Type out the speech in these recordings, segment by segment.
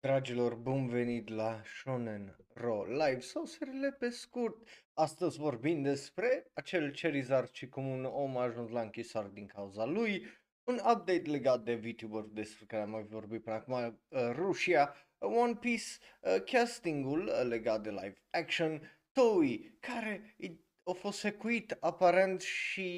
Dragilor, bun venit la Shonen Ro Live sau serile pe scurt. Astăzi vorbim despre acel Charizard și cum un om a ajuns la închisar din cauza lui, un update legat de VTuber despre care am mai vorbit până acum, uh, Rusia, uh, One Piece, uh, castingul uh, legat de live action, Toei, care i- a fost secuit aparent și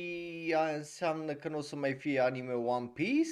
ea înseamnă că nu o să mai fie anime One Piece,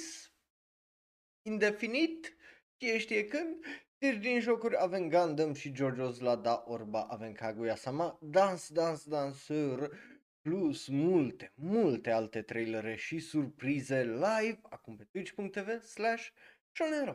indefinit, Cine știe când? Deci din jocuri avem Gundam și JoJo's la Da Orba, avem Kaguya-sama, Dans, Dans, Danseur, plus multe, multe alte trailere și surprize live acum pe twitch.tv slash shonero.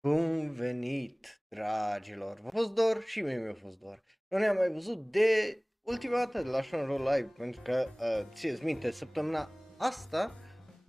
Bun venit, dragilor! V-a fost dor și mie mi-a fost dor. Nu ne-am mai văzut de ultima dată de la Shonro Live, pentru că, uh, ție minte, săptămâna asta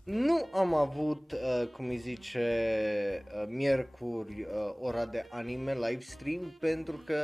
nu am avut, uh, cum îi zice, uh, miercuri, uh, ora de anime live stream, pentru că,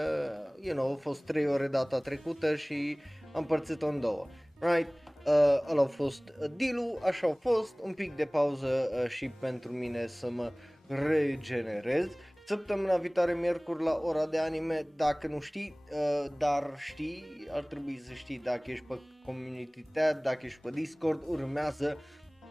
you know, au fost 3 ore data trecută și am împărțit-o în două. Right? Uh, ăla a fost uh, deal așa a fost, un pic de pauză uh, și pentru mine să mă regenerez. Săptămâna viitoare, miercuri, la ora de anime, dacă nu știi, uh, dar știi, ar trebui să știi dacă ești pe Community Tab, dacă ești pe Discord, urmează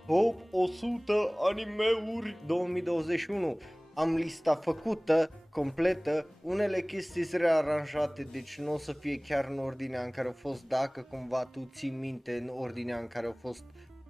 Top 100 animeuri 2021. Am lista făcută, completă, unele chestii sunt rearanjate, deci nu o să fie chiar în ordinea în care au fost, dacă cumva tu ții minte în ordinea în care au fost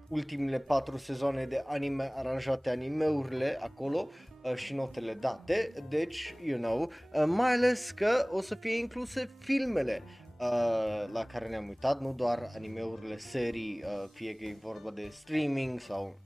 ultimele patru sezoane de anime aranjate animeurile acolo uh, și notele date, deci, you know, uh, mai ales că o să fie incluse filmele uh, la care ne-am uitat, nu doar animeurile, serii, uh, fie că e vorba de streaming sau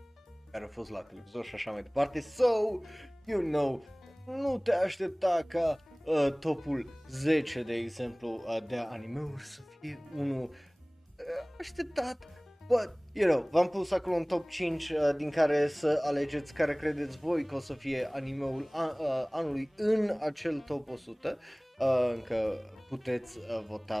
care au fost la televizor și așa mai departe. So, you know, nu te aștepta ca uh, topul 10, de exemplu, uh, de animeuri să fie unul uh, așteptat. But, you know, v-am pus acolo un top 5 uh, din care să alegeți care credeți voi că o să fie animeul a, uh, anului în acel top 100. Uh, încă puteți uh, vota,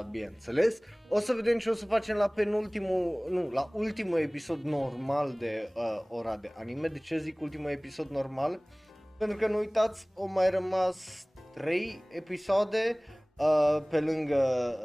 bineînțeles. O să vedem ce o să facem la penultimul, nu, la ultimul episod normal de uh, ora de anime. De ce zic ultimul episod normal? Pentru că nu uitați, au mai rămas 3 episoade uh, pe lângă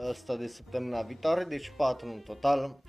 ăsta de săptămâna viitoare, deci 4 în total.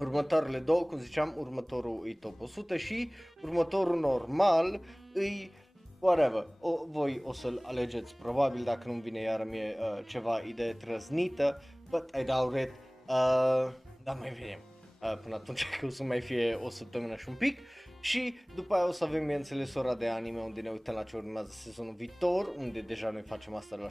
Următoarele două, cum ziceam, următorul e top 100 și următorul normal îi whatever. O, voi o să-l alegeți probabil dacă nu-mi vine iară mie uh, ceva idee trăznită, but I doubt it. Uh, dar mai vedem. Uh, până atunci că o să mai fie o săptămână și un pic și după aia o să avem bineînțeles ora de anime unde ne uităm la ce urmează sezonul viitor, unde deja noi facem asta la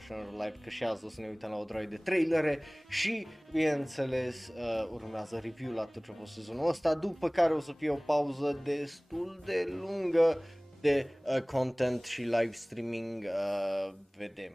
Shonor Live, că și azi o să ne uităm la o droaie de trailere și bineînțeles uh, urmează review la tot ce a fost sezonul ăsta, după care o să fie o pauză destul de lungă de uh, content și live streaming, uh, vedem.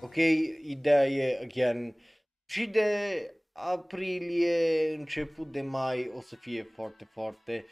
Ok, ideea e, again, și de aprilie, început de mai, o să fie foarte, foarte,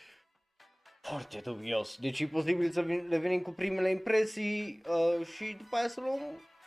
foarte dubios. Deci e posibil să vin, revenim cu primele impresii uh, și după aia să luăm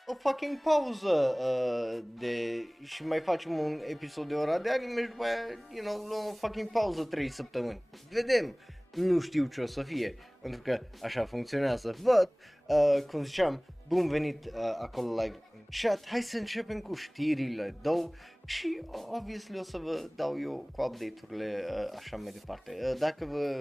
o fucking pauză uh, de, și mai facem un episod de ora de anime și după aia, you know, luăm o fucking pauză 3 săptămâni. Vedem! Nu știu ce o să fie, pentru că așa funcționează. Văd, uh, cum ziceam, bun venit uh, acolo live în chat. Hai să începem cu știrile două și obviously o să vă dau eu cu update-urile uh, așa mai departe. Uh, dacă vă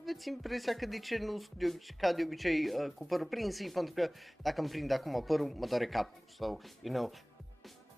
aveți impresia că de ce nu de obicei, ca de obicei uh, cu părul prins, e pentru că dacă îmi prind acum părul, mă doare capul. So, you know,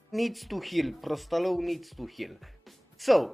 needs to heal, prostalou needs to heal. So,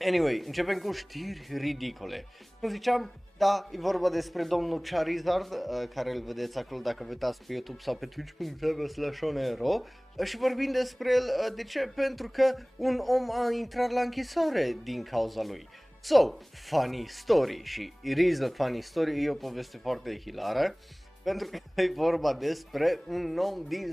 anyway, începem cu știri ridicole. Cum ziceam, da, e vorba despre domnul Charizard, uh, care îl vedeți acolo dacă vă uitați pe YouTube sau pe twitch.tv slash onero. Uh, și vorbim despre el, uh, de ce? Pentru că un om a intrat la închisoare din cauza lui. So, funny story și it is a funny story, e o poveste foarte hilară. Pentru că e vorba despre un om din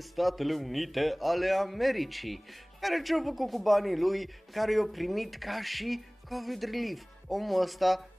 Statele Unite ale Americii care ce-a făcut cu banii lui, care i-a primit ca și COVID relief. Omul ăsta a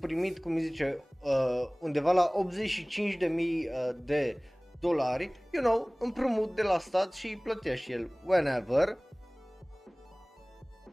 primit, cum îi zice, uh, undeva la 85 de mii uh, de dolari, you know, împrumut de la stat și îi plătea și el whenever.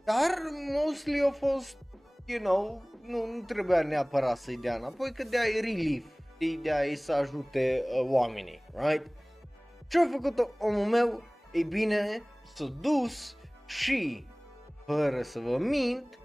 dar mostly a fost, you know, nu, nu trebuia neapărat să-i dea înapoi, că de-aia e relief, de-aia e să ajute uh, oamenii, right? Ce a făcut omul meu? Ei bine, s-a dus și, fără să vă mint,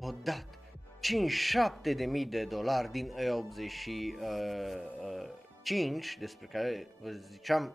a dat 57 de mii de dolari din E85, despre care vă ziceam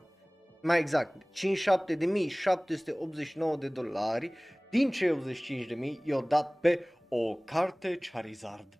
mai exact, 57 de mii 789 de dolari din cei 85 de mii i-au dat pe o carte Charizard.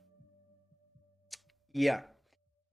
Iar,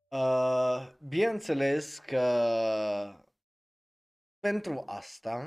uh, bineînțeles că pentru asta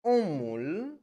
omul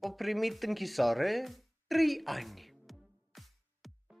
a primit închisoare 3 ani.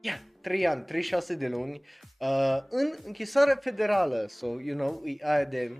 Ia, 3 ani, 36 de luni uh, în închisoare federală. So, you know, e aia de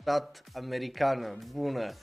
stat americană, bună.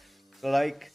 Like,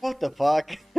what the fuck?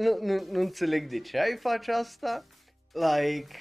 nu, nu, nu înțeleg de ce ai face asta. Like,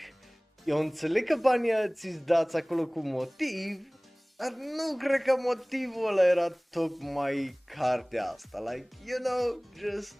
eu înțeleg că banii ți-ți dați acolo cu motiv, dar nu cred că motivul ăla era tocmai cartea asta. Like, you know, just...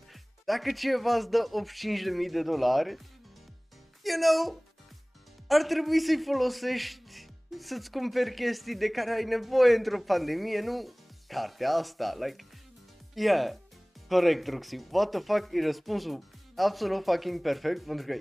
Dacă cineva îți dă 85.000 de dolari, you know, ar trebui să-i folosești să-ți cumperi chestii de care ai nevoie într-o pandemie, nu cartea asta, like, yeah, corect, Ruxy, what the fuck, e răspunsul absolut fucking perfect, pentru că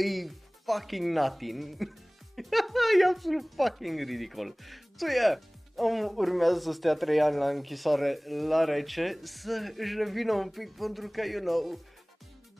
e fucking nothing, e absolut fucking ridicol. So, yeah, om urmează să stea 3 ani la închisoare la rece, să își revină un pic pentru că, you know,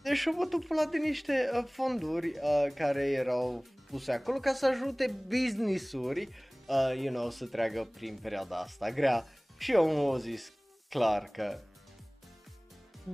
deci au bătut de niște uh, fonduri uh, care erau puse acolo ca să ajute business-uri, uh, you know, să treacă prin perioada asta grea. Și eu a zis clar că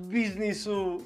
business-ul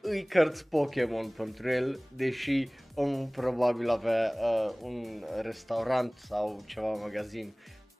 îi cărți Pokémon pentru el, deși omul probabil avea uh, un restaurant sau ceva magazin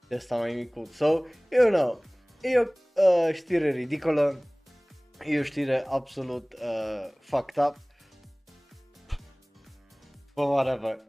de asta mai micuț. So, you know, e o uh, știre ridicolă, e o știre absolut uh, fucked up. But whatever.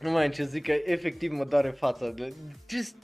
Nu mai am ce zic că efectiv mă doare fața. De, just,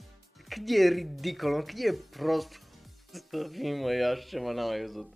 cât e ridicol, cât e prost să fii mă, eu așa ceva n-am mai văzut.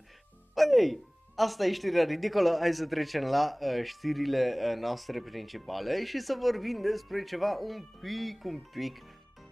Băi, asta e știrea ridicolă, hai să trecem la uh, știrile uh, noastre principale și să vorbim despre ceva un pic, un pic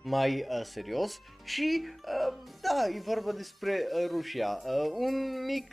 mai uh, serios și uh, da, e vorba despre uh, Rusia. Uh, un mic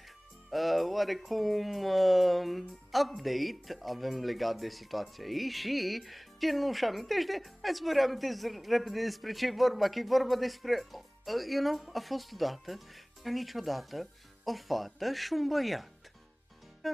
uh, oarecum uh, update avem legat de situația ei și ce nu și amintește, hai să vă reamintesc repede despre ce e vorba, că e vorba despre, uh, you know, a fost odată, ca niciodată, o fată și un băiat.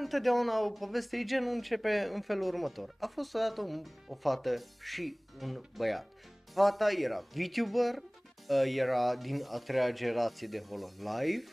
Întotdeauna o poveste e genul începe în felul următor. A fost odată un, o fată și un băiat. Fata era VTuber, uh, era din a treia generație de Hololive,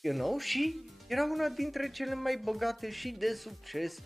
you know, și era una dintre cele mai bogate și de succes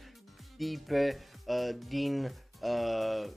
tipe uh, din, uh,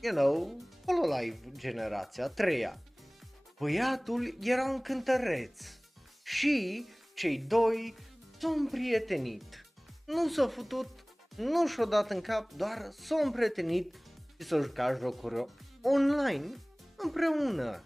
you know, Hololive generația 3 Băiatul era un cântăreț și cei doi s-au împrietenit. Nu s-au futut, nu și-au dat în cap, doar s-au împrietenit și s-au jucat jocuri online împreună.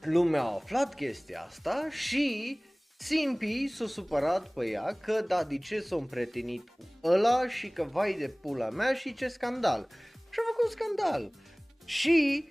Lumea a aflat chestia asta și Simpi s-a supărat pe ea că da, de ce s-a împretenit cu ăla și că vai de pula mea și ce scandal. Și a făcut scandal. Și,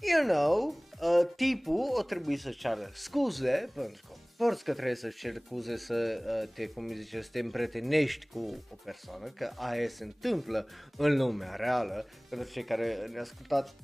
you know, uh, tipul o trebuie să ceară scuze pentru că forți că trebuie să-și cer scuze să uh, te, cum zice, să te împretenești cu o persoană, că aia se întâmplă în lumea reală, pentru cei care ne ascultați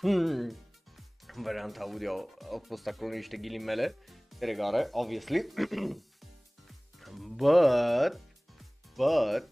în varianta audio au fost acolo niște ghilimele de regare, obviously, but, but,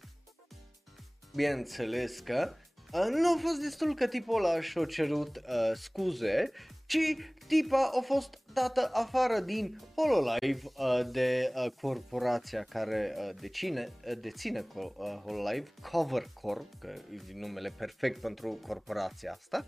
bineînțeles că uh, nu a fost destul că tipul ăla și-a cerut uh, scuze, ci tipa a fost dată afară din Hololive uh, de uh, corporația care uh, decine, uh, deține uh, Hololive, Cover Corp, că e numele perfect pentru corporația asta.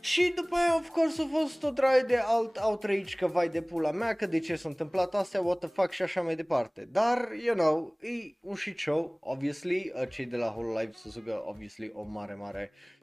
Și după aia, of course, a fost o draie de alt outrage că vai de pula mea, că de ce s-a întâmplat astea, what the fuck și așa mai departe. Dar, you know, e un shit show, obviously, uh, cei de la Hololive să sugă, obviously, o mare, mare șor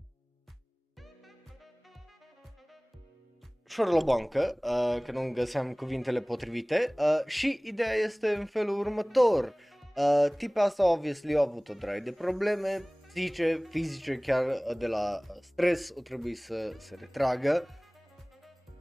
la bancă, uh, că nu găseam cuvintele potrivite uh, și ideea este în felul următor. Uh, tipa asta obviously a avut o drag de probleme psihice, fizice, chiar uh, de la stres, o trebuie să se retragă.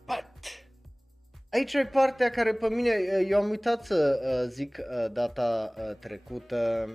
But, aici e partea care pe mine, uh, eu am uitat să uh, zic uh, data uh, trecută,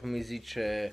cum îi zice,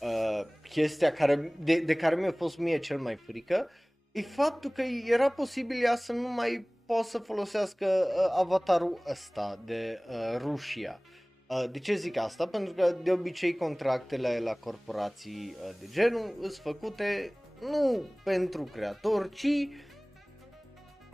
uh, chestia care, de, de care mi-a fost mie cel mai frică, e faptul că era posibil ea să nu mai poată să folosească uh, avatarul ăsta de uh, Rusia. Uh, de ce zic asta? Pentru că de obicei contractele la corporații uh, de genul sunt făcute nu pentru creator, ci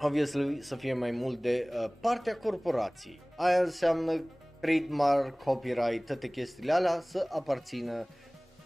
obviously să fie mai mult de uh, partea corporației. Aia înseamnă trademark, copyright, toate chestiile alea să aparțină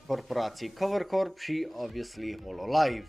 corporației Cover Corp și obviously Hololive.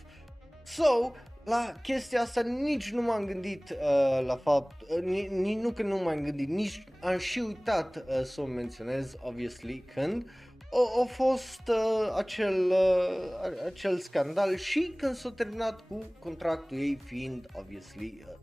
So, la chestia asta nici nu m-am gândit uh, la fapt, uh, nici nu că nu m-am gândit, nici am și uitat uh, să o menționez, obviously, când a, a fost uh, acel, uh, acel scandal și când s-a terminat cu contractul ei fiind, obviously, uh,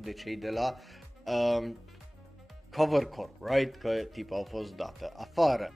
de cei de la uh, Cover Corp, right? Că tipa a fost dată afară.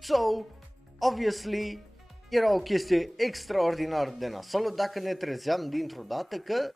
So, obviously, era o chestie extraordinar de nasolă dacă ne trezeam dintr-o dată că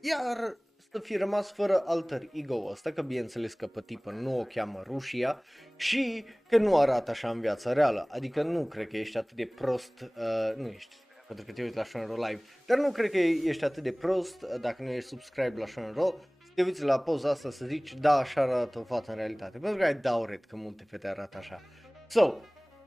iar să fi rămas fără alter ego ăsta, că bineînțeles că pe tipă nu o cheamă Rusia și că nu arată așa în viața reală, adică nu cred că ești atât de prost, uh, nu ești, pentru că te uiți la Shonen Live, dar nu cred că ești atât de prost uh, dacă nu ești subscribe la Shonen să te uiți la poza asta să zici, da, așa arată o fată în realitate, pentru că ai dauret că multe fete arată așa. So,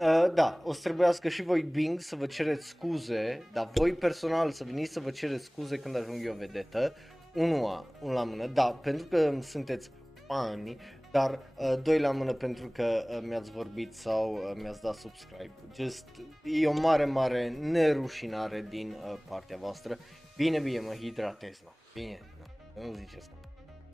Uh, da, o să trebuiască și voi Bing să vă cereți scuze, dar voi personal să veniți să vă cereți scuze când ajung eu vedetă, unul, un la mână, da, pentru că sunteți fani, dar uh, doi la mână pentru că uh, mi-ați vorbit sau uh, mi-ați dat subscribe. Just, e o mare, mare nerușinare din uh, partea voastră. Bine, bine, mă hidratez, no. Bine, no. nu ziceți.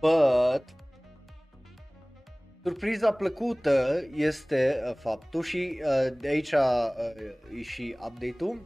But, Surpriza plăcută este uh, faptul și uh, de aici uh, e și update-ul,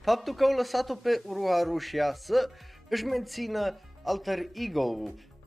faptul că au lăsat-o pe Uruha Rusia să își mențină alter ego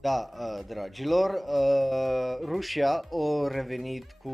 Da, uh, dragilor, uh, Rusia a revenit cu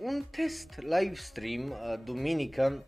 un test live stream uh, duminică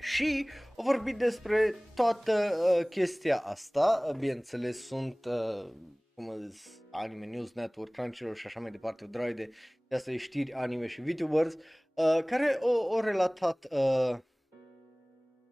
și au vorbit despre toată uh, chestia asta. Bineînțeles, sunt, uh, cum zis, Anime News Network, Crunchyroll și așa mai departe, o droaie de, de asta e știri, anime și VTubers, uh, care au relatat uh,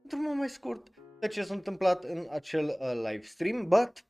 într-un mod mai scurt de ce s-a întâmplat în acel uh, live stream, but,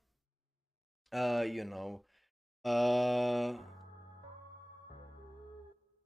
uh, you know, uh,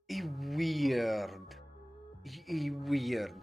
e weird, e, e weird,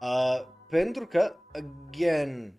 uh, pentru că, again,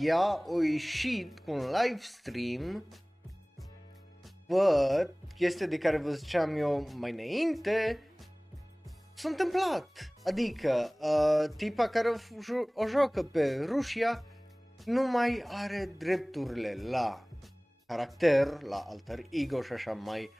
ea a ieșit cu un live stream But, chestia de care vă ziceam eu mai înainte, s-a întâmplat. Adică, uh, tipa care o, o joacă pe Rusia nu mai are drepturile la caracter, la alter ego și așa mai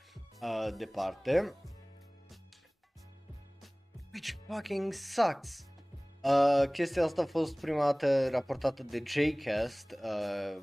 uh, departe. Which fucking sucks. Uh, chestia asta a fost prima dată raportată de Jcast, uh,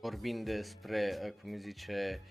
vorbind despre, uh, cum zice,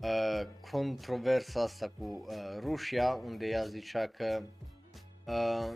uh, controversa asta cu uh, Rusia, unde ea zicea că uh,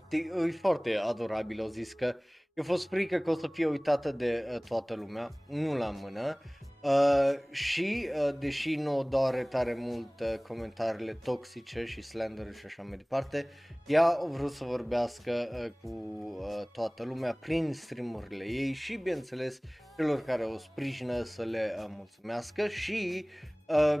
e foarte adorabil, au zis că i-a fost frică că o să fie uitată de uh, toată lumea, nu la mână, Uh, și uh, deși nu o doare tare mult uh, comentariile toxice și slander și așa mai departe, ea a vrut să vorbească uh, cu uh, toată lumea prin streamurile ei și bineînțeles celor care o sprijină să le uh, mulțumească și uh,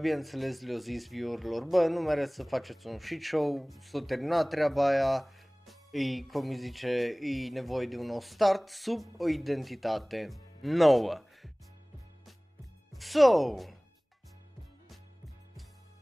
bineînțeles le-au zis viewerilor, bă nu mere să faceți un shit show, s-a terminat treaba aia, îi, cum zice, e nevoie de un nou start sub o identitate nouă. So,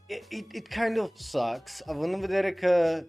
it, it, it kind of sucks, având în vedere că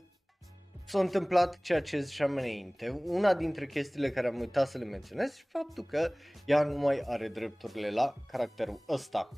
s-a întâmplat ceea ce ziceam înainte. Una dintre chestiile care am uitat să le menționez și faptul că ea nu mai are drepturile la caracterul ăsta.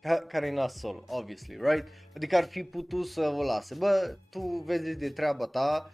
Ca, care e nasol, obviously, right? Adică ar fi putut să o lase. Bă, tu vezi de treaba ta,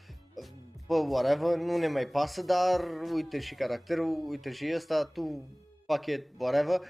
bă, whatever, nu ne mai pasă, dar uite și caracterul, uite și ăsta, tu, fuck it, whatever.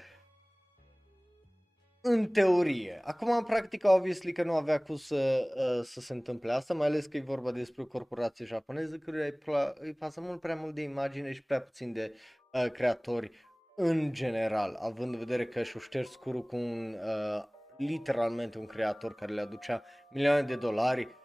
În teorie. Acum, în practică, obviously că nu avea cum să, uh, să se întâmple asta, mai ales că e vorba despre o corporație japoneză care îi, pla- îi pasă mult prea mult de imagine și prea puțin de uh, creatori în general, având în vedere că și-o șters scurul cu un, uh, literalmente un creator care le aducea milioane de dolari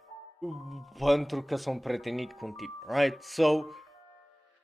pentru că s-au prietenit cu un tip, right? So,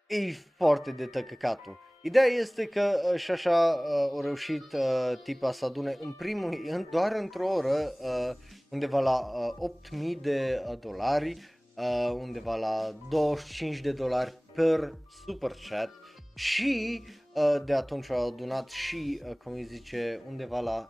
e foarte de tăcăcatul. Ideea este că uh, și așa uh, au reușit uh, tipa să adune în primul, în, doar într-o oră, uh, undeva la uh, 8000 de uh, dolari, uh, undeva la 25 de dolari per super chat și uh, de atunci au adunat și, uh, cum îi zice, undeva la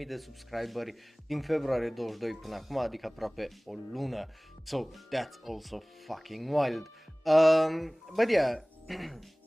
650.000 de subscriberi din februarie 22 până acum, adică aproape o lună. So, that's also fucking wild. Um, but yeah,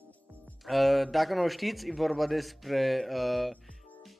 uh, dacă nu știți, e vorba despre uh,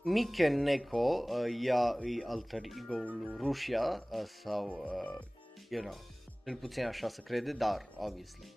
Mike Neko, uh, ea e alter ego-ul Rusia, uh, sau, uh, you know, cel puțin așa se crede, dar, obviously,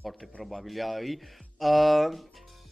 foarte probabil ea e. Uh,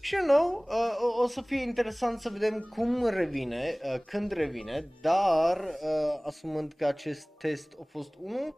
și you know, uh, o, o să fie interesant să vedem cum revine, uh, când revine, dar uh, asumând că acest test a fost unul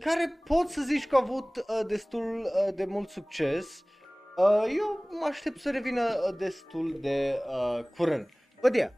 care pot să zici că a avut uh, destul uh, de mult succes, uh, eu mă aștept să revină uh, destul de uh, curând. Bă, yeah,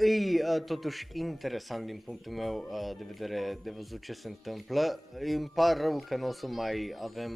e, e uh, totuși interesant din punctul meu uh, de vedere de văzut ce se întâmplă. Îmi pare rău că nu o să mai avem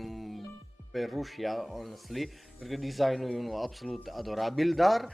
pe Rusia, honestly, pentru că designul e unul absolut adorabil, dar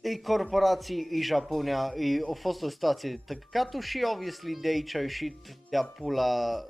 e corporații, e Japonia, e, a fost o situație tăcatul și obviously de aici a ieșit de-a pula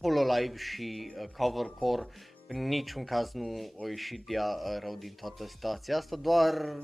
Hololive și uh, Covercore în niciun caz nu a ieșit de uh, rău din toată situația asta, doar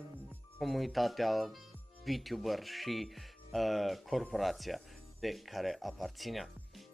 comunitatea VTuber și uh, corporația de care aparținea.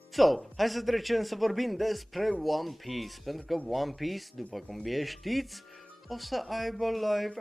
So, hai să trecem să vorbim despre One Piece, pentru că One Piece, după cum bine știți, o să aibă live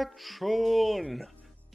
action.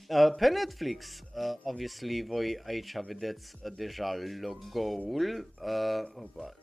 Uh, pe Netflix, uh, obviously voi aici vedeți uh, deja logo-ul. Uh, opa,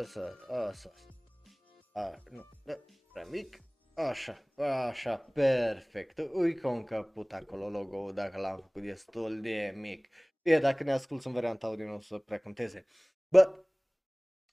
asta, asta, uh, nu, da, prea mic. Așa, așa, perfect. Uite încă put acolo logo dacă l-am făcut destul de mic. E, dacă ne asculti în varianta audio nu o să prea conteze. Bă,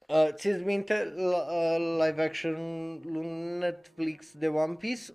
uh, țiți minte la, uh, live action lui Netflix de One Piece?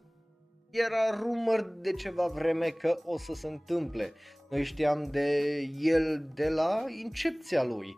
Era rumor de ceva vreme că o să se întâmple. Noi știam de el de la incepția lui.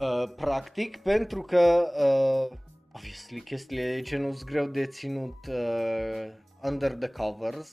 Uh, practic, pentru că uh, obviously chestiile ce nu sunt greu de ținut uh, under the covers,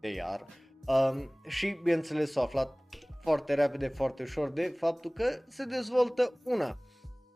de iar, um, și bineînțeles s-a aflat foarte repede, foarte ușor de faptul că se dezvoltă una.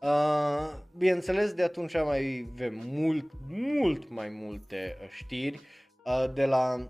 Uh, bineînțeles, de atunci mai avem mult, mult mai multe uh, știri uh, de la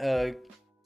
uh,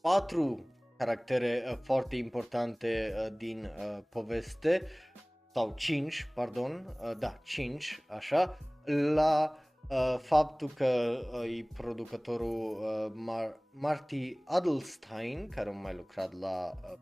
patru caractere uh, foarte importante uh, din uh, poveste, sau cinci, pardon, uh, da, cinci, așa, la uh, faptul că uh, e producătorul uh, Mar- Marty Adelstein, care a mai lucrat la uh,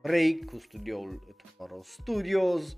Break cu studioul Tomorrow Studios,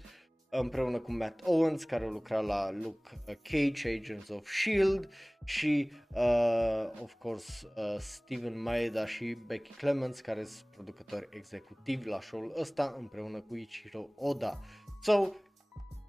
împreună cu Matt Owens, care lucra la Luke Cage, Agents of S.H.I.E.L.D. și, uh, of course, uh, Steven Maeda și Becky Clements, care sunt producători executivi la show-ul ăsta, împreună cu Ichiro Oda. So,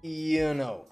you know,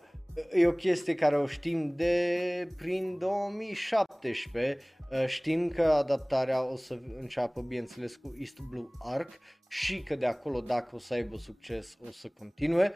e o chestie care o știm de prin 2017, uh, știm că adaptarea o să înceapă, bineînțeles, cu East Blue Arc și că de acolo, dacă o să aibă succes, o să continue.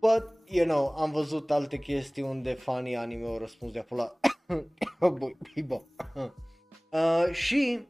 But, you know, am văzut alte chestii unde fanii anime au răspuns de acolo uh, și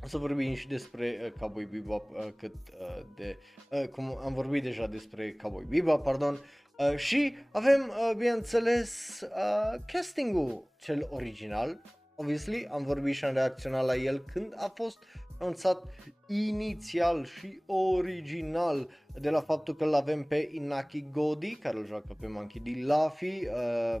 o să vorbim și despre uh, Cowboy Bebop uh, cât uh, de, uh, cum am vorbit deja despre Cowboy Bebop, pardon, uh, și avem, uh, bineînțeles, uh, castingul cel original, obviously, am vorbit și am reacționat la el când a fost anunțat inițial și original de la faptul că îl avem pe Inaki Godi, care îl joacă pe Monkey D. Luffy, uh,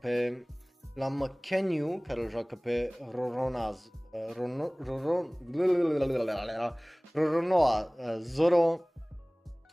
pe la McKenyu, care îl joacă pe Roronaz, uh, Rono, Roron, Roronoa uh, Zoro,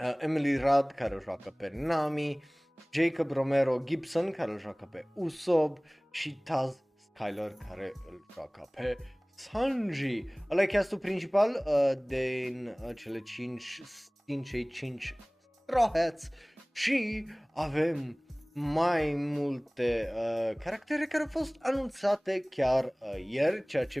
uh, Emily Rad, care îl joacă pe Nami, Jacob Romero Gibson, care îl joacă pe Usopp, și Taz Skyler, care îl joacă pe Sanji. Ăla e castul principal uh, din uh, cele 5, din cei 5 Straw Hats și avem mai multe uh, caractere care au fost anunțate chiar uh, ieri, ceea ce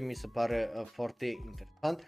mi se pare uh, foarte interesant.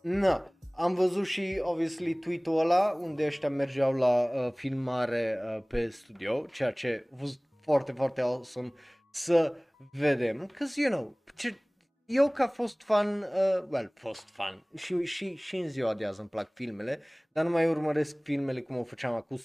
Na, am văzut și, obviously, tweet-ul ăla unde ăștia mergeau la uh, filmare uh, pe studio, ceea ce a fost foarte, foarte awesome să vedem. Cause, you know, ce, eu ca fost fan, uh, well, fost fan, și, și, și în ziua de azi îmi plac filmele, dar nu mai urmăresc filmele cum o făceam acum 3-4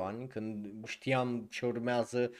ani, când știam ce urmează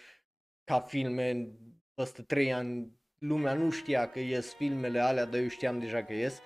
ca filme, peste 3 ani lumea nu știa că ies filmele alea, dar eu știam deja că ies.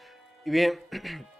E bine,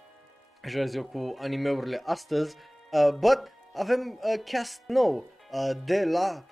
așa eu cu animeurile astăzi, uh, but avem uh, cast nou uh, de la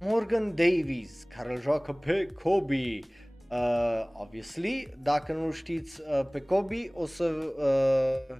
Morgan Davies, care îl joacă pe Kobe. Uh, obviously, dacă nu știți uh, pe Kobe, o să uh,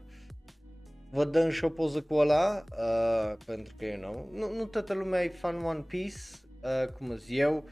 vă dăm și o poză cu ăla, uh, pentru că, you know, nu, nu toată lumea e fan One Piece, uh, cum zic eu,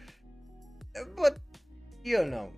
but, you know,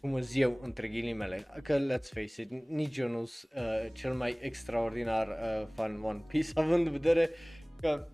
cum zic eu, între ghilimele, că let's face it, nici eu nu sunt uh, cel mai extraordinar uh, fan One Piece, având în vedere că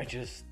I just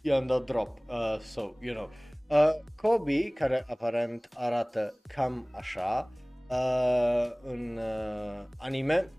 i-am dat drop, uh, so, you know. Uh, Kobe, care aparent arată cam așa uh, în uh, anime,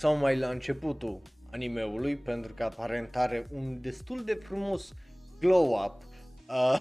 sau mai la începutul animeului, pentru că aparent are un destul de frumos glow-up uh,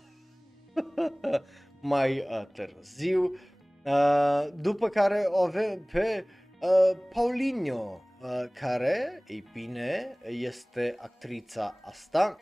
mai uh, târziu, uh, după care o avem pe uh, Paulinho, uh, care, ei bine, este actrița asta,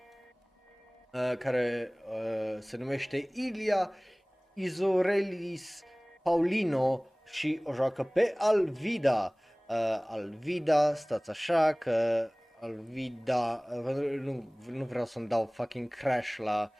uh, care uh, se numește Ilia Izorelis Paulino și o joacă pe Alvida. Uh, Alvida, stați așa că Alvida, uh, nu, nu vreau să-mi dau fucking crash la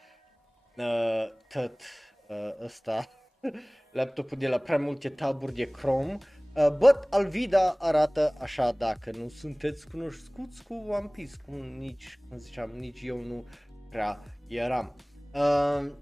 uh, tot uh, ăsta, laptopul de la prea multe taburi de Chrome. Uh, but Alvida arată așa dacă nu sunteți cunoscuți cu One Piece, cum nici, cum ziceam, nici eu nu prea eram. Uh,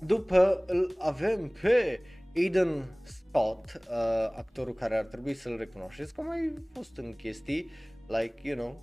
după îl avem pe Aiden Scott, uh, actorul care ar trebui să-l recunoașteți, că mai fost în chestii, like, you know,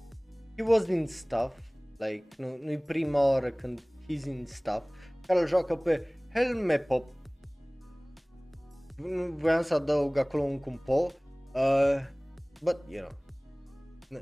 he was in stuff, like, nu, nu-i prima oară când he's in stuff, care îl joacă pe Helme Pop. Nu voiam să adaug acolo un cumpo, uh, but, you know,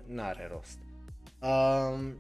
n-are rost. Um,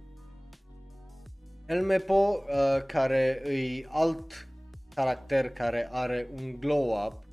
Helmepo, uh, care e alt caracter care are un glow up,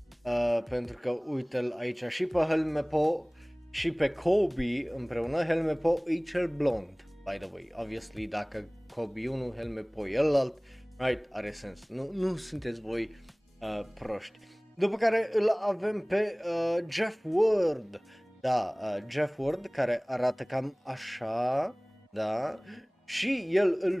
uh, pentru că uite-l aici și pe Helmepo și pe Kobe împreună, Helmepo e cel blond, by the way, obviously dacă Kobe e unul, Helmepo e alt, right, are sens, nu, nu sunteți voi uh, proști. După care îl avem pe uh, Jeff Ward, da, uh, Jeff Ward care arată cam așa, da, și el îl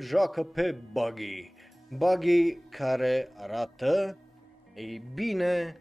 joacă pe Buggy. Buggy care arată, ei bine,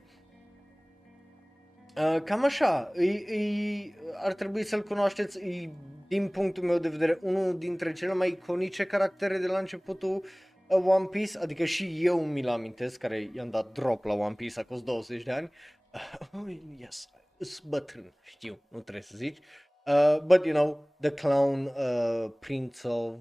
uh, cam așa, e, e, ar trebui să-l cunoașteți, e, din punctul meu de vedere, unul dintre cele mai iconice caractere de la începutul uh, One Piece, adică și eu mi-l amintesc, care i-am dat drop la One Piece acum 20 de ani. Uh, yes, sunt bătrân, știu, nu trebuie să zici. Uh, but you know, the clown uh, prince of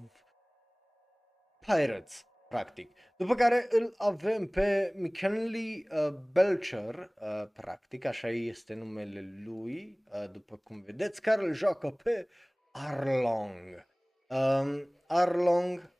pirates, practic. După care îl avem pe McKinley uh, Belcher, uh, practic, așa este numele lui, uh, după cum vedeți, care îl joacă pe Arlong. Um, Arlong,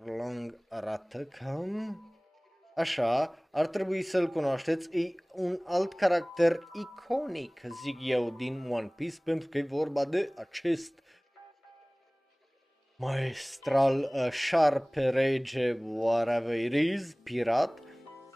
Arlong arată cam așa, ar trebui să-l cunoașteți, e un alt caracter iconic, zic eu, din One Piece, pentru că e vorba de acest maestral, uh, șarpe, rege, whatever it is, pirat.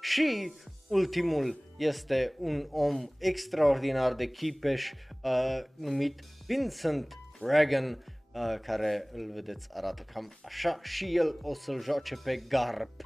Și ultimul este un om extraordinar de chipeș uh, numit Vincent Reagan, uh, care îl vedeți arată cam așa și el o să-l joace pe Garp.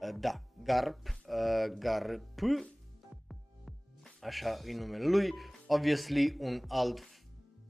Uh, da, Garp, uh, Garp, așa e numele lui, obviously un alt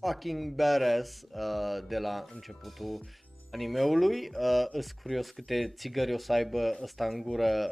fucking badass uh, de la începutul animeului. Uh, îs curios câte țigări o să aibă ăsta în gură.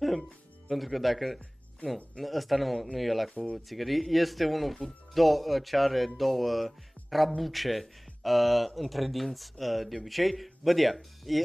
Uh, pentru că dacă... Nu, ăsta nu, nu e la cu țigări. Este unul cu două, uh, ce are două trabuce uh, între dinți uh, de obicei. Bă, yeah,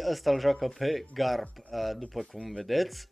ăsta îl joacă pe Garp, uh, după cum vedeți.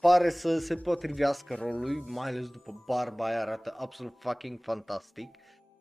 Pare să se potrivească rolului, mai ales după barba aia arată absolut fucking fantastic.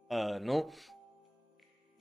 Uh, nu?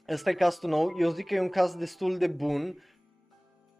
Ăsta e castul nou, eu zic că e un caz destul de bun.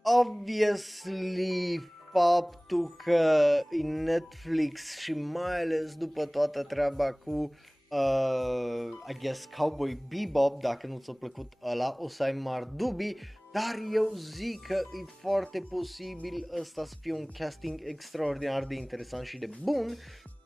Obviously, faptul că e Netflix și mai ales după toată treaba cu uh, I guess Cowboy Bebop, dacă nu ți-a plăcut ăla, o să ai mari dubii, dar eu zic că e foarte posibil ăsta să fie un casting extraordinar de interesant și de bun,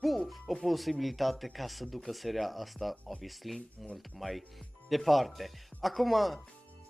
cu o posibilitate ca să ducă seria asta, obviously, mult mai departe. Acum,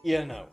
you know,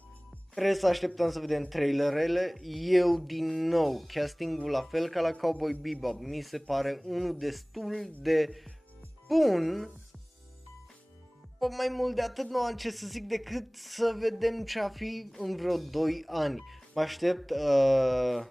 trebuie să așteptăm să vedem trailerele. Eu, din nou, castingul la fel ca la Cowboy Bebop, mi se pare unul destul de bun. Pe mai mult de atât nu am ce să zic decât să vedem ce a fi în vreo 2 ani. Mă aștept uh,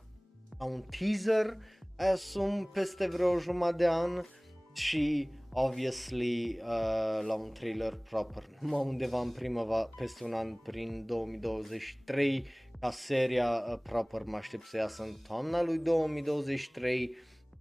la un teaser, asum peste vreo jumătate de an și obviously uh, la un trailer proper, numai undeva în primăvară, peste un an, prin 2023, ca seria uh, proper mă aștept să iasă în toamna lui 2023,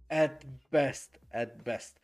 at best, at best.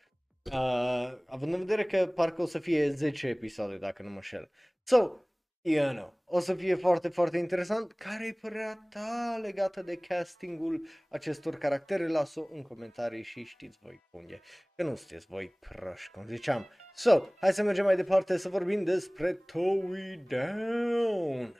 Uh, având în vedere că parcă o să fie 10 episoade, dacă nu mă șel. So, you know, o să fie foarte, foarte interesant. Care e părerea ta legată de castingul acestor caractere? Las-o în comentarii și știți voi cum e. Că nu sunteți voi prăși, cum ziceam. So, hai să mergem mai departe să vorbim despre Toei Down.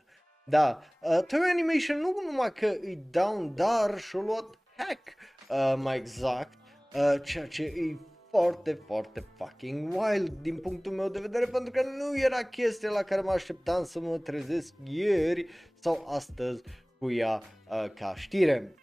Da, uh, Toei Animation nu numai că e down, dar și-a luat hack, uh, mai exact, uh, ceea ce e foarte, foarte fucking wild din punctul meu de vedere pentru că nu era chestia la care mă așteptam să mă trezesc ieri sau astăzi cu ea uh, ca știre.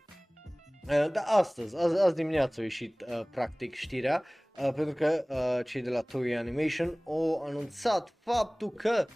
Uh, dar astăzi, azi, azi dimineață a ieșit uh, practic știrea uh, pentru că uh, cei de la Toei Animation au anunțat faptul că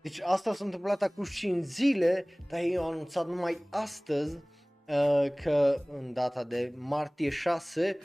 deci asta s-a întâmplat acum 5 zile, dar ei au anunțat numai astăzi uh, că în data de martie 6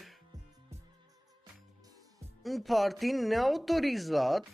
un party neautorizat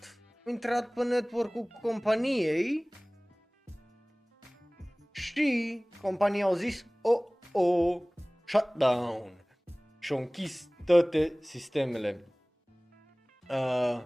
intrat pe network-ul companiei și compania au zis, oh, oh, shutdown și au închis toate sistemele. Uh,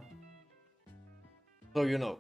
so you know.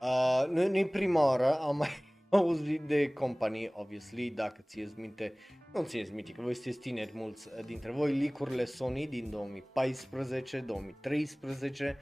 Uh, nu, nu prima oară, am mai auzit de companii, obviously, dacă ți minte, nu ți minte, că voi sunteți tineri mulți dintre voi, licurile Sony din 2014, 2013,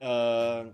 uh,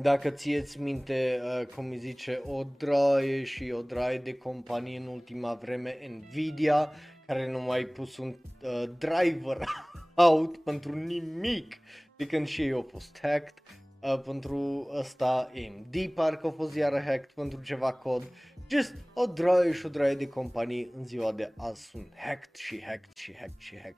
dacă ți minte, uh, cum îi zice, o draie și o draie de companie în ultima vreme, Nvidia, care nu mai pus un uh, driver out pentru nimic. De când și ei au fost hacked uh, pentru ăsta AMD parcă a fost iară hacked pentru ceva cod. Just o draie și o draie de companii în ziua de azi sunt hacked și hacked și hacked și hacked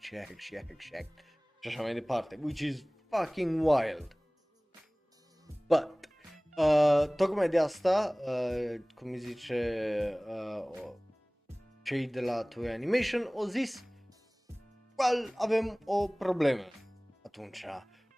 și hacked și hacked și hacked și așa mai departe, which is fucking wild. But, uh, tocmai de asta, uh, cum îi zice uh, cei de la Toy Animation, au zis, well, avem o problemă. Atunci,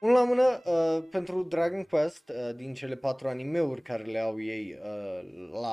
unul la mână, uh, pentru Dragon Quest, uh, din cele patru animeuri care le au ei uh,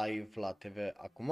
live la TV acum,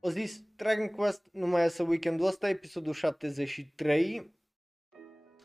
au zis Dragon Quest nu mai iasă weekendul ăsta, episodul 73,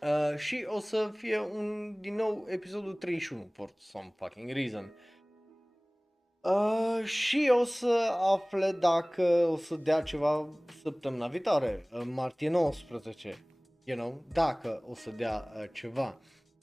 uh, și o să fie un, din nou episodul 31, for some fucking reason. Uh, și o să afle dacă o să dea ceva săptămâna viitoare, uh, martie 19, you know, dacă o să dea uh, ceva.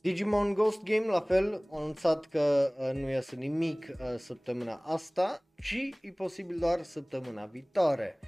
Digimon Ghost Game la fel, a anunțat că uh, nu iasă nimic uh, săptămâna asta, ci e posibil doar săptămâna viitoare.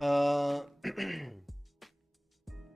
Uh,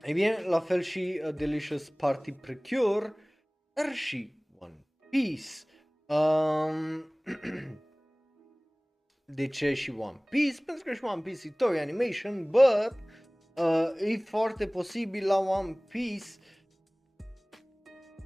Ei bine, la fel și uh, Delicious Party Precure, dar și One Piece. Um, de ce și One Piece? Pentru că și One Piece e toy animation, but uh, e foarte posibil la One Piece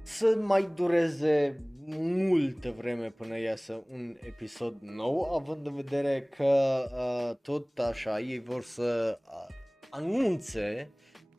să mai dureze multă vreme până iasă un episod nou, având în vedere că uh, tot așa ei vor să uh, anunțe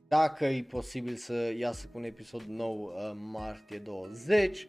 dacă e posibil să iasă cu un episod nou uh, martie 20,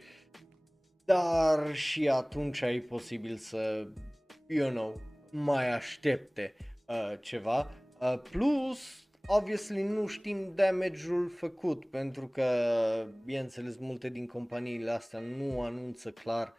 dar și atunci e posibil să, you know, mai aștepte uh, ceva. Uh, plus, obviously nu știm damage-ul făcut pentru că, bineînțeles, multe din companiile astea nu anunță clar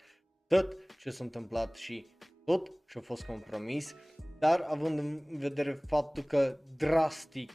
tot ce s-a întâmplat și tot ce a fost compromis, dar având în vedere faptul că drastic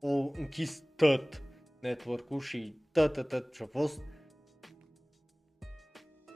o închis tot network-ul și tot, tot, tot ce a fost,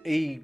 e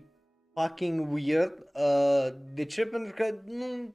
fucking weird. Uh, de ce? Pentru că nu,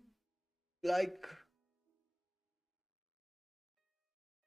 like,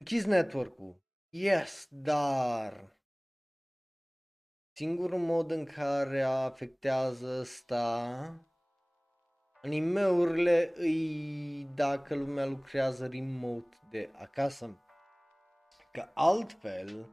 închis network-ul. Yes, dar singurul mod în care afectează asta animeurile îi dacă lumea lucrează remote de acasă. Că altfel,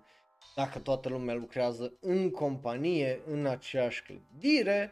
dacă toată lumea lucrează în companie, în aceeași clădire,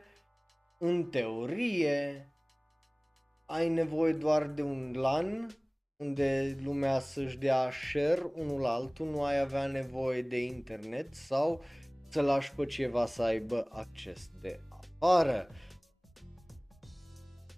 în teorie, ai nevoie doar de un LAN unde lumea să-și dea share unul la altul, nu ai avea nevoie de internet sau să lași pe ceva să aibă acces de afară.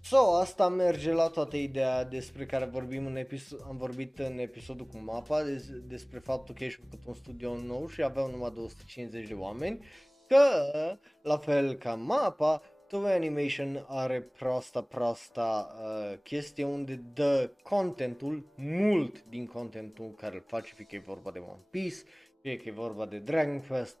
So, asta merge la toată ideea despre care vorbim în episod, am vorbit în episodul cu mapa, des, despre faptul că ești făcut un studio nou și aveau numai 250 de oameni, că, la fel ca mapa, Toei Animation are proasta, proasta uh, chestie unde dă contentul, mult din contentul care îl face, fie că e vorba de One Piece, fie că e vorba de Dragon Quest,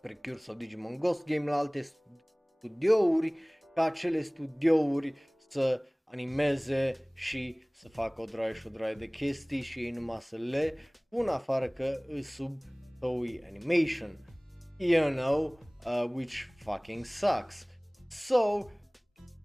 Precure sau Digimon Ghost Game la alte studiouri, ca acele studiouri să animeze și să facă o draie și o draie de chestii și ei numai să le pun afară că îs sub Toei Animation. You know, uh, which fucking sucks. So,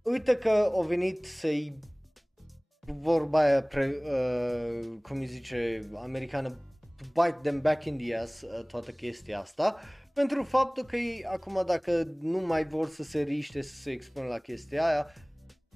uite că au venit să-i vorba aia, pre, uh, cum îi zice, americană, to bite them back in the ass, uh, toată chestia asta pentru faptul că ei acum dacă nu mai vor să se riște să se expună la chestia aia,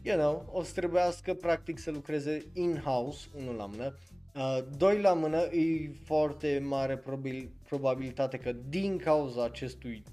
you know, o să trebuiască practic să lucreze in-house, unul la mână, uh, doi la mână, e foarte mare probabil, probabilitate că din cauza acestui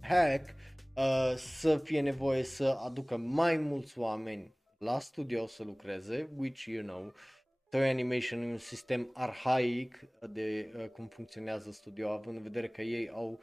hack uh, să fie nevoie să aducă mai mulți oameni la studio să lucreze, which you know, Toy Animation e un sistem arhaic de uh, cum funcționează studio, având în vedere că ei au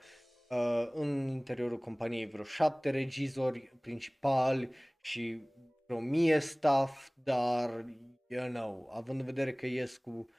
uh, în interiorul companiei vreo șapte regizori principali și vreo mie staff, dar, you know, având în vedere că ies cu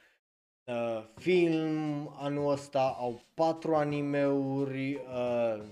uh, film anul ăsta, au patru animeuri, uh,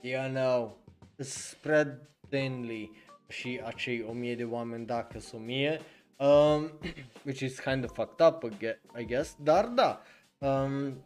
you know, spread thinly și acei o mie de oameni dacă sunt o mie, um, which is kind of fucked up, I guess, dar da, um,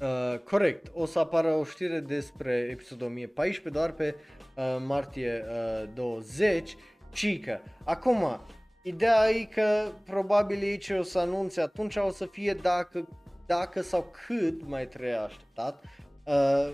uh, corect, o să apară o știre despre episodul 1014 doar pe uh, martie uh, 20, cică. Acum, ideea e că probabil ei ce o să anunțe atunci o să fie dacă, dacă sau cât mai trebuie așteptat. Uh,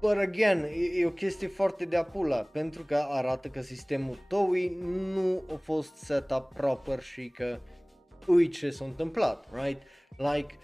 But again, e, e o chestie foarte de apula, pentru că arată că sistemul TOEI nu a fost set up proper și că ui ce s-a întâmplat, right? Like,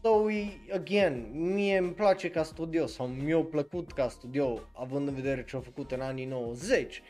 TOEI, again, mie îmi place ca studio sau mi-a plăcut ca studio, având în vedere ce au făcut în anii 90,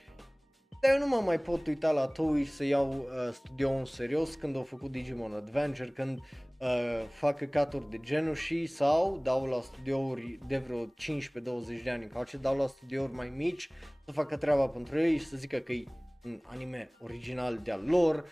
dar eu nu mă mai pot uita la TOEI să iau uh, studio în serios când au făcut Digimon Adventure, când uh, fac căcaturi de genul și sau dau la studiouri de vreo 15-20 de ani încoace, dau la studiouri mai mici să facă treaba pentru ei și să zică că e un anime original de-al lor,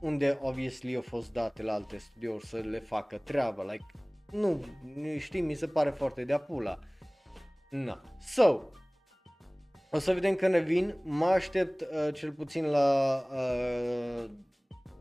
unde obviously au fost date la alte studiouri să le facă treaba, like, nu, știi, mi se pare foarte de apula. Na. So, o să vedem când ne vin, mă aștept uh, cel puțin la uh,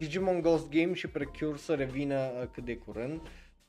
Digimon Ghost Game și Precure să revină uh, cât de curând.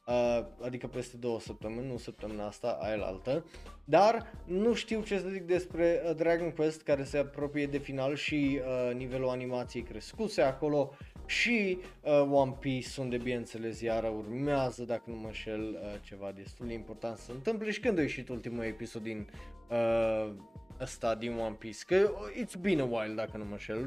Uh, adică peste două săptămâni, nu săptămâna asta, aia la altă. Dar nu știu ce să zic despre uh, Dragon Quest care se apropie de final și uh, nivelul animației crescuse acolo și uh, One Piece unde bineînțeles iară urmează, dacă nu mă înșel, uh, ceva destul de important să se întâmple și când a ieșit ultimul episod din uh, ăsta din One Piece, că it's been a while dacă nu mă înșel,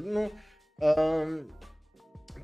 nu? Uh,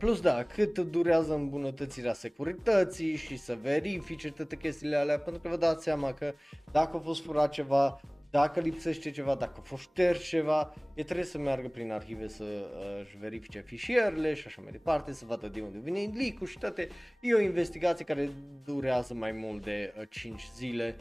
Plus da, cât durează îmbunătățirea securității și să verifice toate chestiile alea, pentru că vă dați seama că dacă a fost furat ceva, dacă lipsește ceva, dacă a fost șters ceva, e trebuie să meargă prin arhive să uh, își verifice fișierele și așa mai departe, să vadă de unde vine leak și toate. E o investigație care durează mai mult de uh, 5 zile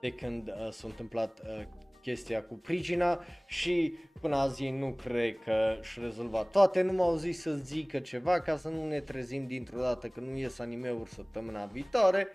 de când uh, s-a întâmplat uh, chestia cu pricina și până azi ei nu cred că și rezolvat toate, nu m-au zis să zică ceva ca să nu ne trezim dintr-o dată că nu ies anime-uri săptămâna viitoare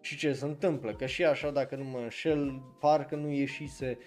și ce se întâmplă, că și așa dacă nu mă înșel, parcă nu ieșise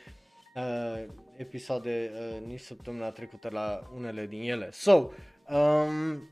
uh, episoade uh, nici săptămâna trecută la unele din ele. So, um,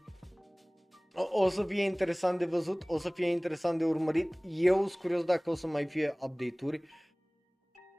o, o să fie interesant de văzut, o să fie interesant de urmărit. Eu sunt curios dacă o să mai fie update-uri.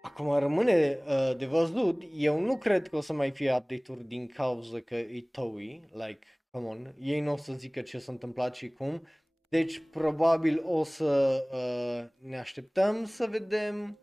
Acum rămâne uh, de văzut, eu nu cred că o să mai fie update-uri din cauza că e Toei, like, come on, ei nu o să zică ce s-a întâmplat și cum, deci probabil o să uh, ne așteptăm să vedem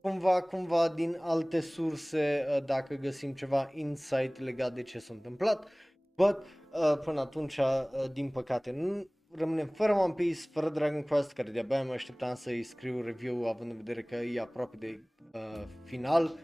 cumva, cumva din alte surse uh, dacă găsim ceva insight legat de ce s-a întâmplat, but uh, până atunci, uh, din păcate, nu, rămânem fără One Piece, fără Dragon Quest, care de-abia mă așteptam să-i scriu review având în vedere că e aproape de uh, final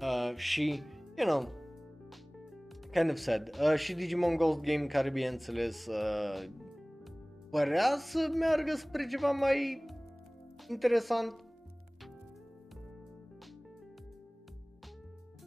uh, și, you know, kind of sad. Uh, și Digimon Ghost Game care bineînțeles uh, părea să meargă spre ceva mai interesant.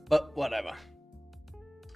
But whatever.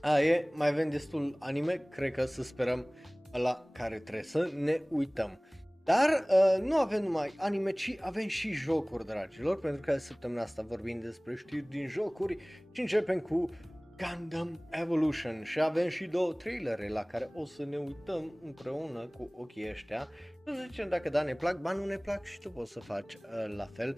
A, e, mai avem destul anime, cred că să sperăm la care trebuie să ne uităm. Dar uh, nu avem numai anime, ci avem și jocuri, dragilor, pentru că săptămâna asta vorbim despre știri din jocuri și începem cu Gundam Evolution și avem și două trailere la care o să ne uităm împreună cu ochii ăștia să zicem dacă da ne plac, ba nu ne plac și tu poți să faci uh, la fel.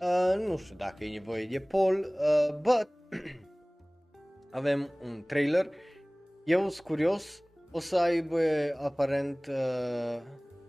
Uh, nu știu dacă e nevoie de poll, uh, but avem un trailer. Eu sunt curios, o să aibă aparent uh,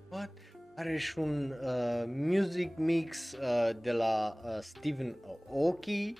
what? are și un uh, music mix uh, de la uh, Steven Aoki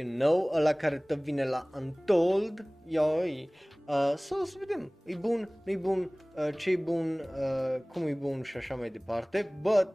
you know, ăla care te vine la Untold, ioi, uh, să o să vedem, e bun, nu e bun, uh, ce e bun, uh, cum e bun și așa mai departe, but,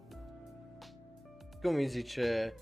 cum îi zice,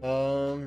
uh,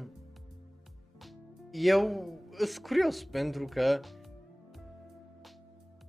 eu sunt curios pentru că,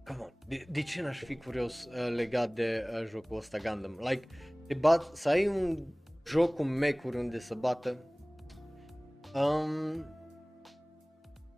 come on, de, de ce n-aș fi curios uh, legat de uh, jocul ăsta Gundam? Like, te bat, să ai un joc cu mecuri unde să bată, Um,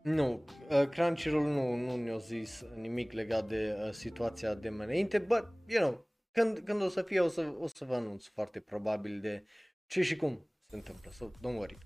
nu, uh, Crunchyroll nu, nu ne-a zis nimic legat de uh, situația de mai înainte, but, you know, când, când o să fie, o să, o să vă anunț foarte probabil de ce și cum se întâmplă, so don't worry.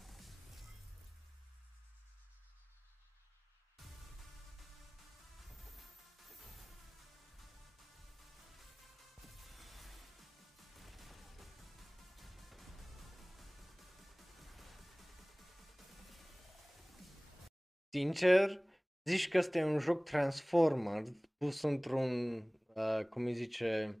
Sincer, zici că este un joc Transformer pus într-un, uh, cum îi zice,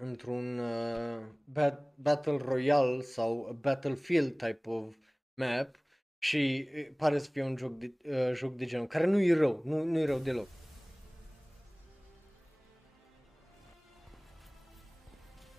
într-un uh, bat- Battle Royale sau Battlefield type of map și uh, pare să fie un joc de, uh, joc de genul, care nu e rău, nu, nu e rău deloc.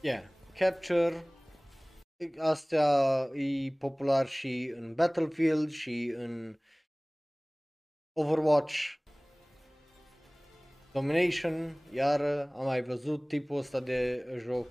Yeah, Capture, astea e popular și în Battlefield și în Overwatch. Domination, iar am mai văzut tipul ăsta de joc.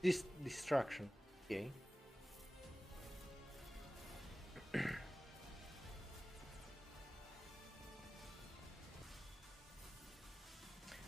Dis- distraction, ok.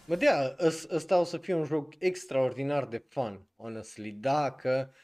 Mă dea, ăsta o să fie un joc extraordinar de fun, honestly, dacă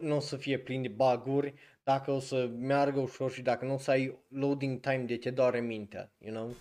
nu o să fie plin de baguri, dacă o să meargă ușor și dacă nu o să ai loading time de te doare mintea, you know?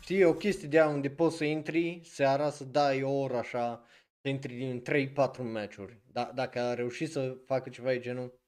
Știi, o chestie de aia unde poți să intri seara, să dai o oră așa, să intri din 3-4 meciuri. Da, dacă a reușit să facă ceva de genul,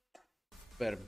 superb.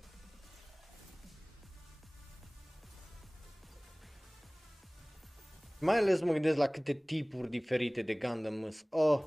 Mai ales mă gândesc la câte tipuri diferite de Gundam sunt. Oh,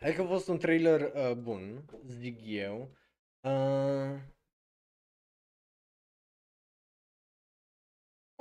Hai că a fost un trailer uh, bun, zic eu. Uh...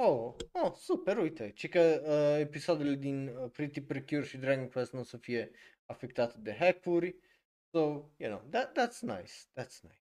Oh, oh, super, uite, ci că uh, episoadele din uh, Pretty Precure și Dragon Quest nu o să fie afectate de hack-uri. So, you know, that, that's nice, that's nice.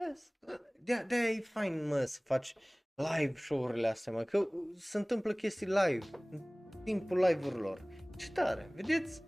Yes. De, de e fain, mă, să faci live show-urile astea, mă, că se întâmplă chestii live, în timpul live-urilor. Ce tare, vedeți?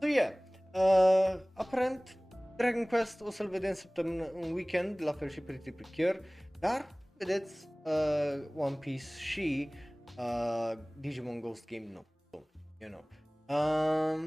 So yeah, uh, aparent Dragon Quest o să-l vedem săptămână, în weekend, la fel și Pretty Precure, dar vedeți uh, One Piece și uh, Digimon Ghost Game nu, so, you know. Um,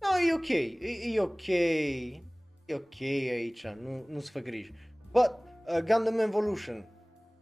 no, e ok, e, e ok, e ok aici, nu, nu-ți fă griji. But, uh, Gundam Evolution,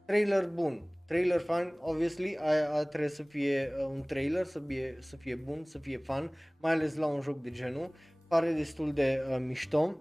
trailer bun, trailer fun, obviously, aia, aia trebuie să fie uh, un trailer, să fie, să fie bun, să fie fun, mai ales la un joc de genul, pare destul de uh, mișto.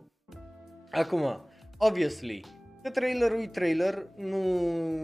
Acum, obviously, că trailerul e trailer, nu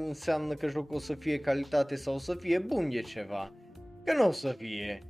înseamnă că jocul o să fie calitate sau o să fie bun de ceva. Că nu o să fie.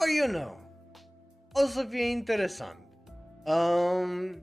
Or you know. O să fie interesant. Um,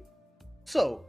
so,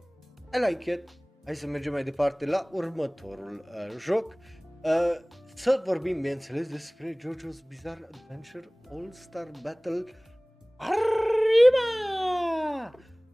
I like it. Hai să mergem mai departe la următorul uh, joc. Uh, să vorbim, bineînțeles, despre JoJo's Bizarre Adventure All-Star Battle Arriba!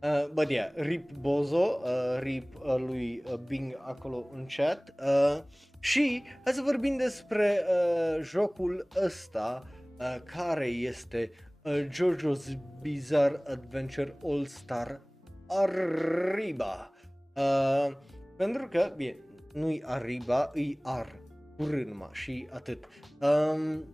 Uh, but yeah, rip Bozo, uh, rip uh, lui uh, Bing acolo în chat uh, și hai să vorbim despre uh, jocul ăsta uh, care este uh, JoJo's Bizarre Adventure All-Star Arriba. Uh, pentru că, bine, nu-i Arriba, îi Ar, cu rândma și atât. Um,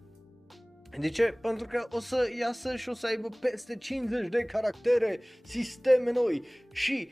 de ce? Pentru că o să iasă și o să aibă peste 50 de caractere, sisteme noi și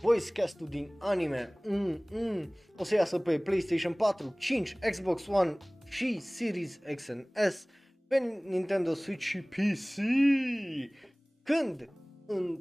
voice cast-ul din anime mm, mm, o să iasă pe PlayStation 4, 5, Xbox One și Series X and S, pe Nintendo Switch și PC. Când? În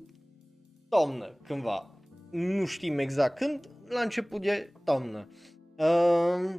toamnă, cândva. Nu știm exact când, la început de toamnă. Uh,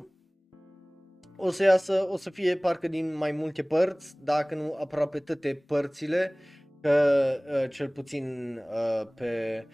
o să iasă, o să fie parcă din mai multe părți, dacă nu aproape toate părțile, că uh, cel puțin uh, pe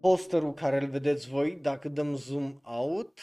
posterul care îl vedeți voi, dacă dăm zoom out,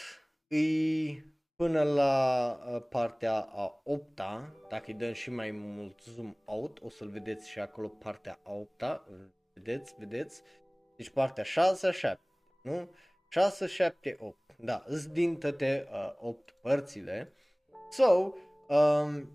îi până la uh, partea a 8 dacă îi dăm și mai mult zoom out, o să-l vedeți și acolo partea a 8 vedeți, vedeți, deci partea 6, 7, nu? 6, 7, 8. Da, sunt din toate uh, 8 părțile. So, um,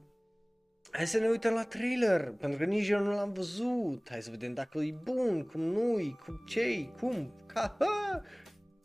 hai să ne uităm la trailer, pentru că nici eu nu l-am văzut. Hai să vedem dacă e bun, cum nu-i, cum ce cum, ca, ha,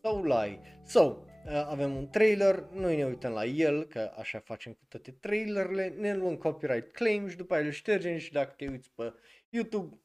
sau lai. So, uh, avem un trailer, noi ne uităm la el, că așa facem cu toate trailerele, ne luăm copyright claim și după aia le ștergem și dacă te uiți pe YouTube,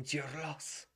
it's your loss.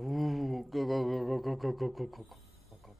Ooh, go go go go go go go go go go go.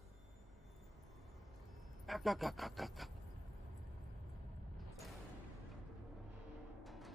Ga ga ga ga ga ga.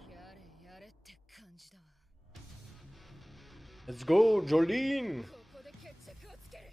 やれやれって感じだわ Let's go, Jolene! ここで決着をつける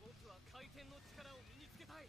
僕は回転の力を身につけたい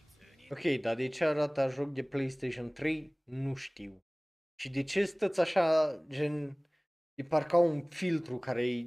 Ok, dar de ce arată joc de PlayStation 3? Nu știu. Și de ce stăți așa, gen, e parcă un filtru care e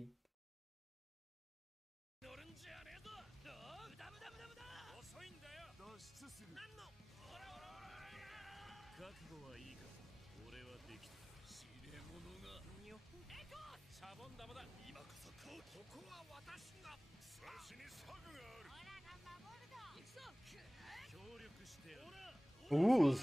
Uuu,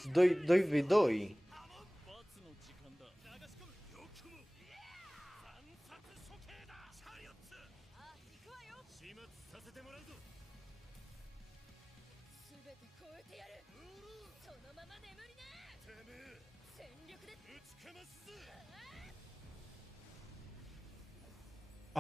2v2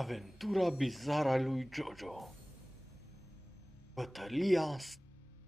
Aventura bizară a lui Jojo. Bătălia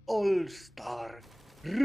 All Star R.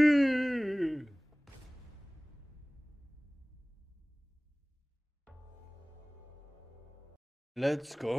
Let's go!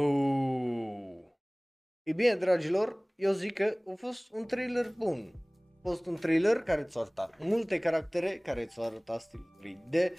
E bine, dragilor, eu zic că a fost un trailer bun. A fost un trailer care ți-a arătat multe caractere, care ți-a arătat stilul de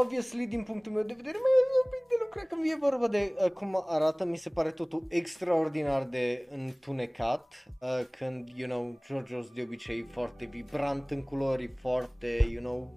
obviously, din punctul meu de vedere, mai e un pic de lucrat când e vorba de uh, cum arată, mi se pare totul extraordinar de întunecat, uh, când, you know, JoJo's de obicei foarte vibrant în culori, foarte, you know,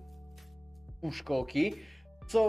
pușcă ochii. So,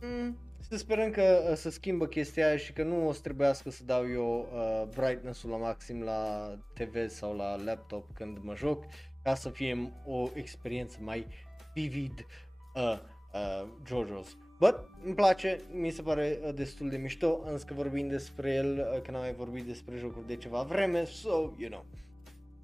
mm, să sperăm că uh, să schimbă chestia aia și că nu o să trebuiască să dau eu uh, brightness-ul la maxim la TV sau la laptop când mă joc, ca să fie o experiență mai vivid uh, uh, JoJo's. But, îmi place, mi se pare uh, destul de mișto, am zis că vorbim despre el, uh, că n-am mai vorbit despre jocuri de ceva vreme, so, you know.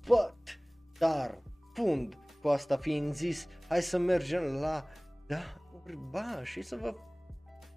But, dar, fund, cu asta fiind zis, hai să mergem la da, urba și să vă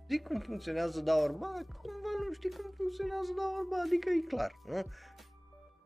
zic cum funcționează da orba, cumva nu știi cum funcționează da orba, adică e clar, nu?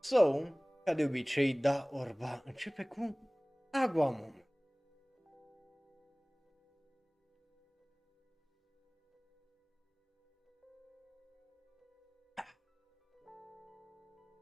So, ca de obicei, da orba începe cu Aguamon.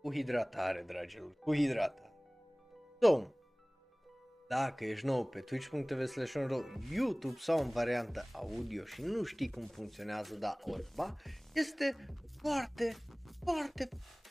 Cu hidratare, dragilor, cu hidratare. So, dacă ești nou pe twitch.tv slash YouTube sau în variantă audio și nu știi cum funcționează da orba, este foarte, foarte,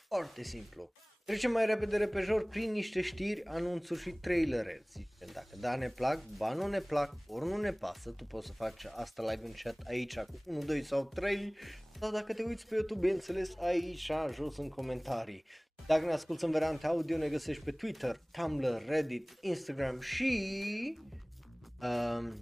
foarte simplu. Trecem mai repede repejor prin niște știri, anunțuri și trailere. Zice, dacă da ne plac, ba nu ne plac, ori nu ne pasă, tu poți să faci asta live în chat aici cu 1, 2 sau 3 sau dacă te uiți pe YouTube, bineînțeles aici jos în comentarii. Dacă ne asculti în variante audio, ne găsești pe Twitter, Tumblr, Reddit, Instagram și... Um,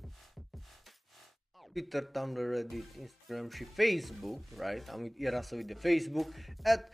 Twitter, Tumblr, Reddit, Instagram și Facebook, right? Am, era să uit de Facebook, at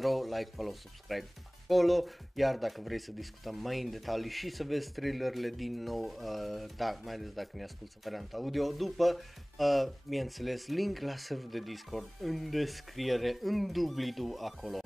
Ro, like, follow, subscribe acolo, iar dacă vrei să discutăm mai în detalii și să vezi trailerele din nou, uh, da, mai ales dacă ne asculti în varianta audio, după, uh, bineînțeles, link la serverul de Discord în descriere, în dublidu acolo.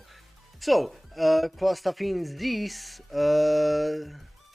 So, uh, cu asta fiind zis, uh,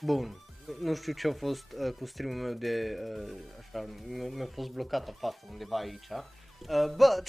bun, nu știu ce a fost uh, cu streamul meu de, uh, așa, mi-a fost blocat în față undeva aici, uh, but,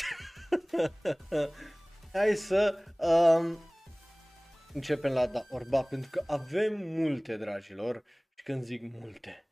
hai să um, începem la da, orba, pentru că avem multe, dragilor, și când zic multe,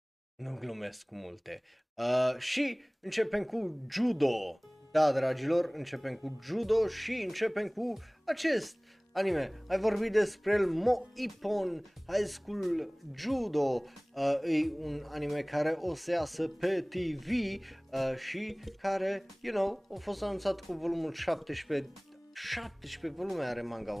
nu glumesc cu multe. Uh, și începem cu judo. Da, dragilor, începem cu judo și începem cu acest anime. Ai vorbit despre el Mo Ippon High School Judo. Uh, e un anime care o să iasă pe TV uh, și care, you know, a fost anunțat cu volumul 17. 17 volume are manga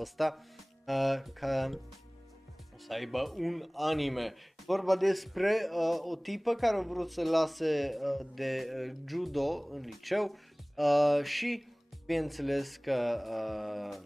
ăsta. Uh, că o să aibă un anime. Vorba despre uh, o tipă care a vrut să lase uh, de uh, judo în liceu uh, și bineînțeles că uh,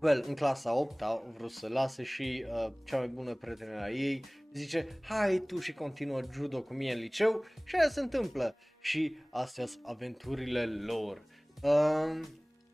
well, în clasa 8 a vrut să lase și uh, cea mai bună prietenă a ei zice hai tu și continuă judo cu mine în liceu. Și aia se întâmplă. Și astea sunt aventurile lor. Uh,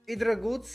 e drăguț,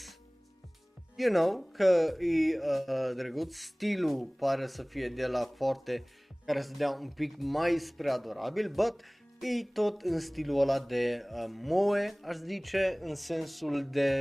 you know, că e uh, uh, drăguț, stilul pare să fie de la foarte care să dea un pic mai spre adorabil, but e tot în stilul ăla de uh, moe, aș zice, în sensul de,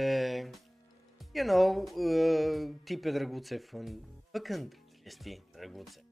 you know, uh, tipe drăguțe fând, făcând chestii drăguțe.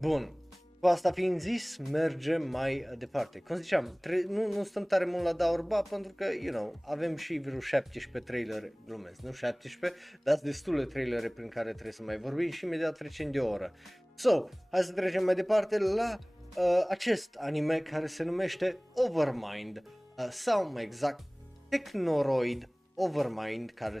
Bun, cu asta fiind zis, mergem mai departe. Cum ziceam, tre- nu, nu stăm tare mult la Daurba pentru că, you know, avem și vreo 17 trailer, glumesc, nu 17, dar sunt destule trailere prin care trebuie să mai vorbim și imediat trecem de o oră. So, hai să trecem mai departe la uh, acest anime care se numește Overmind uh, sau mai exact Technoroid Overmind care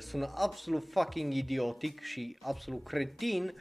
sună absolut fucking idiotic și absolut cretin.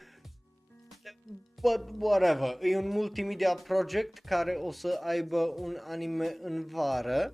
But whatever, e un multimedia project care o să aibă un anime în vară.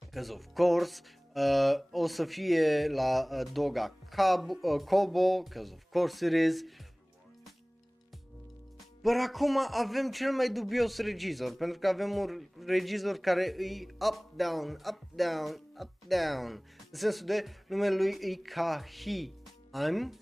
Because of course uh, o să fie la uh, Doga Cab, uh, Kobo because of course it is Dar acum avem cel mai dubios regizor, pentru că avem un regizor care îi up-down, up-down, up-down. În sensul de numele lui e Kahi Aim,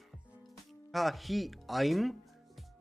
Kahi Aim.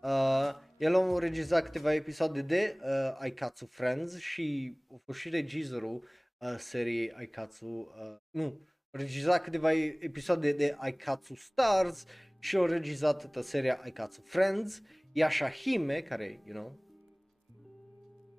Uh, el a regizat câteva episoade de uh, Aikatsu Friends și a fost și regizorul uh, seriei Aikatsu, uh, nu, a regizat câteva episoade de Aikatsu Stars și a regizat toată seria Aikatsu Friends, Yashahime, care, you know,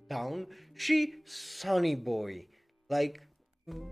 down, și Sunny Boy, like,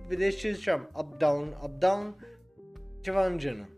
vedeți ce ziceam, up, down, up, down, ceva în genul.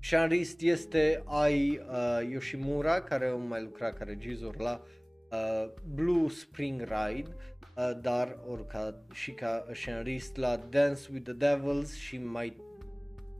Shanrist este ai uh, Yoshimura, care a mai lucrat ca regizor la uh, Blue Spring Ride, uh, dar oricum și ca scenarist la Dance with the Devils și mai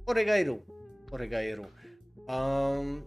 Oregairu. Oregairu. Um,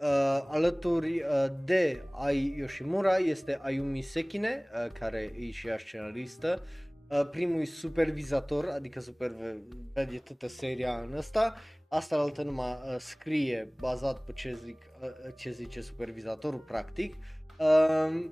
uh, alături uh, de Ai Yoshimura este Ayumi Sekine, uh, care e și ea scenaristă. Uh, primul e supervizator, adică supervede toată seria în ăsta. Asta altă numai uh, scrie bazat pe ce, zic, uh, ce zice supervizatorul practic. Uh,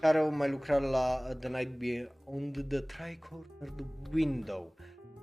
care au mai lucrat la uh, The Night Beyond the Tricornered Window.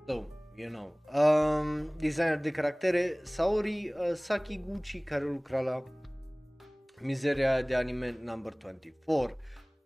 So, you know. Um, designer de caractere Saori uh, Sakiguchi care lucra la Mizeria de anime number 24.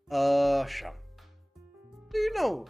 Uh, așa. You know,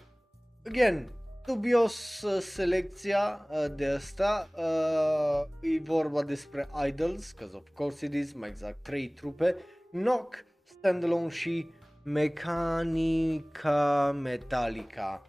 again, dubios uh, selecția uh, de asta. Uh, e vorba despre Idols, because of course it is, mai exact trei trupe. Knock, Standalone și Mechanica Metallica.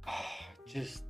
Ah, just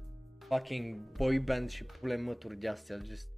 fucking boy band și pule mături de astea, just...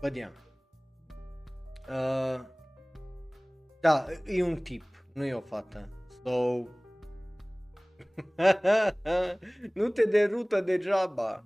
But yeah. Uh, da, e un tip, nu e o fată. So... nu te derută degeaba.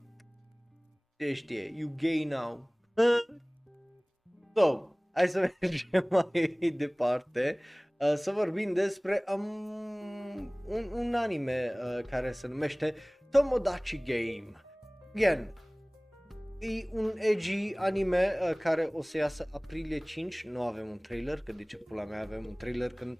Ce știe, you gay now. so, hai să mergem mai departe. Uh, să vorbim despre um, un, un anime uh, care se numește Tomodachi Game. Again, e un edgy anime uh, care o să iasă aprilie 5, nu avem un trailer, că de ce pula mea avem un trailer când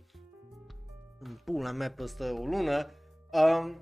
în pula mea peste o lună. Um,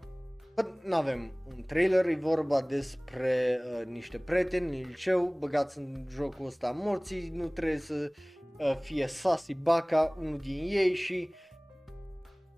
nu avem un trailer, e vorba despre uh, niște prieteni în liceu băgați în jocul ăsta morții, nu trebuie să uh, fie Sasi Baka, unul din ei și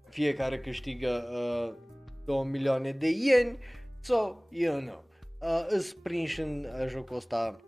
fiecare câștigă uh, 2 milioane de ieni, so, you know, uh, îți prinși în uh, jocul ăsta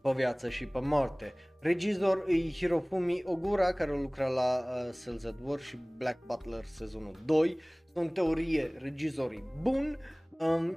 pe viață și pe moarte. Regizor e Hirofumi Ogura, care lucra la uh, Cells at War și Black Butler sezonul 2. În teorie, regizorii bun. Um,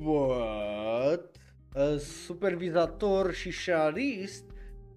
but, uh, supervizator și scenarist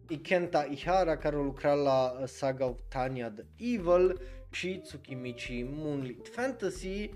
e Kenta Ihara, care lucra la uh, Saga of Tanya the Evil și Tsukimichi Moonlit Fantasy.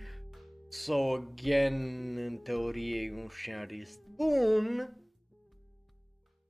So, again, în teorie e un scenarist bun.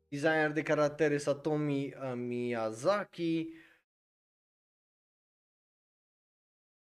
Designer de caractere Satomi uh, Miyazaki.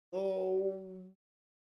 Oh,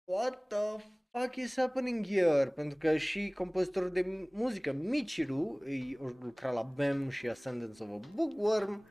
what the fuck is happening here? Pentru că și compozitorul de muzică Michiru îi lucra la BEM și Ascendance of a Bookworm.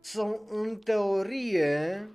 Sau so, în teorie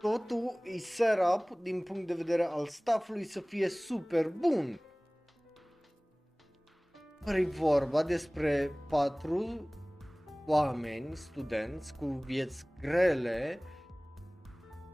totul e setup din punct de vedere al staffului să fie super bun. E vorba despre patru oameni, studenți cu vieți grele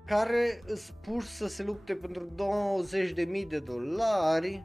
care îți puși să se lupte pentru 20.000 de dolari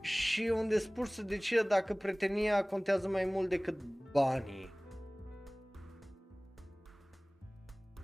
și unde spus să decide dacă pretenia contează mai mult decât banii.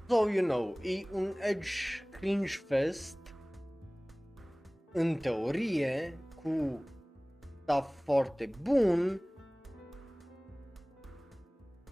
So, you know, e un edge cringe fest în teorie cu stuff foarte bun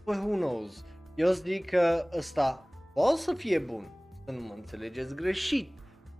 Păi who knows? Eu zic că ăsta poate să fie bun, să nu mă înțelegeți greșit,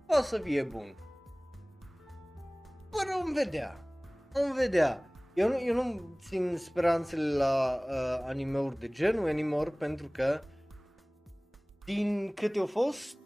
poate să fie bun. Fără vom vedea, vom vedea. Eu nu, eu nu țin speranțele la uh, animeuri de genul anymore pentru că din câte au fost,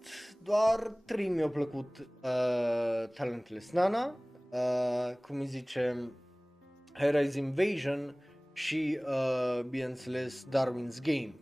doar 3 mi-au plăcut uh, Talentless Nana, uh, cum îi zice, Hellraiser Invasion și, uh, bineînțeles, Darwin's Game.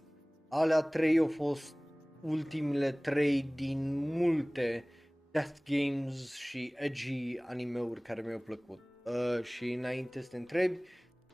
Alea trei au fost ultimele trei din multe death games și edgy anime-uri care mi-au plăcut. Uh, și înainte să te întrebi,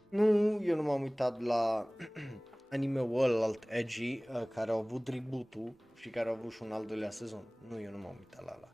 nu, eu nu m-am uitat la anime-ul alt edgy uh, care au avut reboot-ul și care au avut și un al doilea sezon. Nu, eu nu m-am uitat la ala.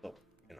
So, you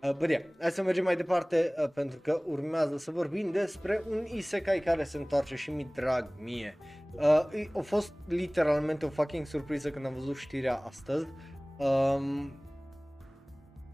know. uh, but yeah, hai să mergem mai departe uh, pentru că urmează să vorbim despre un isekai care se întoarce și mi drag mie. Uh, a fost literalmente o fucking surpriză când am văzut știrea astăzi. Um,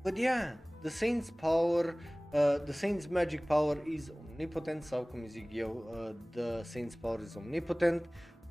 but yeah, The Saint's power, uh, The Saint's magic power is omnipotent sau cum zic eu, uh, The Saint's power is omnipotent.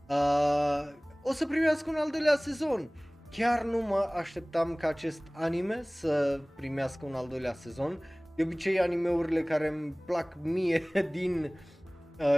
Uh, o să primească un al doilea sezon. Chiar nu mă așteptam ca acest anime să primească un al doilea sezon. De obicei animeurile care îmi plac mie din uh,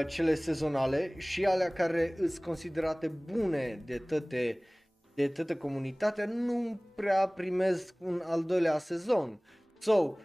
cele sezonale și alea care sunt considerate bune de toate de toată comunitatea nu prea primesc un al doilea sezon. So,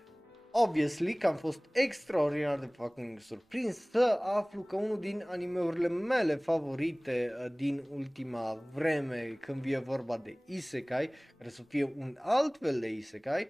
obviously că am fost extraordinar de fucking surprins să aflu că unul din animeurile mele favorite uh, din ultima vreme când vine vorba de isekai, care să fie un alt fel de isekai,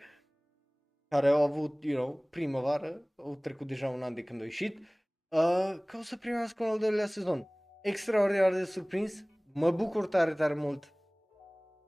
care au avut, you know, primăvară, au trecut deja un an de când a ieșit, uh, că o să primească un al doilea sezon. Extraordinar de surprins, mă bucur tare, tare mult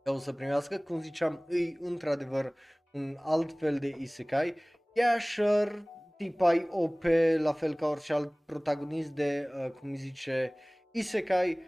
că o să primească, cum ziceam, îi într-adevăr un alt fel de isekai. Yeah, sure, tipai OP, la fel ca orice alt protagonist de, uh, cum îi zice, Isekai,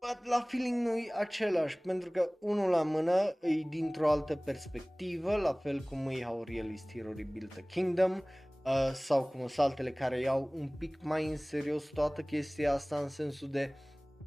but la feeling nu e același, pentru că unul la mână e dintr-o altă perspectivă, la fel cum e How Realist Hero Rebuilt a Kingdom, uh, sau cum sunt altele care iau un pic mai în serios toată chestia asta în sensul de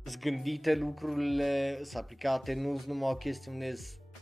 zgândite lucrurile, sunt aplicate, nu sunt numai o chestiune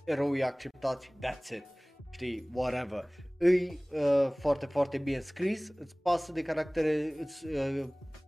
eroi acceptați, that's it, știi, whatever îi uh, foarte, foarte bine scris, îți pasă de caractere, îți, uh,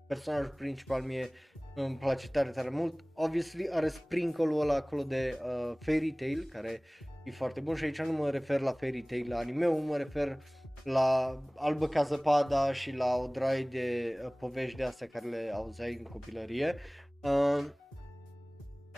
personajul principal mie îmi place tare, tare mult. Obviously are sprinkle-ul ăla acolo de uh, Fairy Tail, care e foarte bun și aici nu mă refer la Fairy Tail, la anime mă refer la Albă ca zăpada și la o draie de uh, povești de astea care le auzeai în copilărie. Uh,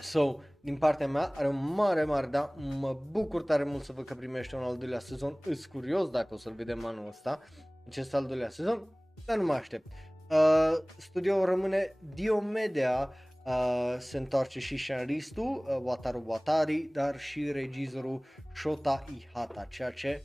So, din partea mea, are un mare, mare, da, mă bucur tare mult să văd că primește un al doilea sezon, îs curios dacă o să-l vedem anul ăsta, acest al doilea sezon, dar nu mă aștept. Uh, studioul rămâne Diomedia, uh, se întoarce și scenaristul uh, Wataru Watari, dar și regizorul Shota Ihata, ceea ce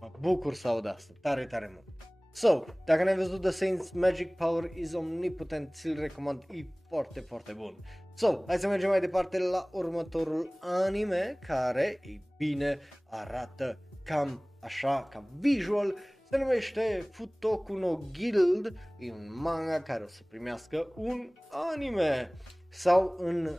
mă bucur să aud asta, tare, tare mult. So, dacă n-ai văzut The Saints Magic Power is Omnipotent, ți-l recomand, e foarte, foarte bun. So, hai să mergem mai departe la următorul anime care, ei bine, arată cam așa, ca visual, se numește Futoku no Guild, e un manga care o să primească un anime sau în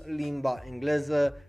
limba engleză,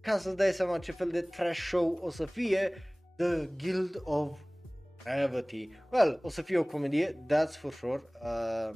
ca să dai seama ce fel de trash show o să fie, The Guild of Gravity. Well, o să fie o comedie, that's for sure, uh,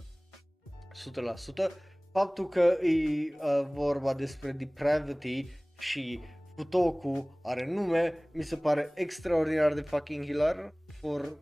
100%, faptul că e uh, vorba despre depravity și Futoku are nume, mi se pare extraordinar de fucking hilar, for,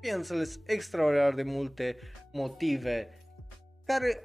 bineînțeles, extraordinar de multe motive care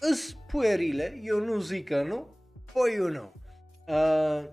îs puerile, eu nu zic că nu, păi you know. Uh,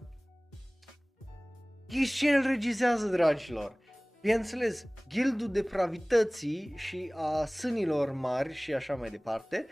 ce îl regizează, dragilor? Bineînțeles, Gildul Depravității și a Sânilor Mari și așa mai departe,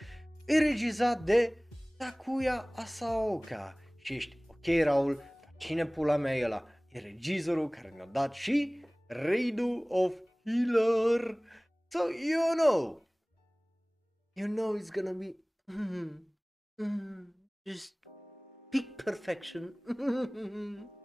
e regizat de Takuya Asaoka. Și ești ok, Raul, dar cine pula mea e ăla? E regizorul care ne-a dat și Raidu of Healer. So, you know, you know it's gonna be mm, mm, just peak perfection.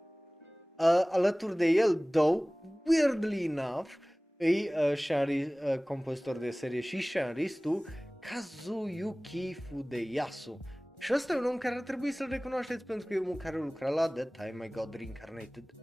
uh, alături de el, though, weirdly enough, e uh, scenari, uh, compozitor de serie și scenaristul Kazuyuki Fudeyasu. Și ăsta e un om care ar trebui să-l recunoașteți pentru că e un care lucra la The Time I Got Reincarnated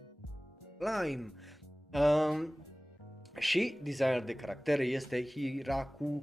Lime. Um, și designer de caractere este Hiraku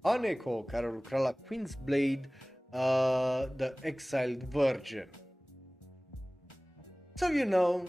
Aneko, care lucra la Queen's Blade, uh, The Exiled Virgin. So you know,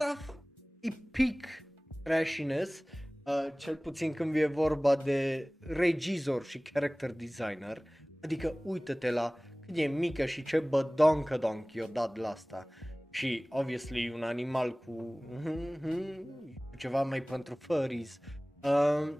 stuff e peak trashiness, uh, cel puțin când e vorba de regizor și character designer, adică uită-te la cât e mică și ce bădoncă donk i-o dat la asta. Și, obviously, un animal cu ceva mai pentru furries. Uh,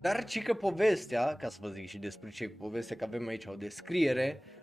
dar ci că povestea, ca să vă zic și despre ce povestea, că avem aici o descriere, um,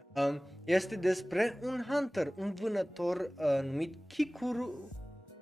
este despre un hunter, un vânător uh, numit Kikuru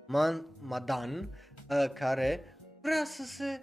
Man- Madan, uh, care vrea să se,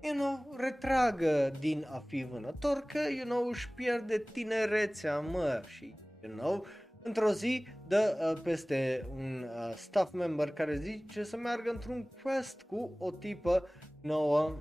you know, retragă din a fi vânător, că, you know, își pierde tinerețea, mă, și, you know, într-o zi dă uh, peste un uh, staff member care zice să meargă într-un quest cu o tipă nouă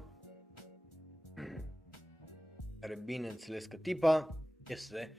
care bineînțeles că tipa este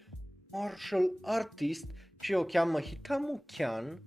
martial artist și o cheamă Hikamu Kyan,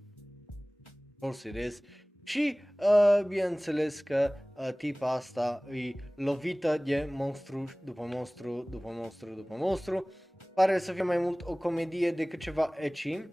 course it is, și uh, bineînțeles că uh, tipa asta e lovită de monstru după monstru după monstru după monstru. Pare să fie mai mult o comedie decât ceva ecchi,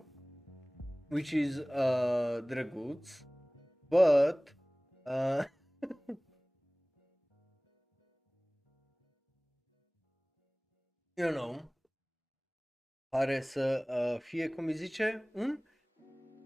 which is uh, drăguț, but uh, you know, pare să uh, fie, cum îi zice, un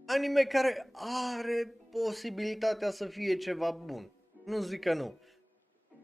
anime care are posibilitatea să fie ceva bun. Nu zic că nu.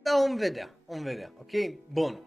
Dar om vedea, om vedea, ok? Bun.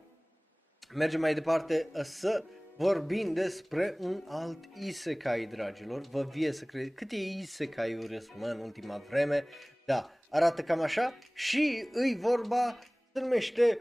Mergem mai departe uh, să vorbim despre un alt isekai, dragilor. Vă vie să credeți câte isekai-uri mă, în ultima vreme. Da, arată cam așa și îi vorba, se numește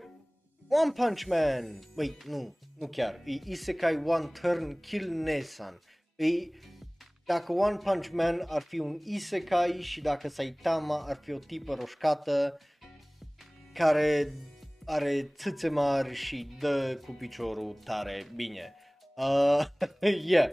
One Punch Man! Băi, nu, nu chiar. E Isekai One Turn Kill Nesan. E, dacă One Punch Man ar fi un Isekai și dacă Saitama ar fi o tipă roșcată care are țâțe mari și dă cu piciorul tare bine. Uh, yeah.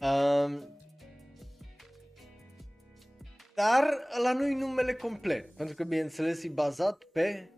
Um, dar la nu numele complet, pentru că bineînțeles e bazat pe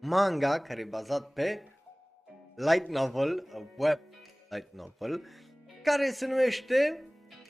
manga care e bazat pe light novel, web light novel, care se numește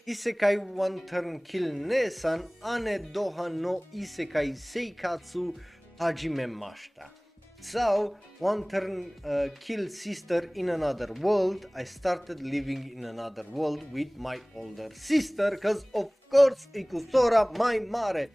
Isekai One Turn Kill Nesan Ane Doha no Isekai Seikatsu Hajime Mashita. Sau One Turn uh, Kill Sister in Another World I started living in another world with my older sister cause of course e cu sora mai mare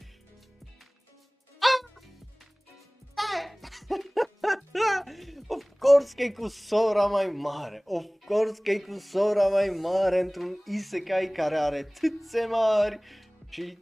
course că e cu sora mai mare. Of course că e cu sora mai mare într-un isekai care are tâțe mari și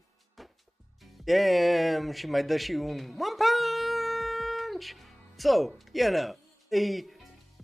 damn, și mai dă și un one punch. So, you know, e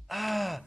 ah,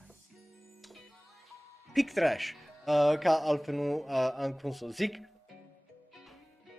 pic trash, uh, ca altfel nu uh, am cum să zic.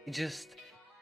E just,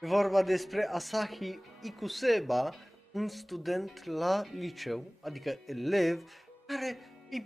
e vorba despre Asahi Ikuseba, un student la liceu, adică elev, care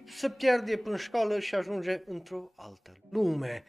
se pierde până școală și ajunge într-o altă lume.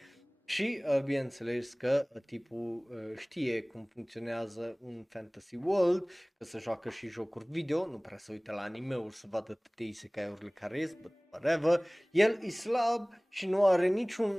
Și uh, bineînțeles că uh, tipul uh, știe cum funcționează un fantasy world, că se joacă și jocuri video, nu prea se uită la anime-uri să vadă toate isekai-urile care ies, but whatever. El e slab și nu are niciun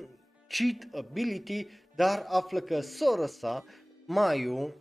cheat ability, dar află că sora sa, Mayu,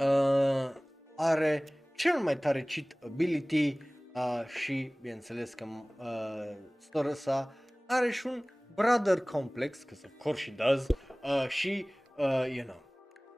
uh, are cel mai tare cheat ability uh, și bineînțeles că uh, sora sa are și un brother complex, că of course she does, uh, și, uh, you know,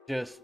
just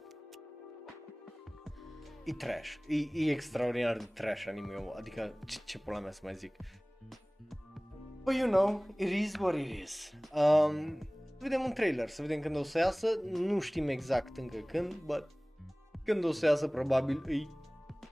e trash, e, e extraordinar de trash anime adică ce, ce pula mea să mai zic. But you know, it is what it is. Um, să vedem un trailer, să vedem când o să iasă, nu știm exact încă când, but când o să iasă probabil e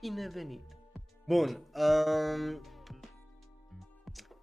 inevenit. Bun, um,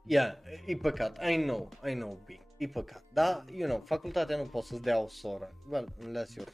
yeah, e păcat, I know, I know, big, e păcat, da, you know, facultatea nu poate să-ți dea o soră, well, unless you're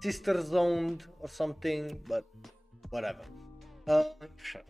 sister's owned or something, but whatever. Uh, așa,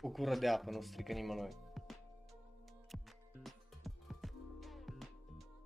o cură de apă nu strică nimănui.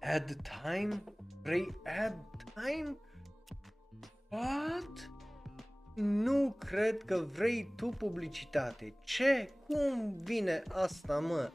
Add time? Vrei add time? What? Nu cred că vrei tu publicitate. Ce? Cum vine asta, mă?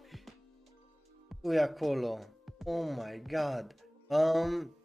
Ui acolo. Oh my god. Um.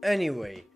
Anyway.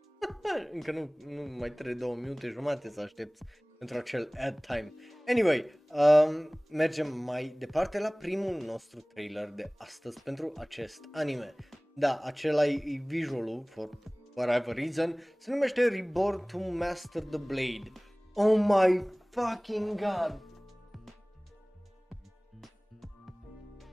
Încă nu, nu mai trebuie două minute jumate să aștepți pentru acel ad time. Anyway, um, mergem mai departe la primul nostru trailer de astăzi pentru acest anime. Da, acela e visualul, for whatever reason, se numește Reborn to Master the Blade. Oh my fucking god!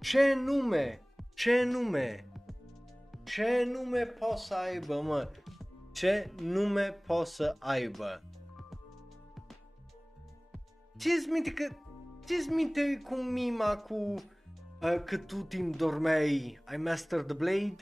Ce nume? Ce nume? Ce nume poate să aibă, mă? Ce nume poate să aibă? Ți-ți minte că... Ți-ți minte cu mima cu... Uh, că tu timp dormeai, I mastered the blade?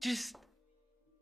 Just...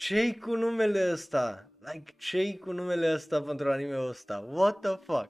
ce cu numele ăsta? Like, ce cu numele ăsta pentru anime-ul ăsta? What the fuck?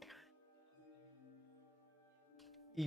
E...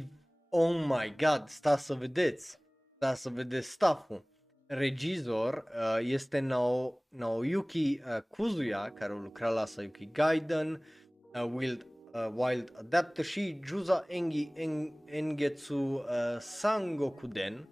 Oh my god, stați să vedeți. Stați să vedeți stafful. Regizor uh, este Nao, Naoyuki uh, Kuzuya, care a lucrat la Sayuki Gaiden, uh, Wild, uh, Wild Adapter și Juza Engi en, Engetsu uh, Sangokuden,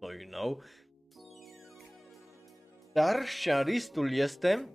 so you know. Dar scenaristul este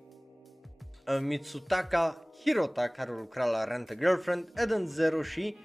uh, Mitsutaka Hirota, care a lucrat la Rent a Girlfriend, Eden Zero și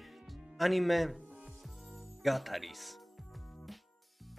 anime Gataris.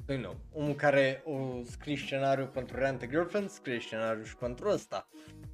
So, you know, omul care o scris scenariu pentru Rent a Girlfriend, scrie scenariu și pentru ăsta.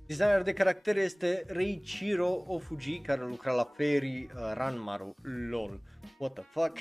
Designer de caracter este Reichiro Ofuji, care lucra la Fairy uh, Ranmaru. LOL. What the fuck?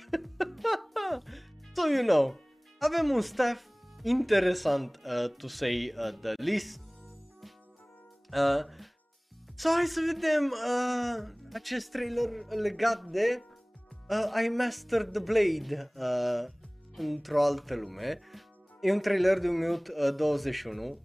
so you know, avem un staff interesant uh, to say uh, the least. Uh, so hai să vedem uh, acest trailer legat de uh, I Mastered the Blade uh, într-o altă lume. E un trailer de un minut uh, 21.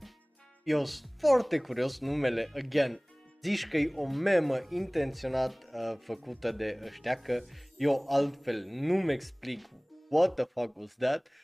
Eu sunt foarte curios, numele, again, zici că e o memă intenționat uh, făcută de ăștia, că eu altfel nu-mi explic what the fuck was that. Bă,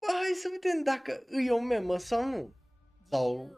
hai să vedem dacă e o memă sau nu. Sau,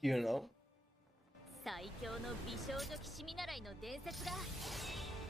you know, 最強の美少女騎士見習いの伝説が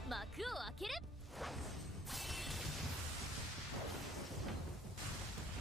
幕を開ける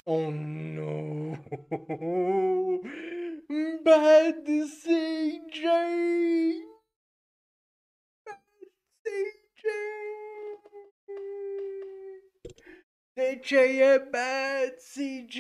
Oh no! Bad CJ! Bad CJ! De ce e bad CG?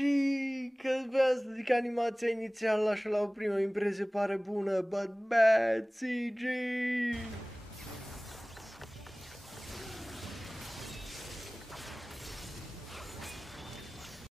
Că vreau să zic animația inițială așa la o primă impresie pare bună, but bad CG!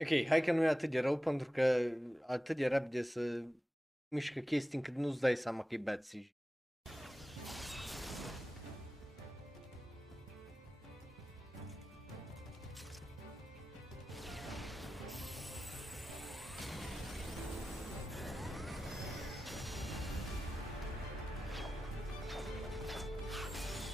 Ok, hai că nu e atât de rău pentru că atât de rapide să mișcă chestii încât nu-ți dai seama că e bad CG.「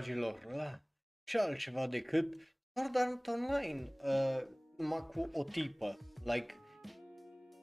dragilor, la ce altceva decât Sword Art Online, uh, numai cu o tipă, like,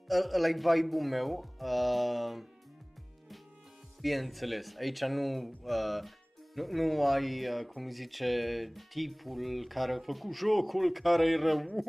uh, like vibe-ul meu, uh, bineînțeles, aici nu, uh, nu, nu ai, uh, cum îi zice, tipul care a făcut jocul care e rău,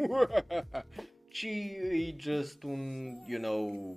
ci e just un, you know,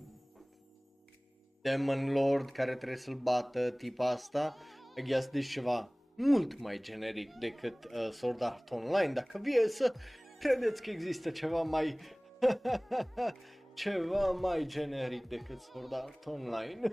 Demon Lord care trebuie să-l bată tipa asta, I guess deci ceva mult mai generic decât uh, Sword Art Online, dacă vie să credeți că există ceva mai ceva mai generic decât Sword Art Online.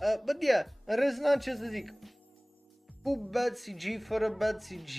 uh, but yeah, în rest n-am ce să zic. Cu bad CG, fără bad CG,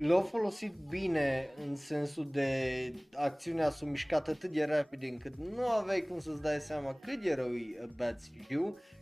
l-au folosit bine în sensul de acțiunea s-a mișcat atât de rapid încât nu aveai cum să-ți dai seama cât de rău e Bad CG.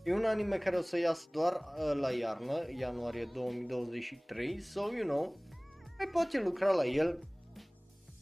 E un anime care o să iasă doar uh, la iarnă, ianuarie 2023, so you know, mai poate lucra la el.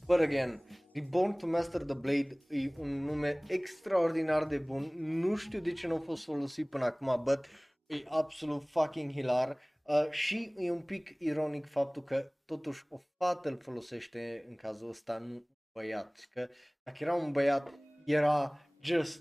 But again, Reborn to Master the Blade e un nume extraordinar de bun, nu știu de ce nu a fost folosit până acum, but e absolut fucking hilar. Uh, și e un pic ironic faptul că totuși o fată îl folosește în cazul ăsta, nu un băiat. Că dacă era un băiat, era just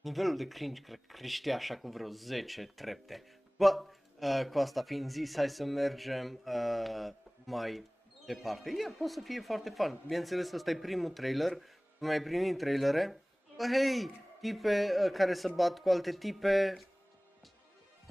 nivelul de cringe cred că creștea așa cu vreo 10 trepte. But, uh, cu asta fiind zis, hai să mergem uh, mai departe. Yeah, poate să fie foarte fun. Bineînțeles, ăsta e primul trailer, nu mai primit trailere. But hey, tipe uh, care se bat cu alte tipe,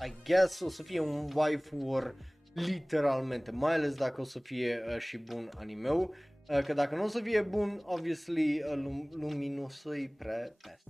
I guess o să fie un waifu war literalmente, mai ales dacă o să fie uh, și bun animeu, uh, că dacă nu o să fie bun, obviously uh, lum- luminosul e prea fast.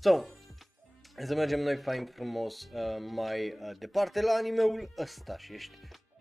So, hai să mergem noi fain frumos uh, mai uh, departe la animeul ăsta și ești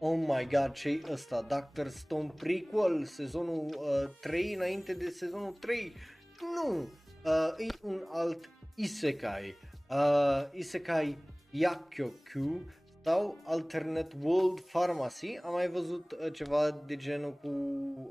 Oh my god, ce ăsta? Doctor Stone prequel, sezonul uh, 3 înainte de sezonul 3? Nu! Uh, e un alt isekai. Uh, isekai Yakyoku sau Alternate World Pharmacy. Am mai văzut uh, ceva de genul cu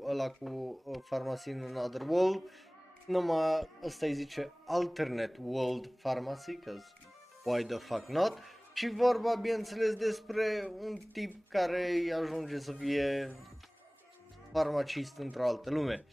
ăla cu uh, Pharmacy in Another World. Numai ăsta îi zice Alternate World Pharmacy, cause why the fuck not? Și vorba, bineînțeles, despre un tip care îi ajunge să fie farmacist într-o altă lume.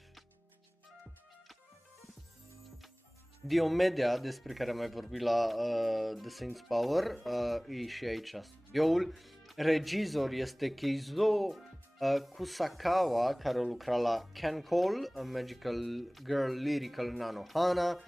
Diomedia, despre care am mai vorbit la uh, The Saints Power, uh, e și aici studioul. Regizor este Keizo uh, Kusakawa, care a lucrat la Can Call, A Magical Girl Lyrical Nanohana.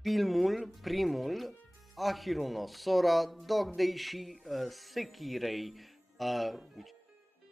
Filmul, primul, Ahiru no Sora, Dog Day și uh, Sekirei, uh, which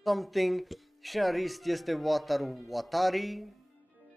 something. Scenarist este Wataru Watari,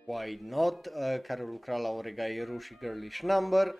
Why Not, uh, care lucra la Oregairu și Girlish Number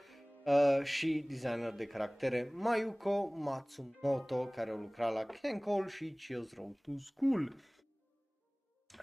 uh, și designer de caractere Mayuko Matsumoto, care lucra la Kenkol și Chills Road to School.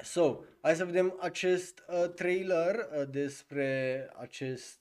So, hai să vedem acest uh, trailer uh, despre acest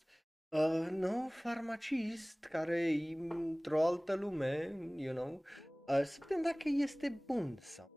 uh, nou farmacist care e într-o altă lume, you know, uh, să vedem dacă este bun sau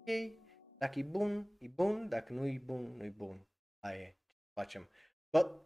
ok. Dacă e bun, e bun, dacă nu e bun, nu e bun. Aia e, facem. Bă,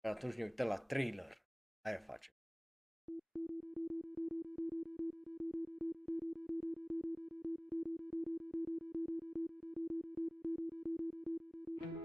atunci ne uităm la trailer. Aia facem.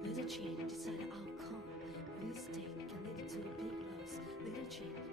Little chain decided I'll come. Mistake can lead to a big loss. Little chain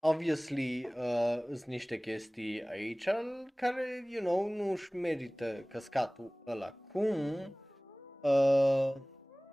obviously, uh, sunt niște chestii aici care, you know, nu își merită căscatul ăla. Cum uh,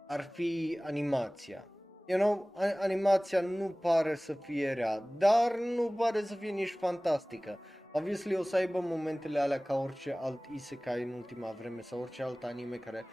ar fi animația? You know, a- animația nu pare să fie rea, dar nu pare să fie nici fantastică. Obviously o să aibă momentele alea ca orice alt isekai în ultima vreme sau orice alt anime care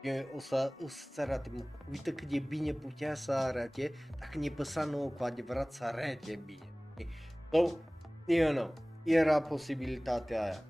e, o să, o să-ți arate, mă, uite cât de bine putea să arate, dacă ne păsa nouă cu adevărat să arate bine. So, you know, era posibilitatea aia.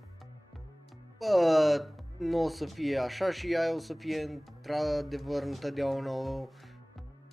Bă, nu o să fie așa și aia o să fie într-adevăr întotdeauna o,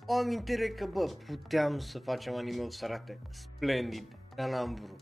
o amintire că, bă, puteam să facem anime să arate splendid, dar n-am vrut.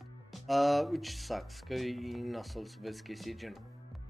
Uh, which sucks, că e nasol să vezi chestii genul.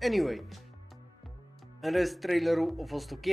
Anyway, în rest, trailerul a fost ok,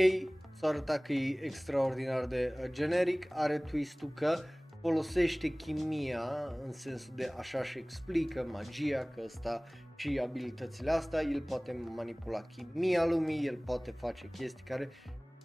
s-a arătat că e extraordinar de uh, generic, are twist-ul că folosește chimia în sensul de așa și explică magia, că ăsta și abilitățile astea, el poate manipula chimia lumii, el poate face chestii care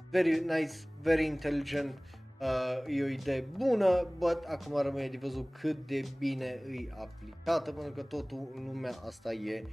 very nice, very intelligent, uh, e o idee bună, but acum rămâne de văzut cât de bine îi aplicată, pentru că totul în lumea asta e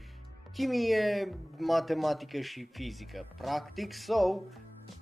chimie, matematică și fizică, practic, so,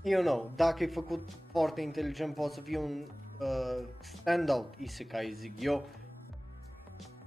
you know, dacă e făcut foarte inteligent, poate să fie un uh, standout isekai, zic eu,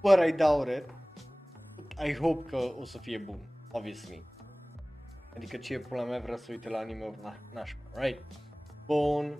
but I doubt it, I hope că o să fie bun, obviously. Adică ce pula mea vrea să uite la anime na, nașpa, right? Bun.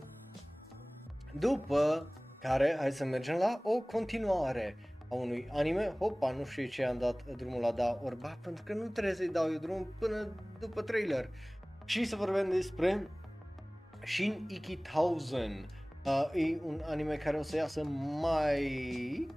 După care, hai să mergem la o continuare a unui anime. Hopa, nu știu ce am dat drumul la da orba, pentru că nu trebuie să-i dau eu drumul până după trailer. Și să vorbim despre Shin Iki Thousand. Uh, e un anime care o să iasă mai...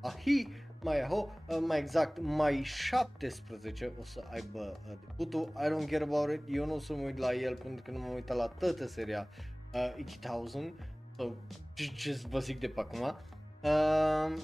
Ahi, mai aho, uh, mai exact, mai 17 o să aibă uh, debutul. I don't care about it, eu nu o să mă uit la el pentru că nu m-am uitat la toată seria uh, Iki Thousand. So, ce, ce să vă zic de pe acum. Um,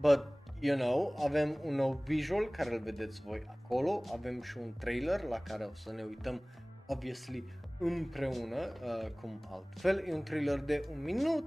but, you know, avem un nou visual care îl vedeți voi acolo, avem și un trailer la care o să ne uităm, obviously, împreună, uh, cum altfel. E un trailer de un minut,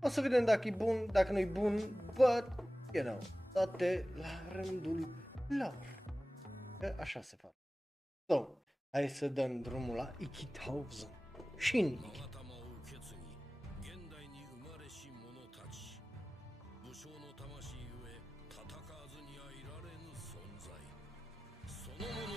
o să vedem dacă e bun, dacă nu e bun, but, you know, toate la rândul lor. Că așa se face. So, hai să dăm drumul la Iki Thousand. Shin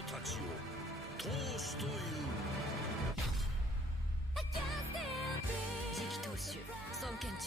勾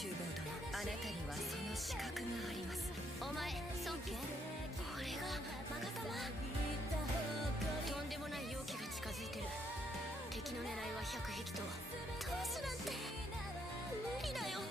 孫権中坊殿あなたにはその資格がありますお前孫権これがマガタマとんでもない容器が近づいてる敵の狙いは百匹と通すなんて無理だよ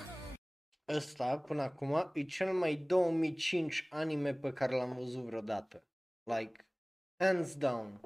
Ăsta, până acum, e cel mai 2005 anime pe care l-am văzut vreodată. Like, hands down.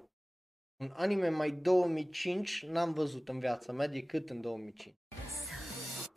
Un anime mai 2005 n-am văzut în viața mea decât în 2005.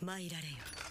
参られよ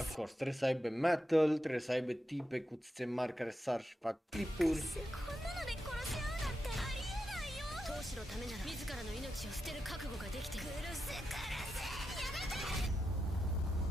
Of course, trebuie să aibă metal, trebuie să aibă tipe cu țâțe mari care sar și fac clipuri. こんなので殺し合うなんてありえないよ当主のためなら自らの命を捨てる覚悟ができてる苦せ苦せやめて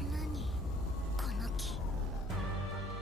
何この木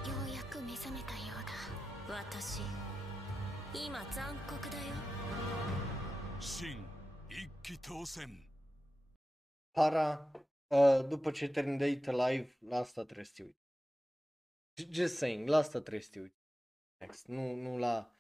ようやく目覚めたようだ私今残酷だよ新一騎当選 Para, uh, după ce termin de It Live, la asta trebuie să te uiți. J- Just saying, la asta trebuie să te uiți. Next, nu, nu la...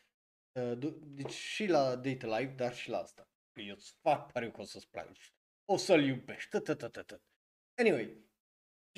Uh, du- deci și la Date Live, dar și la asta. Că eu îți fac pariu că o să-ți placă. O să-l iubești. Tot, tot, tot, tot, tot. Anyway,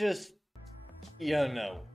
just, you know.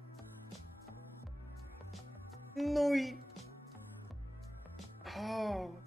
Nu-i... Oh, nu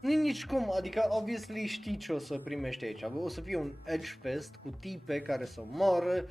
nici cum, adică obviously știi ce o să primești aici. O să fie un edge fest cu tipe care să moară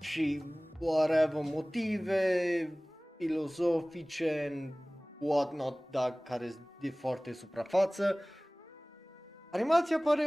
și whatever motive filozofice and whatnot, dar care sunt de foarte suprafață. Animația pare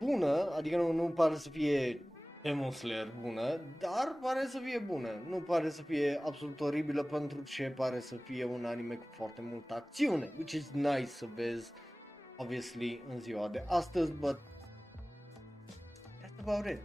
bună, adică nu, nu pare să fie Demon Slayer bună, dar pare să fie bună. Nu pare să fie absolut oribilă pentru ce pare să fie un anime cu foarte multă acțiune, which is nice să vezi, obviously, în ziua de astăzi, but that's about it.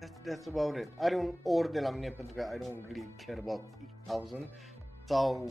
That's, that's about it. Are un or de la mine pentru că I don't really care about 8000 sau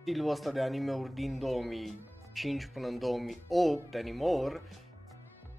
stilul ăsta de anime-uri din 2005 până în 2008 anymore.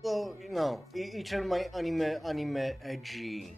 So, no, e, e cel mai anime, anime edgy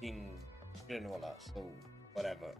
din genul ăla, so, whatever.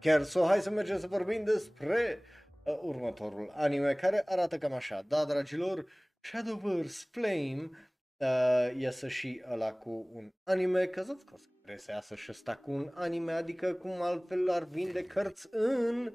Chiar, so, hai să mergem să vorbim despre uh, următorul anime care arată cam așa. Da, dragilor, Shadowverse Flame uh, iasă și ăla cu un anime, că of course trebuie să iasă și ăsta cu un anime, adică cum altfel ar vinde cărți în,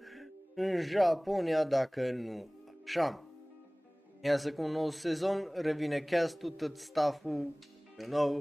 în Japonia dacă nu așa. Iasă cu un nou sezon, revine castul, tot stafful, you know.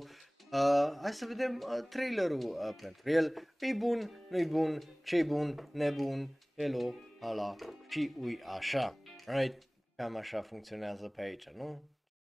Uh, hai să vedem uh, trailerul uh, pentru el. E bun, nu-i bun, ce-i bun, nebun, hello, ala și ui așa. Right? Cam așa funcționează pe aici, nu?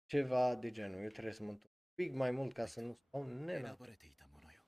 Ceva de genul. Eu trebuie să mă întorc un pic mai mult ca să nu stau 選 nena. ばれていたものよ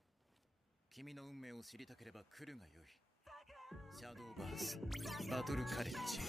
君の運命を知りたければ来るがよいシャドーバースバトルカレッジ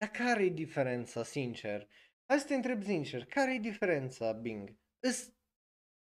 Dar care e diferența, sincer? Hai să te întreb sincer, care e diferența, Bing? Îs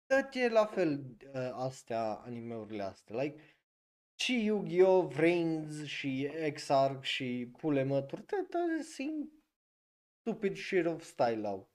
toate la fel uh, astea, animeurile astea, like, și Yu-Gi-Oh, Vrains și Exarch și pule mături, toate sunt stupid shit of style au.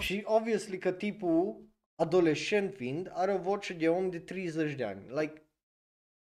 Și obviously că tipul, adolescent fiind, are o voce de om de 30 de ani, like,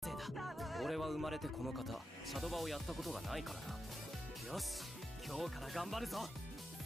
だ。俺は生まれてこの方シャドバをやったことがないからな。よし今日から頑張るぞ。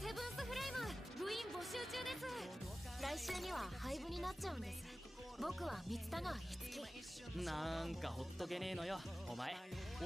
セブンスフレイム部員募集中です。来週には廃部になっちゃうんです。僕は三田川樹。なんかほっとけねえのよお前。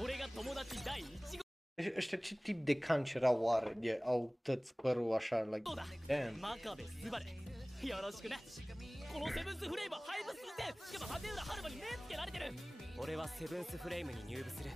俺が友達第一号。Ăș- ăștia ce tip de cancer au oare? De, au tăți părul așa, like, そうだ damn. よろしくねこのセブンスフレイム廃部寸前しかも羽浦春馬に目つけられてる俺はセブンスフレイムに入部する。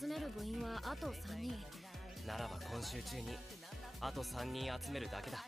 集める部員はあと3人。ならば今週中にあと3人集めるだけだ。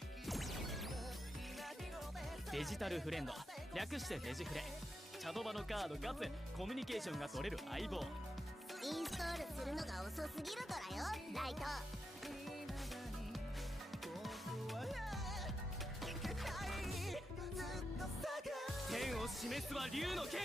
デジタルフレンド。略してデジフレ。チャドバのカードかつコミュニケーションが取れる相棒。インストールするのが遅すぎるからよライト。天を示すは竜の剣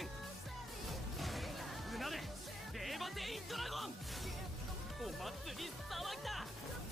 うなれレーバテインドラゴン。お祭り騒ぎだ。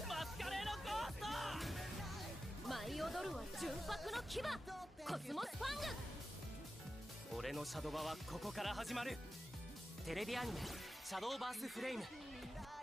マスカレードゴースト。舞い踊るは純白の牙。コスモスファング。俺のシャドバはここから始まる。テレビアニメ「シャドーバースフレイム」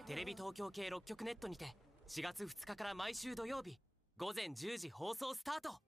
テレビ東京系6局ネットにて4月2日から毎週土曜日午前10時放送スタート.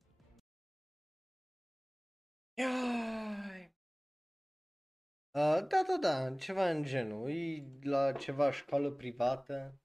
Uh, da, da, da, ceva în genul. E la ceva școală privată,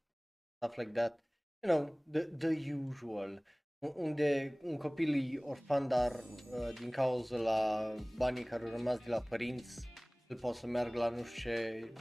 stuff like that. You know, the, the usual. U- Unde un copil e orfan, dar uh, din cauza la banii care au rămas de la părinți, îl poate să meargă la nu știu ce,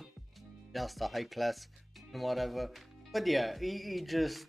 de asta, high class, nu whatever. But yeah, e, e just,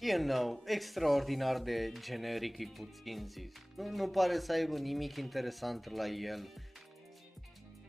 you know, extraordinar de generic e puțin zis. Nu, nu pare să aibă nimic interesant la el.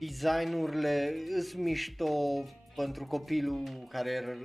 Designurile îs mișto pentru copilul care era,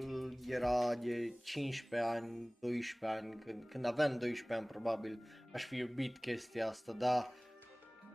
era de 15 ani, 12 ani, când, când aveam 12 ani probabil aș fi iubit chestia asta, dar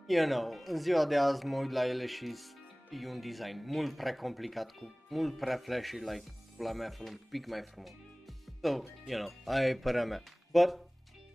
you know, în ziua de azi mă uit la ele și s- e un design mult prea complicat, cu mult prea flashy, like, la mea fel un pic mai frumos. So, you know, aia e părerea mea. But,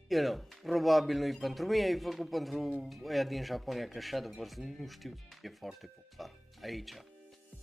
you know, probabil nu-i pentru mine, e făcut pentru ăia din Japonia, că Shadowverse nu știu, e foarte popular aici.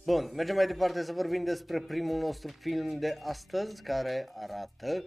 Bun, mergem mai departe să vorbim despre primul nostru film de astăzi, care arată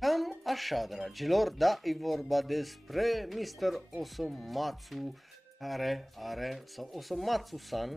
cam așa, dragilor, da, e vorba despre Mr. Osomatsu, care are, sau Osomatsu-san,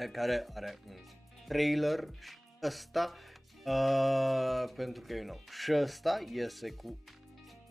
eh, care are un trailer și ăsta, uh, pentru că, you know, și ăsta iese cu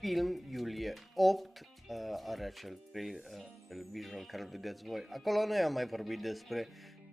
film iulie 8, uh, are acel, tra- uh, acel visual care îl vedeți voi. Acolo noi am mai vorbit despre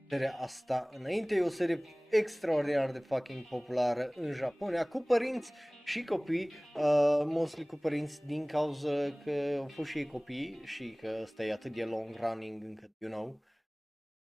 seria asta înainte, e o serie extraordinar de fucking populară în Japonia, cu părinți și copii, uh, mostly cu părinți din cauza că au fost și ei copii și că ăsta e atât de long running încât, you know,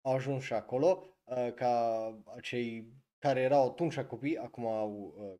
au ajuns și acolo, uh, ca acei care erau atunci copii, acum au, uh,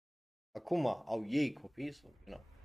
acum au ei copii, so, you know.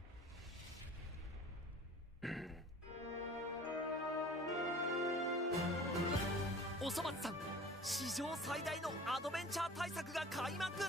そ松さん史上最大のアドベンチャー大作が開幕。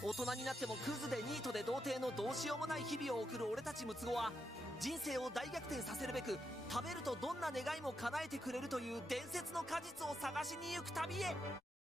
大人になってもクズでニートで童貞のどうしようもない日々を送る俺たちムツゴは人生を大逆転させるべく食べるとどんな願いも叶えてくれるという伝説の果実を探しに行く旅へ。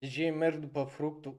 DJ メルドパフルクト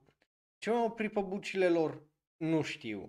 チョンプリパブチレロルヌシティウ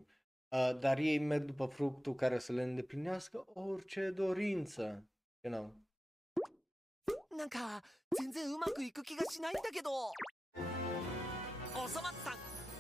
ダリエメルドパフルクトカラスレンデプリナスカオチェドリンサ You なんか全然うまくいく気がしないんだけどおそ松さん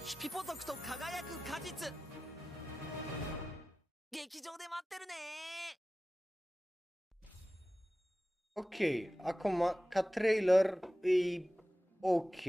ヒピポ族と輝く果実劇場で待ってるね Ok, acum ca trailer e ok.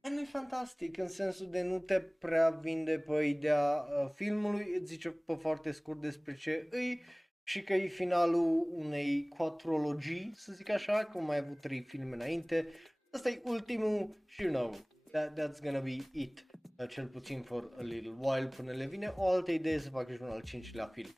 Dar nu e fantastic în sensul de nu te prea vinde pe ideea uh, filmului, îți zice pe foarte scurt despre ce îi și că e finalul unei quatrologii, să zic așa, cum mai avut trei filme înainte. Asta e ultimul și, you know, that, that's gonna be it, uh, cel puțin for a little while până le vine o altă idee să facă și un al cincilea film.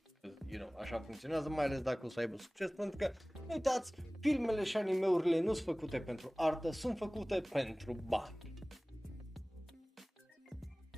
You know, așa funcționează, mai ales dacă o să aibă succes, pentru că, nu uitați, filmele și animeurile nu sunt făcute pentru artă, sunt făcute pentru bani.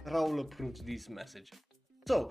Raul approves this message. So,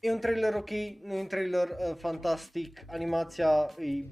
e un trailer ok, nu e un trailer uh, fantastic, animația e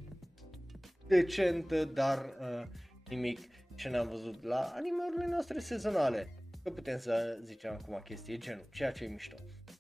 decentă, dar uh, nimic ce n-am văzut la animeurile noastre sezonale. Că putem să zicem acum chestii genul, ceea ce e mișto.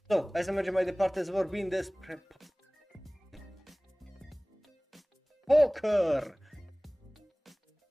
So, hai să mergem mai departe să vorbim despre poker.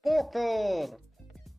Poker!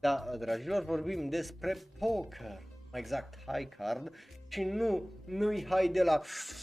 Da, dragilor, vorbim despre poker. Mai exact, high card și nu, nu-i hai de la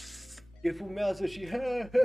e fumează și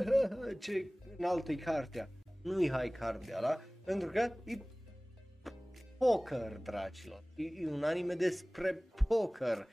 ce înaltă-i cartea. Nu-i high card de ala, pentru că e poker, dragilor. E, e un anime despre poker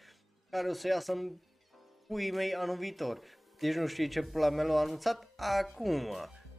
care o să iasă în puii mei anul viitor. Deci nu știi ce pula mea l-a anunțat acum.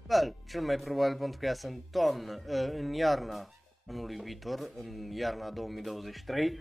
Well, cel mai probabil pentru că iasă în toamnă, uh, în iarna anului viitor, în iarna 2023.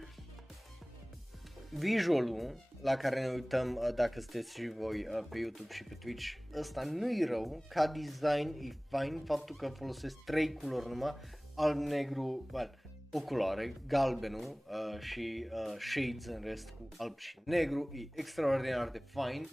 Visualul la care ne uităm uh, dacă sunteți și voi uh, pe YouTube și pe Twitch, ăsta nu e rău, ca design e fine, faptul că folosesc trei culori numai, alb, negru, well, o culoare, galbenul uh, și uh, shades în rest cu alb și negru, e extraordinar de fine.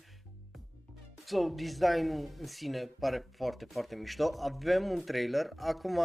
So, designul în sine pare foarte, foarte mișto. Avem un trailer, acum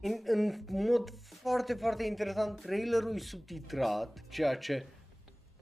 în, în mod foarte, foarte interesant, trailerul e subtitrat, ceea ce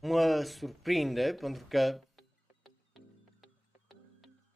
mă surprinde, pentru că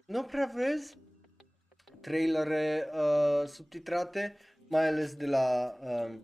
nu prea vezi trailere uh, subtitrate, mai ales de la uh,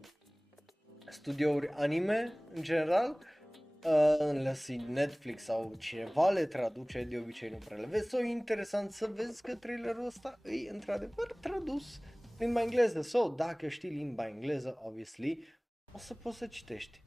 studiouri anime în general, uh, unless Netflix sau cineva le traduce, de obicei nu prea le vezi. So, e interesant să vezi că trailerul ăsta e într-adevăr tradus limba engleză. So, dacă știi limba engleză, obviously, o să poți să citești.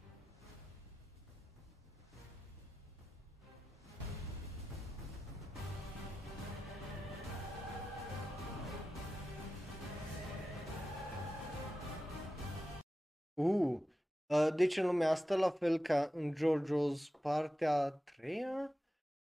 Uh, uh, deci în lumea asta, la fel ca în JoJo's partea a treia?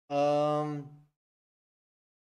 Um,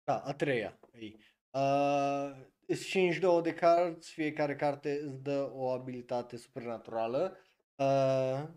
da, a treia. Ei. Uh, îți 52 de carți, fiecare carte îți dă o abilitate supernaturală. Uh,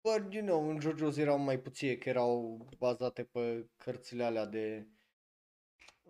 but, you know, în JoJo's erau mai puține, că erau bazate pe cărțile alea de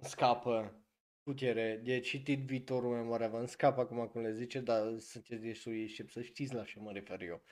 scapă putere, de citit viitorul memoria vă scap acum cum le zice, dar sunteți destul de să știți la ce mă refer eu.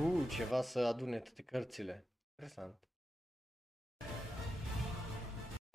Uh, ceva să adune toate cărțile. Interesant.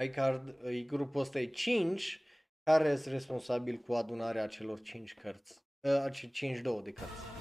iCard, e grupul ăsta e 5, care sunt responsabil cu adunarea celor 5 cărți. Uh, acele 52 de cărți.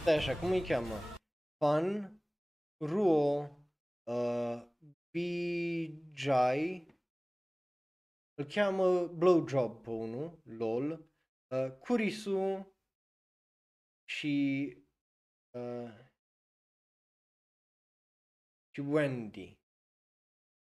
Stai așa, cum îi cheamă? Fan, Ruo, uh, Bijai, îl cheamă Blowjob pe unul, LOL, uh, Kurisu și uh, și Wendy.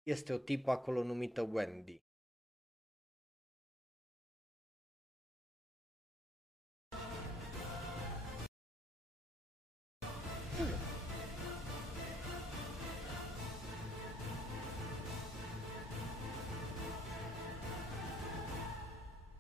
Este o tipă acolo numită Wendy.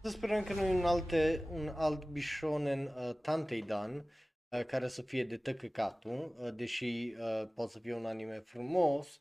Să sperăm că nu e un, alte, un alt Bishonen uh, Tantei Dan uh, care să fie de tăcăcatul, uh, deși uh, poate să fie un anime frumos.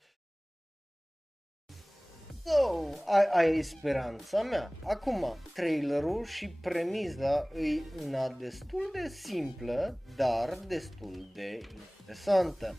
So, ai, ai e speranța mea. Acum, trailerul și premiza e una destul de simplă, dar destul de interesantă.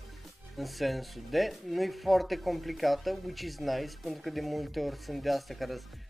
În sensul de, nu e foarte complicată, which is nice, pentru că de multe ori sunt de astea care sunt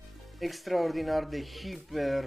extraordinar de hiper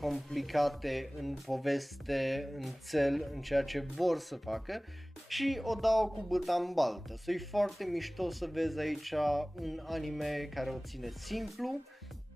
complicate în poveste, în cel, în ceea ce vor să facă și o dau cu băta în baltă. Să-i foarte mișto să vezi aici un anime care o ține simplu,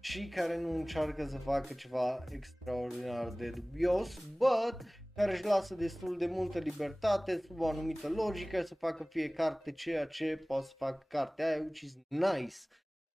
și care nu încearcă să facă ceva extraordinar de dubios, but care își lasă destul de multă libertate sub o anumită logică să facă fie carte ceea ce poate să facă cartea aia, which is nice,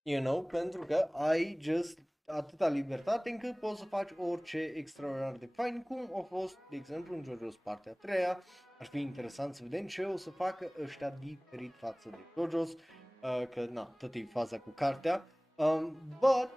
you know, pentru că ai just atâta libertate încât poți să faci orice extraordinar de fain, cum a fost, de exemplu, în JoJo's partea a treia. Ar fi interesant să vedem ce o să facă ăștia diferit față de JoJo's, uh, că na, tot e faza cu cartea. Um, but,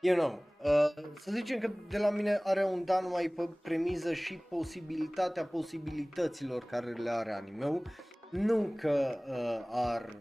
you know, uh, să zicem că de la mine are un dan numai pe premiză și posibilitatea posibilităților care le are anime nu că uh, ar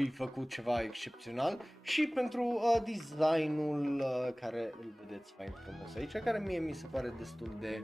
fi făcut ceva excepțional și pentru uh, designul uh, care îl vedeți fain frumos aici, care mie mi se pare destul de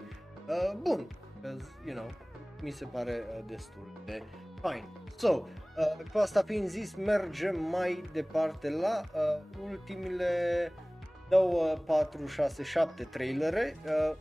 uh, bun, because, you know, mi se pare uh, destul de fain. So, uh, cu asta fiind zis, mergem mai departe la uh, ultimile 2, 4, 6, 7 trailere. Uh,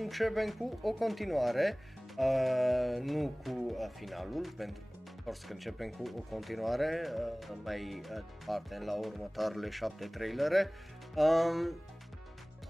începem cu o continuare, uh, nu cu uh, finalul, pentru că o să începem cu o continuare uh, mai uh, departe la următoarele 7 trailere. Um,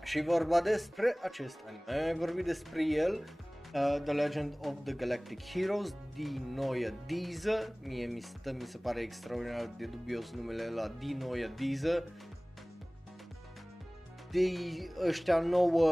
și vorba despre acest anime, am vorbit despre el, uh, The Legend of the Galactic Heroes, Dinoia Diza, mie mi se, mi se pare extraordinar de dubios numele la Dinoia Diza, de ăștia nouă,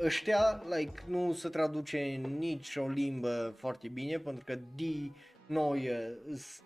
ăștia, like, nu se traduce în nici o limbă foarte bine, pentru că di noi,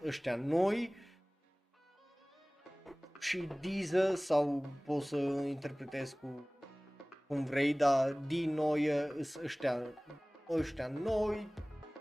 ăștia noi și diză sau poți să interpretezi cu cum vrei, dar din noi ăștia, ăștia noi,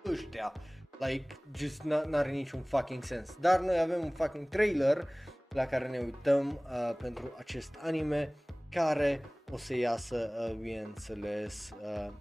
ăștia, like, just n-are niciun fucking sens. Dar noi avem un fucking trailer la care ne uităm uh, pentru acest anime care o să iasă, uh, bineînțeles, uh,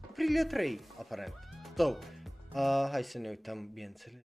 aprilie 3, aparent. So, Uh, hai să ne uităm, bineînțeles.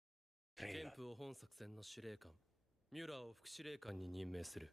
ケンプを本作戦の司令官、ミュラーを副司令官に任命する。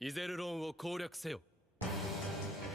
イゼルロンを攻略せよ。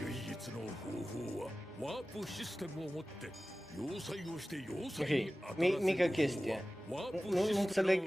唯一の方法はワープシステムを持って要塞をして要塞に okay. mică chestie. Nu, înțeleg.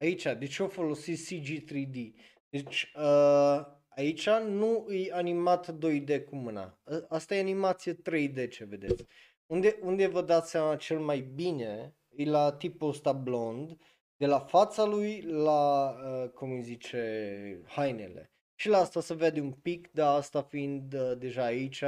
Aici, deci de ce au folosit CG3D? Deci, uh, aici nu e animat 2D cu mâna. A- Asta e animație 3D ce vedeți. Unde, unde vă dați seama cel mai bine e la tipul ăsta blond, de la fața lui la, uh, cum îi zice, hainele. Și la asta se vede un pic, dar asta fiind uh, deja aici,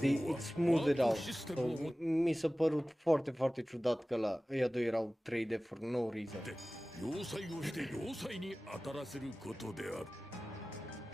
the, it's smoothed out. So, mi- mi s-a părut foarte, foarte ciudat că la ăia doi erau 3D for no reason. で要塞をして要塞に当たらせることである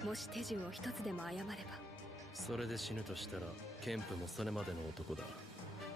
もし手順を一つでも誤れば。それで死ぬとしたらケンプもそれまでの男だ。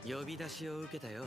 呼び出しを受けたよ。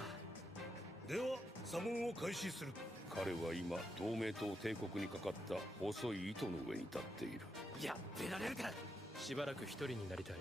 では査問を開始する。彼は今同盟と帝国にかかった細い糸の上に立っている。やってられるか。しばらく一人になりたい。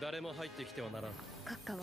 誰も入ってきてはならん。閣下は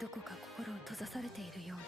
どこか心を閉ざされているような。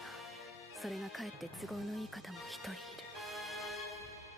それがかえって都合のいい方も一人いる。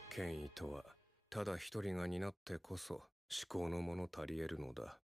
権威とはただ一人が担ってこそ思考のもの足り得るのだ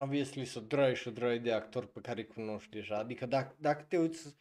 Obviously să drăi și drăi de actori pe care îi cunoști deja. Adică dacă, dacă te uiți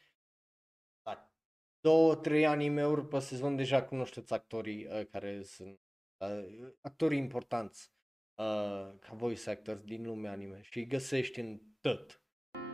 la două, trei anime-uri pe sezon, deja cunoșteți actorii uh, care sunt uh, actorii importanți uh, ca voice actors din lumea anime și îi găsești în tot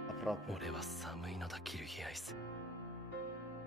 aproape. 俺は寒いのだキルヒアイス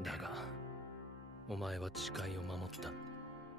だがお前は誓いを守った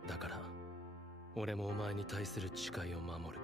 だから俺もお前に対する誓いを守る。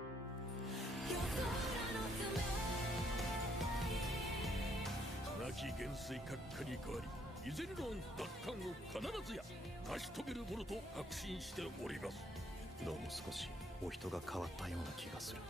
亡き元帥閣下に代わりイゼルロン奪還を必ずや成し遂げるものと確信しております。どうも少しお人が変わったような気がする。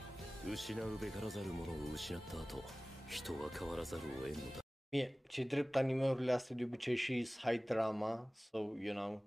失うべからざるものを失った後人は変わらざるを得んのだ。Mie, ce drept anime-urile astea de obicei și high drama, so, you know,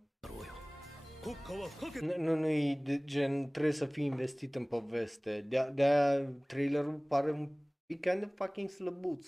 nu, nu, nu e de gen, trebuie să fii investit în poveste. De- De-aia trailerul pare un pic kind of fucking slăbuț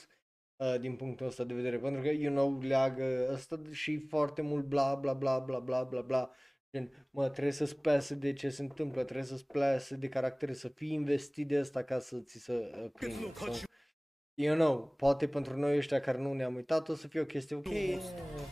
uh, din punctul ăsta de vedere, pentru că, you know, leagă ăsta și foarte mult bla bla bla bla bla bla bla. Gen, mă, trebuie să-ți plase de ce se întâmplă, trebuie să-ți plase de caractere, să fii investit de asta ca să ți se uh, prindă. So, you know, poate pentru noi ăștia care nu ne-am uitat o să fie o chestie ok.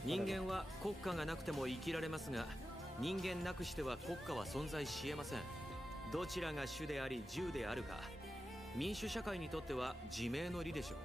人間は国家がなくても生きられますが 人間なくしては国家は存在し得ません。どちらが主であり従であるか。民主社会にとっては自明の理でしょう。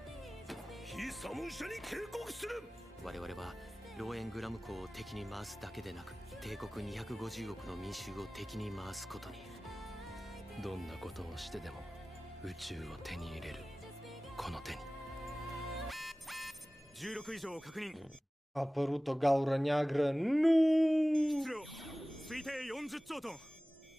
非サム社に警告する。我々はローエングラム港を敵に回すだけでなく帝国250億の民衆を敵に回すことに。どんなことをしてでも宇宙を手に入れる。この手に。16以上を確認 A apărut o gaură neagră. Nu!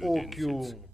Ochiul.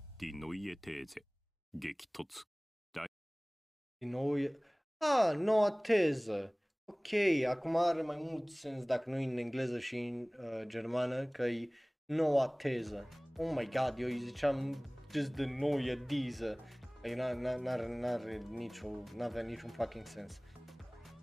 Din nou e... A, noua teză. Ok, acum are mai mult sens dacă nu în engleză și în uh, germană, că e noua teză. Oh my god, eu îi ziceam just the noia diză. Adică n- n- n-are, n-are nicio, n-avea niciun fucking sens.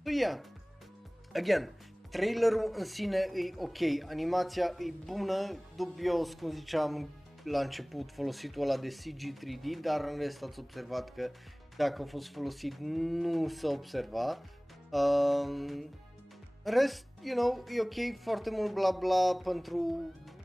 So yeah, again, trailerul în sine e ok, animația e bună, dubios, cum ziceam la început, folositul ăla de CG 3D, dar în rest ați observat că dacă a fost folosit nu se observa. Um, în rest, you know, e ok, foarte mult bla bla pentru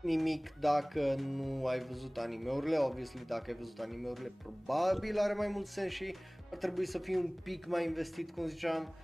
nimic dacă nu ai văzut animeurile, obviously dacă ai văzut animeurile probabil are mai mult sens și ar trebui să fii un pic mai investit, cum ziceam,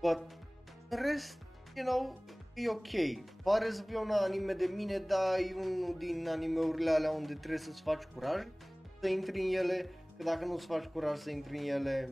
but în rest, you know, e ok. Pare să fie un anime de mine, dar e unul din animeurile alea unde trebuie să-ți faci curaj să intri în ele, că dacă nu-ți faci curaj să intri în ele,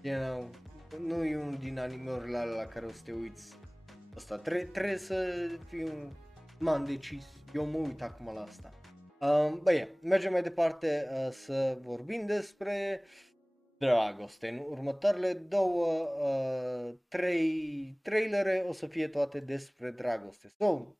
you know, nu e unul din animeurile alea la care o să te uiți. Asta tre- trebuie să fii un man decis. Eu mă uit acum la asta. Um, băie, mergem mai departe uh, să vorbim despre dragoste. În următoarele două, uh, trei trailere o să fie toate despre dragoste. So,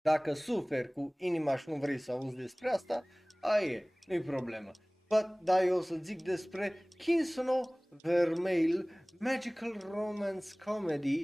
dacă suferi cu inima și nu vrei să auzi despre asta, aia e, nu-i problemă. But, da, eu o să zic despre Kinsono Vermeil Magical Romance Comedy,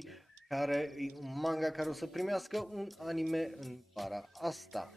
care e un manga care o să primească un anime în vara asta.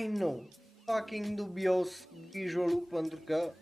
I know, fucking dubios visualul pentru că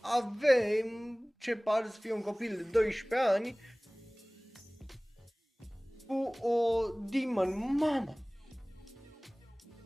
avem ce pare să fie un copil de 12 ani cu o demon mamă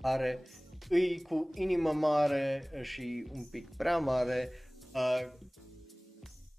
care îi cu inimă mare și un pic prea mare uh,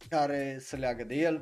care se leagă de el.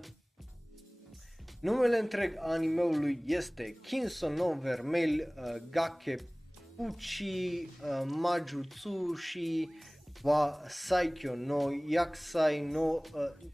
Numele întreg animeului este Kinso no Vermeil uh, Gake Puchi uh, Majutsu wa Saikyo no Yakusai no uh,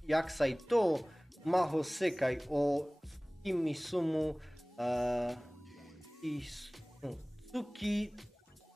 Yakusai to Mahosekai o Kimisumu uh, is, nu, Tsuki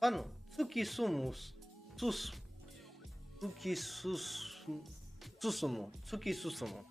ah, nu, Tsukisumus Sus Tsuki Sus Susumu Tsuki Susumu.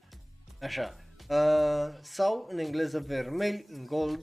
Așa uh, sau în engleză vermel în gold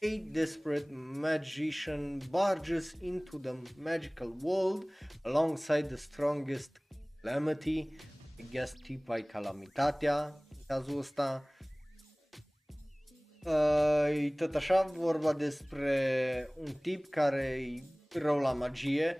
a desperate magician barges into the magical world alongside the strongest calamity, I guess tipa e calamitatea în cazul ăsta. Uh, e tot așa vorba despre un tip care e rău la magie,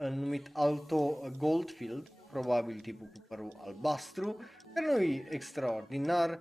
uh, numit Alto Goldfield, probabil tipul cu părul albastru, care nu e extraordinar,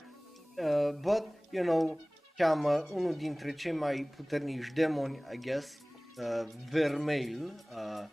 uh, but, you know, cheamă unul dintre cei mai puternici demoni, I guess, uh, Vermeil, uh,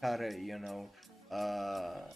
care, you know, uh,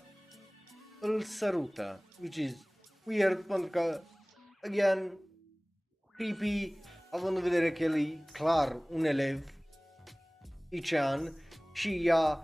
îl sărută, which is weird pentru că, again, creepy, având în vedere că el e clar un elev licean și ea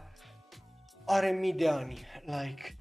are mii de ani, like,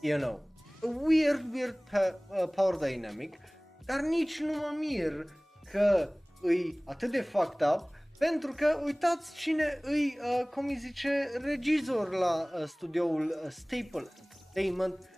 you know, a weird, weird pa- uh, power dynamic, dar nici nu mă mir că îi atât de fucked up, pentru că uitați cine îi, uh, cum îi zice, regizor la uh, studioul uh, Staple Entertainment,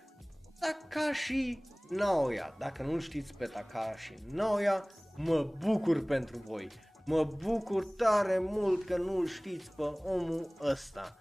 Takashi Naoya. Dacă nu știți pe Takashi Naoya, mă bucur pentru voi. Mă bucur tare mult că nu-l știți pe omul ăsta.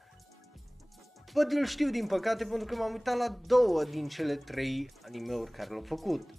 Bă, îl știu din păcate pentru că m-am uitat la două din cele trei animeuri care l-au făcut.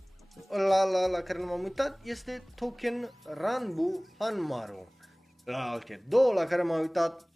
La, la, la care nu m-am uitat este Token Ranbu Hanmaru. La alte două la care m-am uitat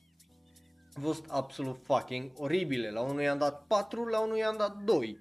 au fost absolut fucking oribile. La unul i-am dat 4, la unul i-am dat 2.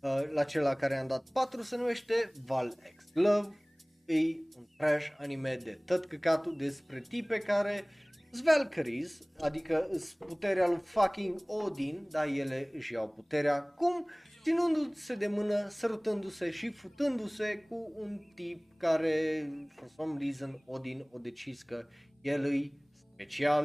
Uh, la cel la care i-am dat 4 se numește Val X Love. E un trash anime de tot căcatul despre tipe care sunt Valkyries, adică îs puterea lui fucking Odin, dar ele își iau puterea cum? Ținându-se de mână, sărutându-se și futându-se cu un tip care, for some reason, Odin o decis că el e special,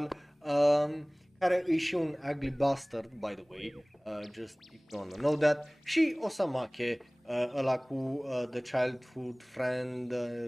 um, care e și un ugly bastard, by the way, uh, just if you wanna know that, și Osamake, uh, ăla cu uh, the childhood friend, uh,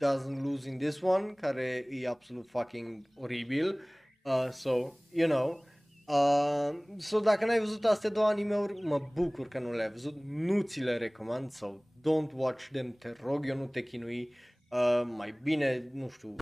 doesn't lose in this one, care e absolut fucking oribil, uh, so, you know, Uh, so dacă n-ai văzut astea două anime-uri, mă bucur că nu le-ai văzut, nu ți le recomand sau don't watch them, te rog eu nu te chinui, uh, mai bine, nu știu,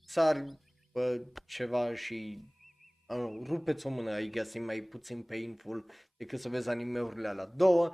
sari pe ceva și I don't know, rupeți o mână, I guess, e mai puțin painful decât să vezi anime-urile alea două.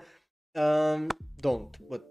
Um, don't, but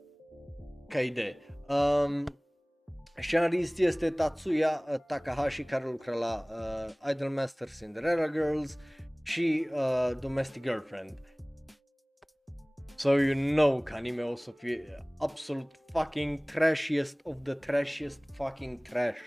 ca idee. Um, Scenarist este Tatsuya uh, Takahashi care lucra la uh, Idolmaster Cinderella Girls și uh, Domestic Girlfriend. So you know că anime o să fie absolut fucking trashiest of the trashiest fucking trash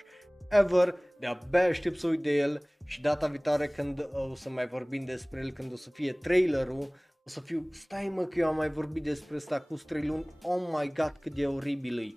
ever. De-abia aștept să uit de el și data viitoare când uh, o să mai vorbim despre el, când o să fie trailerul, o să fiu, stai mă că eu am mai vorbit despre asta cu 3 luni, oh my god cât de oribil e.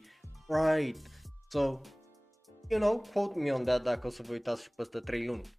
Right. So, you know, quote me on that dacă o să vă uitați și peste 3 luni.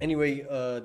Anyway, uh,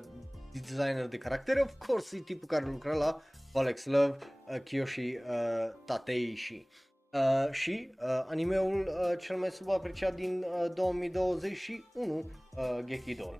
designer de caractere, of course, e tipul care lucra la Alex Love, uh, Kiyoshi uh, Tateishi. Uh, și uh, animeul uh, cel mai subapreciat din uh, 2021, uh, Gekidol.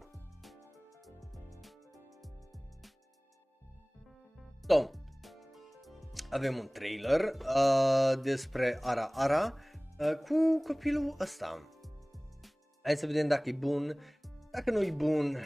So, avem un trailer uh, despre Ara Ara uh, Uh, cu copilul ăsta. Hai să vedem dacă e bun, dacă nu e bun.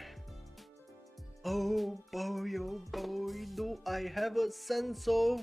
Oh boy, oh boy, do I have a sense of...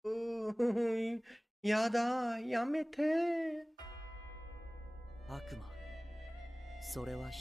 Uh, yada, yamete.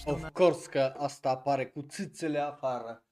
Of course că asta apare cu țâțele afară.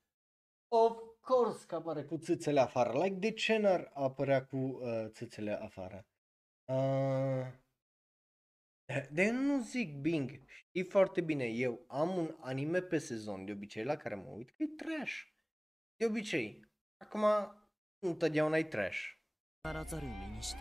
Of course că apare cu țâțele afară. Like, de ce n-ar apărea cu uh, țâțele afară? Uh... de- nu zic Bing. Știi foarte bine, eu am un anime pe sezon de obicei la care mă uit că e trash. De obicei. Acum, nu totdeauna e trash. らざる身にして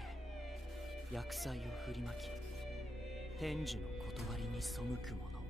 薬剤を振りまき天寿の断りに背く者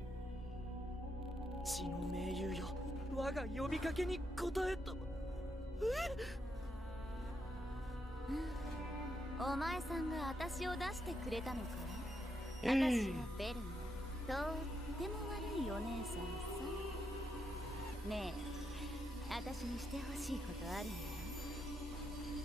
血の盟友よ我が呼びかけに応えとお前さんが私を出してくれたのかえ私えはベルナとっても悪いお姉さんさねえ私にしてほしいことあるんだよ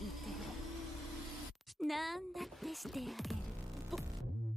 言ってごらんなんだってしてあげる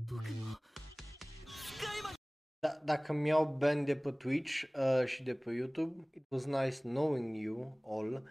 僕も使いま Da, dacă mi-au ban de pe Twitch uh, și de pe YouTube, it was nice knowing you all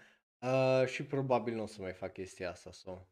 uh, și probabil nu o să mai fac chestia asta, so.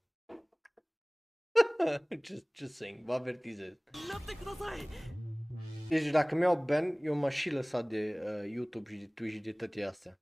just, just saying, vă avertizez. Deci dacă mi iau ban, eu m-aș și lăsa de uh, YouTube și de Twitch și de toate astea.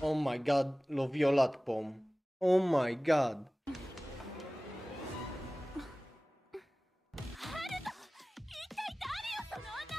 Oh my god, l-a violat pom. Oh my god.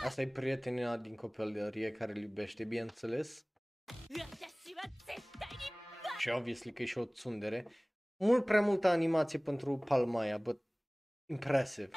Asta e prietena din copilărie care îl iubește, bineînțeles. Și obviously că e și o tsundere. Mult prea multă animație pentru palma but impressive.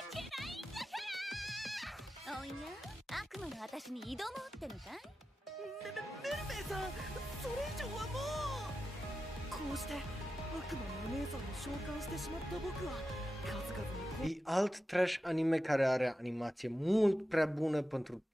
E alt trash anime care are animație mult prea bună pentru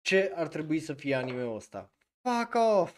ce ar trebui să fie anime-ul ăsta. Fuck off!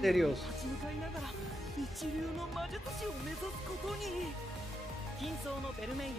Serios. 立ち向かいながら一流の魔術師を目指すことに金層のベルメイユ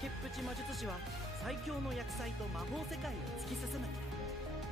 崖っぷち魔術師は最強の薬剤と魔法世界を突き進む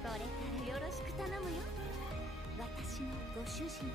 これからよろしく頼むよ私のご主人様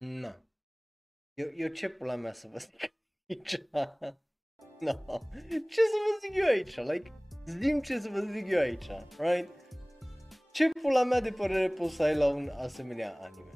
Nu. Eu, eu ce pula mea să vă zic aici? no. Ce să vă zic eu aici? Like, zim ce să vă zic eu aici, right? Ce pula mea de părere poți să ai la un asemenea anime?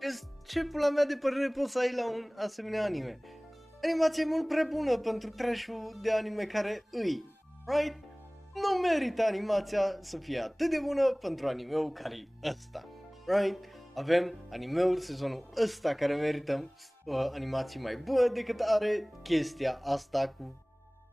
Ce, ce pula mea de părere poți să ai la un asemenea anime? Animația e mult prea bună pentru trash de anime care îi, right? Nu merită animația să fie atât de bună pentru animeul care e ăsta, right? Avem animeul sezonul ăsta care merită uh, animații mai bune decât are chestia asta cu,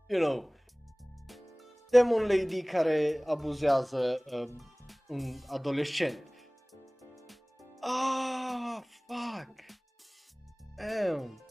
you know, Demon Lady care abuzează uh, un adolescent. Ah, fuck. Damn.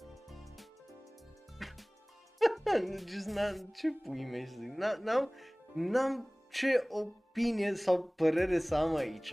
Just n-am, ce pui mei să zic, N- n-am, n-am ce opinie sau părere să am aici,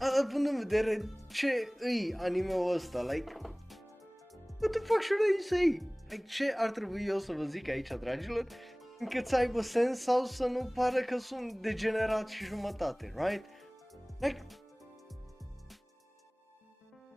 având în vedere ce îi anime-ul ăsta, like, what the fuck should I say? Like, ce ar trebui eu să vă zic aici, dragilor, încât să aibă sens sau să nu pară că sunt degenerat și jumătate, right? Like,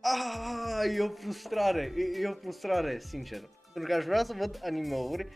ah, e o frustrare, e, e o frustrare, sincer. Pentru că aș vrea să văd anime-uri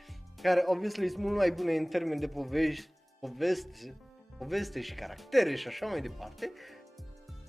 care, obviously, sunt mult mai bune în termeni de povești, poveste, poveste și caractere și așa mai departe,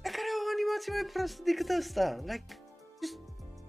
dar care au animații mai proaste decât asta. Like, just,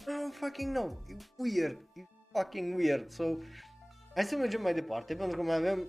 I don't fucking know. E weird. E fucking weird. So, hai să mergem mai departe, pentru că mai avem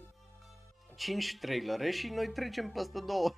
5 trailere și noi trecem peste două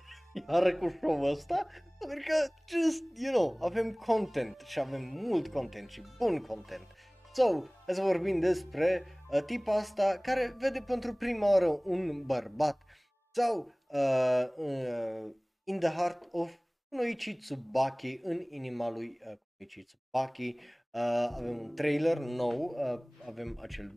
iară cu show-ul ăsta, pentru că, just, you know, avem content și avem mult content și bun content. So, hai să vorbim despre uh, tipa asta care vede pentru prima oară un bărbat sau uh, uh, in the heart of Kunoichi Tsubaki, în inima lui uh, Kunoichi Tsubaki. Uh, avem un trailer nou, uh, avem acel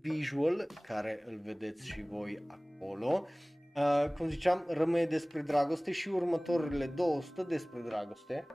visual care îl vedeți și voi acolo. Uh, cum ziceam, rămâne despre dragoste și următorile 200 despre dragoste.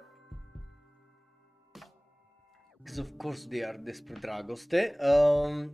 Because of course they are despre dragoste. Um,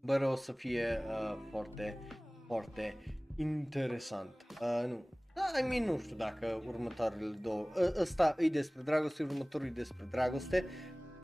bă, o să fie uh, foarte, foarte interesant. Uh, nu, da, I mean, nu știu dacă următoarele două, ă- ăsta e despre dragoste, următorul e despre dragoste,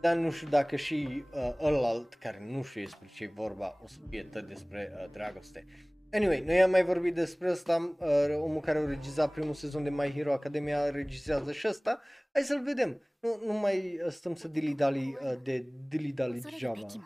dar nu știu dacă și uh, ălalt, care nu știu despre ce e vorba, o să fie tot despre uh, dragoste. Anyway, noi am mai vorbit despre asta, uh, omul care a regizat primul sezon de My Hero Academia regizează și asta, hai să-l vedem. Nu, nu mai uh, stăm să dilidali uh, de dilidali それが geaba. べきものす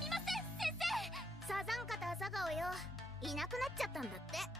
みません先生サザンカと朝顔よいなくなっちゃったんだって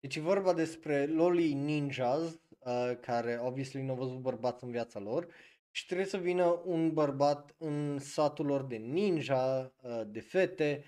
Deci e vorba despre Loli Ninjas, uh, care obviously nu au văzut bărbați în viața lor și trebuie să vină un bărbat în satul lor de ninja, uh, de fete,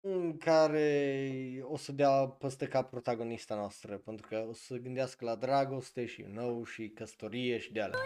în care o să dea păstă ca protagonista noastră, pentru că o să gândească la dragoste și nou și căsătorie și de alea.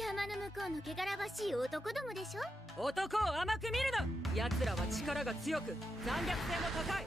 山の向こうの汚らわしい男どもでしょ？男を甘く見るな！奴らは力が強く残虐性も高い！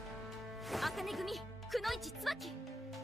茜組くのいち椿！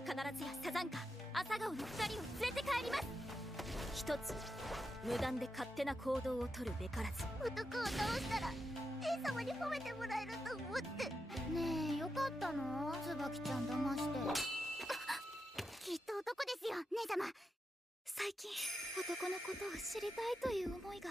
必ずやサザンカ朝顔の二人を連れて帰ります！一つ無断で勝手な行動をとるべからず。男を倒したら姉様に褒めてもらえると思って。ねえよかったの？椿ちゃん騙して。きっと男ですよ。姉様最近男のことを知りたいという思いが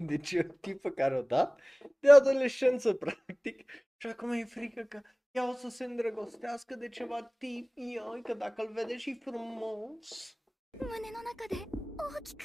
deci e o tipă care o dat de adolescență, practic, și acum e frică că ea o să se îndrăgostească de ceva tip, ioi, că dacă îl vede și frumos. 胸の中で大きく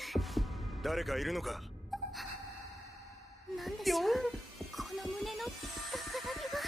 誰かいるのかなんでしょうこの胸の高鳴りは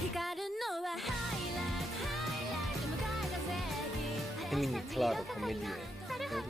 光るのはハイライト風 E mini clar o comedie.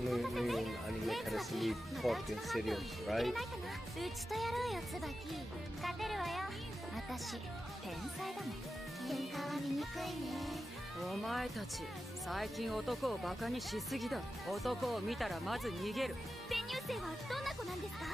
Nu, nu e un anime care să iei foarte în serios, right? うちとやろうよ椿勝てるわよ私天才だもん喧嘩は醜いねお前たち最近男をバカにしすぎだ。男を見たらまず逃げる。転入生はどんな子なんですか？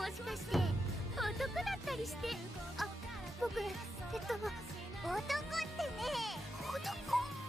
もしかして男だったりして。あ僕えっと男ってね。男？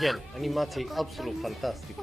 Gen, animație absolut fantastică.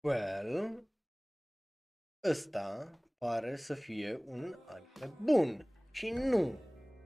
Well, ăsta pare să fie un anime bun și nu,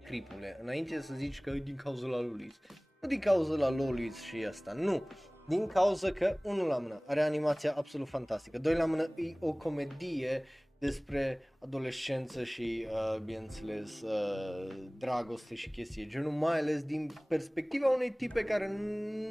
cripule, înainte să zici că e din cauza la Lulis. Nu din cauza la Lolis și asta, nu. Din cauza că, unul la mână, are animația absolut fantastică. Doi la mână, e o comedie despre adolescență și, uh, bineînțeles, uh, dragoste și chestii de genul, mai ales din perspectiva unei tipe care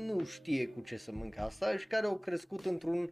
nu știe cu ce să mâncă asta și care au crescut într-un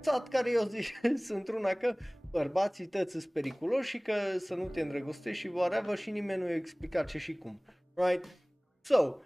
sat care eu zic sunt una că bărbații tăți sunt periculoși și că să nu te îndrăgostești și whatever și nimeni nu i-a explicat ce și cum. Right? So,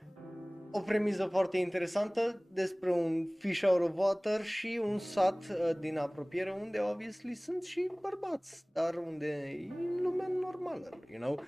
o premiză foarte interesantă despre un fish out of water și un sat uh, din apropiere unde obviously sunt și bărbați, dar unde e lumea normală, you know?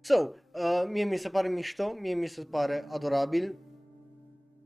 So, uh, mie mi se pare mișto, mie mi se pare adorabil.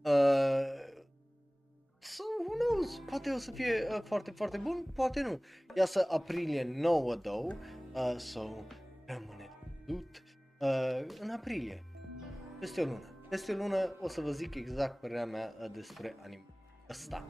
Uh, so, who knows, poate o să fie uh, foarte, foarte bun, poate nu. Iasă aprilie 9, though, uh, so, rămâne văzut uh, în aprilie, peste o lună. Peste o lună o să vă zic exact părerea mea uh, despre anime ăsta.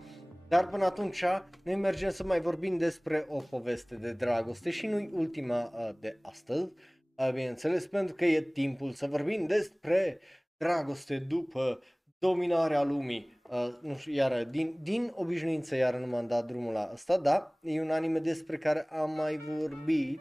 Dar până atunci, noi mergem să mai vorbim despre o poveste de dragoste și nu-i ultima uh, de astăzi, uh, bineînțeles, pentru că e timpul să vorbim despre dragoste după dominarea lumii. Uh, nu știu, iară, din, din obișnuință iară nu m-am dat drumul la asta, da, e un anime despre care am mai vorbit,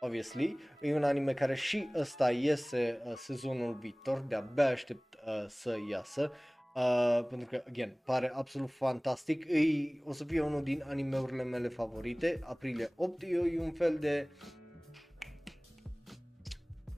obviously, e un anime care și ăsta iese uh, sezonul viitor, de-abia aștept uh, să iasă, uh, pentru că, again, pare absolut fantastic, e, o să fie unul din animeurile mele favorite, aprilie 8, e, e un fel de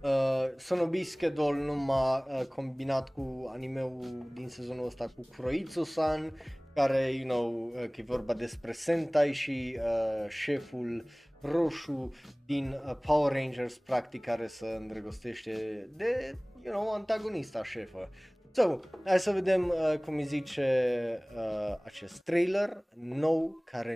Uh, Sonobi Schedule numai uh, combinat cu animeul din sezonul ăsta cu Kuroitsu-san, care, you know, uh, că e vorba despre Sentai și uh, șeful roșu din uh, Power Rangers, practic, care se îndrăgostește de, you know, antagonista șefă. So, hai să vedem uh, cum îi zice uh, acest trailer nou care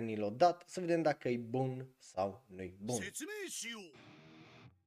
ni l-a dat, să vedem dacă e bun sau nu e bun. 説明しよう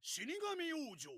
死神王女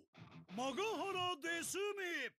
マガハラですめ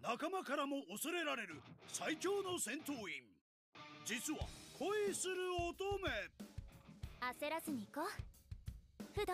仲間からも恐れられる最強の戦闘員実は恋する乙女焦らずに行こう不動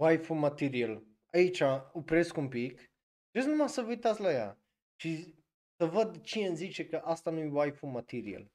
Waifu Material. Aici opresc un pic. Vreți numai să vă uitați la ea și să văd cine îmi zice că asta nu e waifu material.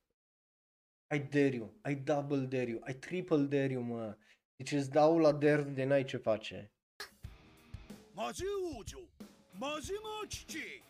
I dare you, I double dare you, I triple dare you, mă. Deci îți dau la dare de n-ai ce face. 魔獣王女魔島危機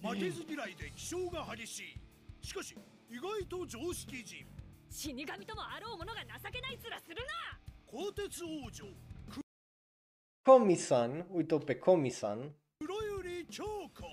負けず嫌いで気性が激しいしかし意外と常識人死神ともあろう者が情けない面するな鋼鉄王女 Komi-san, uite-o pe Komi-san. 黒百合京子。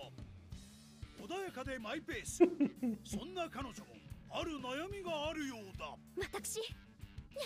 穏やかでマイペース。そんな彼女もある悩みがあるようだ。私や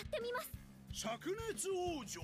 ってみます。灼熱王女。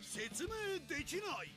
説明できない。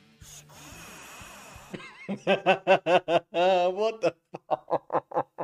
What the fuck?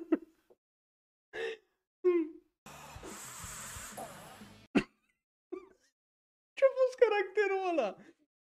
caracterul ăla?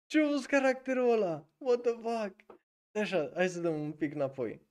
Ce-a fost caracterul ăla? What the fuck? Așa, hai să dăm un pic înapoi.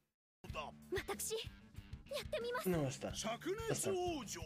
私やってみます Nu 王女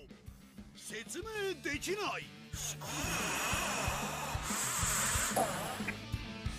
説明できない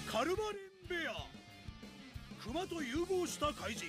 カルバレンベア熊と融合した怪人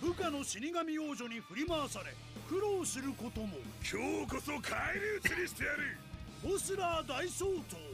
部下の死神王女に振り回され苦労することも今日こそ返り討ちにしてやるボスラー大総統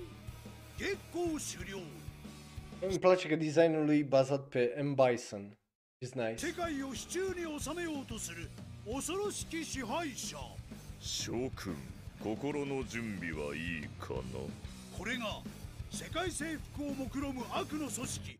月光狩猟 Îmi place că designul lui e bazat pe M. Bison. It's nice. 世界を手中に収めようとする恐ろしき支配者諸君心の準備はいいかなこれが世界征服を目論む悪の組織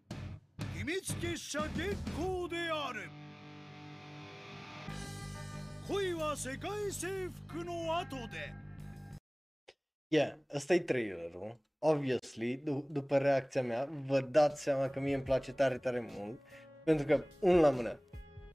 秘密結社月光である恋は世界征服の後で Yeah, ăsta e trailerul. Obviously, d- după reacția mea, vă dați seama că mie îmi place tare, tare mult. Pentru că, unul la mână,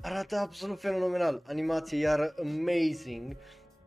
arată absolut fenomenal. Animație iară amazing.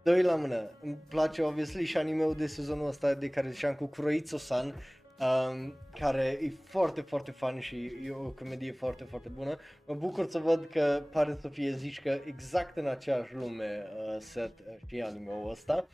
Doi la mână, îmi place obviously și animeul de sezonul ăsta de care ziceam cu Kuroitsu-san, um, care e foarte, foarte fun și e o comedie foarte, foarte bună. Mă bucur să văd că pare să fie zici că exact în aceeași lume uh, set uh, și anime-ul ăsta.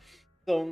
So,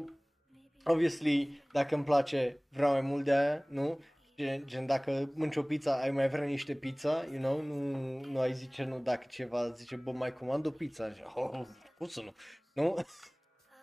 obviously, dacă îmi place, vreau mai mult de aia, nu? Gen, gen dacă mânci o pizza, ai mai vrea niște pizza, you know? Nu, nu ai zice, nu, dacă ceva zice, bă, mai comand o pizza. Și, oh, cum să nu? Nu?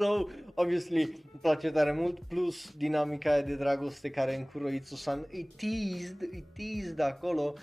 So, obviously, îmi place tare mult, plus dinamica aia de dragoste care în Kuroitsu-san e teased, e teased acolo,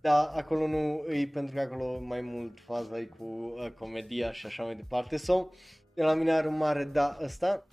dar acolo nu e pentru că acolo mai mult faza e cu uh, comedia și așa mai departe. So, de la mine are un mare da ăsta.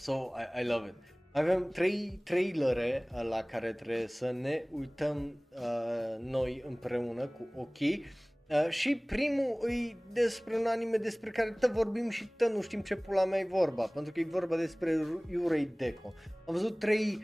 So, I, I love it. Avem trei trailere uh, la care trebuie să ne uităm uh, noi împreună cu ochii. Uh, și primul e despre un anime despre care tă vorbim și tă nu știm ce pula mea e vorba, pentru că e vorba despre Yurei Deco. Am văzut trei,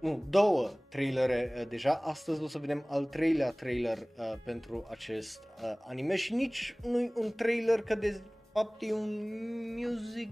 nu, două trailere uh, deja, astăzi o să vedem al treilea trailer uh, pentru acest uh, anime și nici nu e un trailer, că de fapt e un music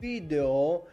video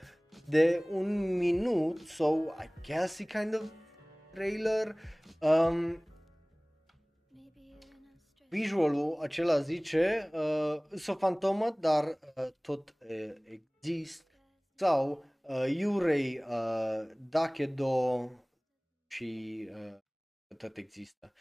de un minut, so I guess e kind of trailer. Um, visualul acela zice uh, sunt fantomă, dar uh, tot uh, exist sau uh, Yurei uh, Dakedo și uh, tot există.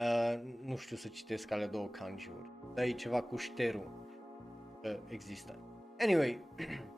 Uh, nu știu să citesc ale două kanji-uri, dar e ceva cu șterul uh, există. Anyway,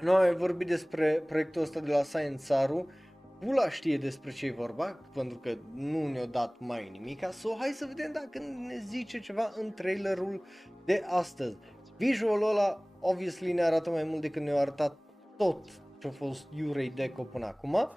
noi am vorbit despre proiectul ăsta de la Science Saru pula știe despre ce e vorba, pentru că nu ne-a dat mai nimica, so hai să vedem dacă ne zice ceva în trailerul de astăzi. Visualul ăla, obviously, ne arată mai mult decât ne-a arătat tot ce a fost Yurei Deco până acum.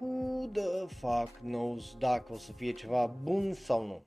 Who the fuck knows dacă o să fie ceva bun sau nu.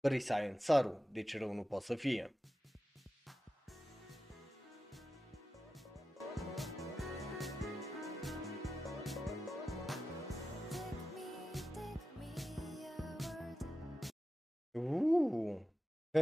Păi Science Saru, de ce rău nu poate să fie.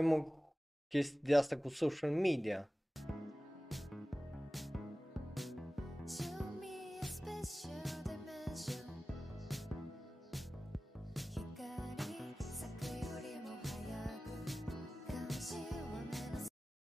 Avem o chestie de asta cu social media.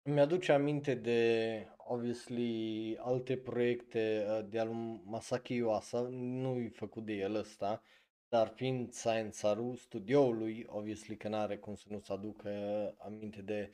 Mi-aduce aminte de, obviously, alte proiecte uh, de al lui Masaki Yuasa, nu-i făcut de el ăsta, dar fiind Science Saru, studioului, obviously că n-are cum să nu-ți aducă aminte de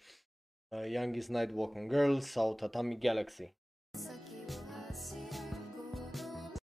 uh, Youngest Night Walking Girls sau Tatami Galaxy.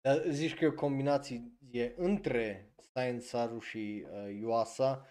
Dar zici că e o combinație între Science Saru și uh, Yuasa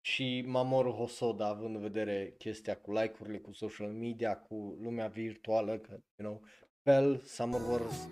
și Mamoru Hosoda, având în vedere chestia cu like-urile, cu social media, cu lumea virtuală, că, you know, Bell, Summer Wars,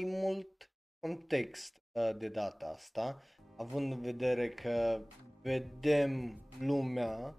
mai mult context uh, de data asta, având în vedere că vedem lumea,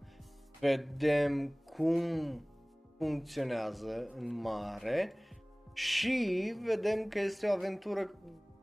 vedem cum funcționează în mare și vedem că este o aventură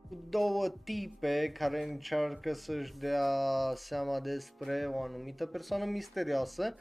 cu două tipe care încearcă să-și dea seama despre o anumită persoană misterioasă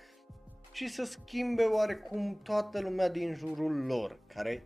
și să schimbe oarecum toată lumea din jurul lor, care e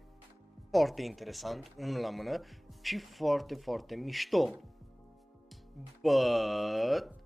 foarte interesant, unul la mână, și foarte, foarte mișto. But...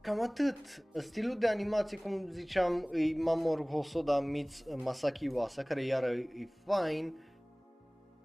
Cam atât. Stilul de animație, cum ziceam, e Mamoru Hosoda meets Masaki Iwasa, care iară e fine,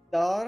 dar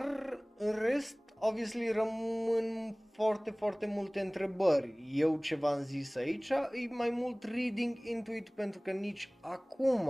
în rest, obviously, rămân foarte, foarte multe întrebări. Eu ce v-am zis aici e mai mult reading into it pentru că nici acum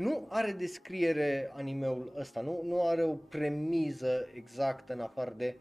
nu are descriere animeul ăsta, nu, nu are o premiză exactă în afară de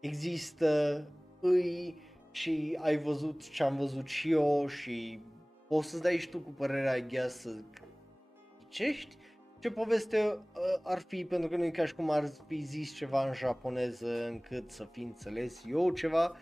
există, îi și ai văzut ce am văzut și eu și poți să-ți dai și tu cu părerea, I guess, să zicești ce poveste uh, ar fi, pentru că nu e ca și cum ar fi zis ceva în japoneză încât să fi înțeles eu ceva,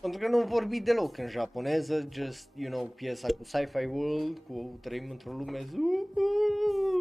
pentru că nu vorbi deloc în japoneză, just, you know, piesa cu Sci-Fi World, cu trăim într-o lume,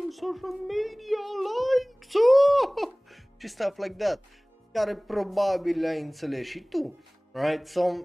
"Ooh, social media, likes, oh! și stuff like that, care probabil le-ai înțeles și tu, right? So,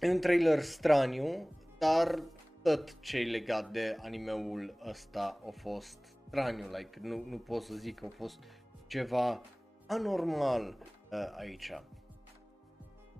e un trailer straniu, dar tot ce e legat de animeul ăsta a fost straniu, like, nu, nu pot să zic că a fost ceva anormal uh, aici.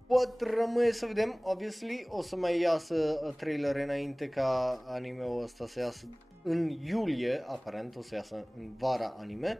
Pot rămâne să vedem, obviously, o să mai iasă uh, trailer înainte ca anime-ul ăsta să iasă în iulie, aparent o să iasă în vara anime.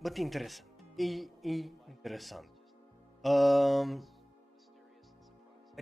But interesant, e, e interesant. Um,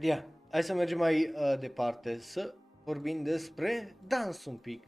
yeah, hai să mergem mai uh, departe să vorbim despre dans un pic.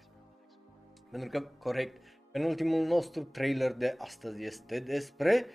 Pentru că, corect, penultimul nostru trailer de astăzi este despre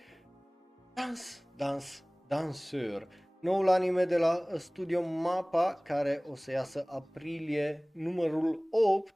dans, dans, danseur. Noul anime de la studio MAPA care o să iasă aprilie numărul 8,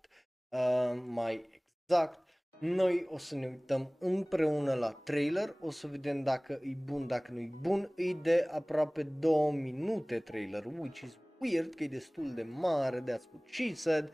uh, mai exact. Noi o să ne uităm împreună la trailer, o să vedem dacă e bun, dacă nu e bun. E de aproape 2 minute trailer, which is weird, că e destul de mare, that's what she said.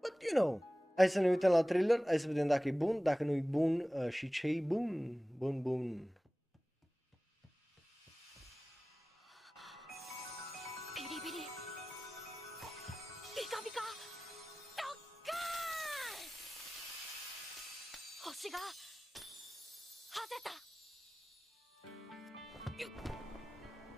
But you know, hai să ne uităm la trailer, hai să vedem dacă e bun, dacă nu e bun uh, și ce e bun. Bun, bun.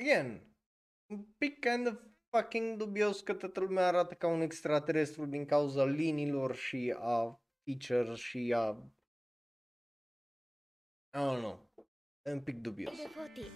Again, un pic kind of fucking dubios că toată lumea arată ca un extraterestru din cauza liniilor și a feature și a... I don't know. E un pic dubios. 40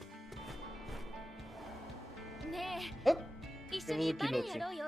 ね Ah, え一緒にバレエやろうよ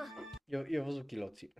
eu, eu văzut chiloții.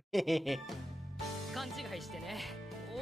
勘違いしてね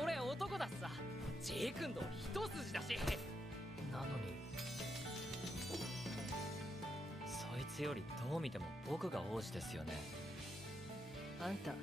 俺男だしさ ジークンド一筋だし。なのに。そいつよりどう見ても僕が王子ですよね。あんた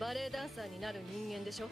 バレエダンサーになる人間でしょ？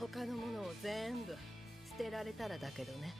他のものを全部捨てられたらだけどね。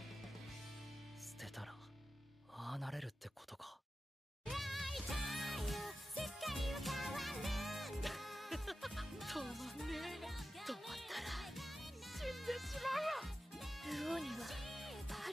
捨てたらああなれるってこと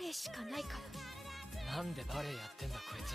レエしかないから。なんでバレエやってんだこいつ。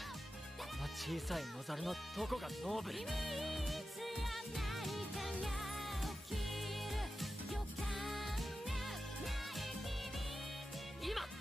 この小さい野猿のどこがノーブル。今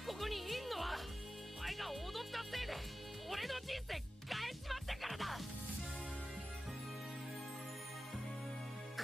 ここにいんのはお前が踊ったせいで俺の人生変えちまったからだ。か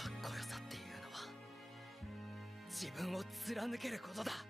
っこよさっていうのは自分を貫けることだ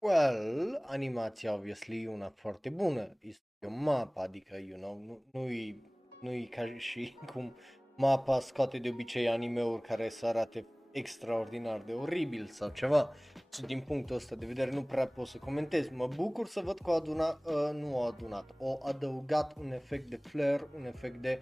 Well, animația obviously e una foarte bună. Este o mapă, adică, you know, nu, nu-i, nu-i ca și cum mapa scoate de obicei anime-uri care să arate extraordinar de oribil sau ceva. Și din punctul ăsta de vedere nu prea pot să comentez. Mă bucur să văd că o aduna, uh, nu o adunat, o adăugat un efect de flare, un efect de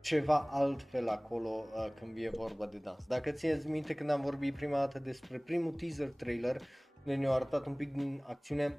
ceva altfel acolo uh, când e vorba de dans. Dacă țineți minte când am vorbit prima dată despre primul teaser trailer, unde ne-au arătat un pic din acțiune,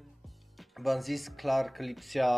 v-am zis clar că lipsea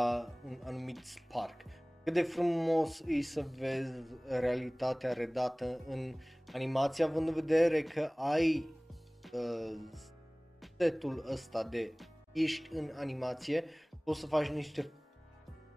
un anumit spark. Cât de frumos e să vezi realitatea redată în animație, având în vedere că ai uh, setul ăsta de ești în animație, poți să faci niște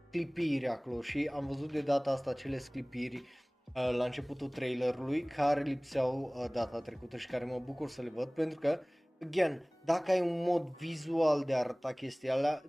clipiri acolo și am văzut de data asta acele clipiri uh, la începutul trailerului care lipseau uh, data trecută și care mă bucur să le văd pentru că again, dacă ai un mod vizual de a arăta chestia alea,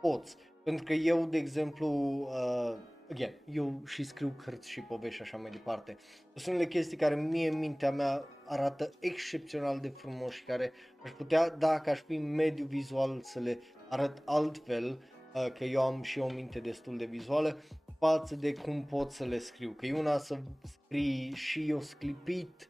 poți. Pentru că eu, de exemplu, uh, again, eu și scriu cărți și povești și așa mai departe. Sunt unele chestii care mie în mintea mea arată excepțional de frumos și care aș putea, dacă aș fi în mediu vizual, să le arăt altfel, uh, că eu am și o minte destul de vizuală, față de cum pot să le scriu. Că e una să scrii și eu sclipit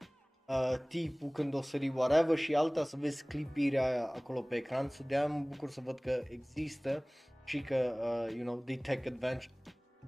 uh, tipul când o sări whatever și alta să vezi clipirea aia acolo pe ecran, so de aia mă bucur să văd că există și că, uh, you know, they take advantage,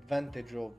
advantage of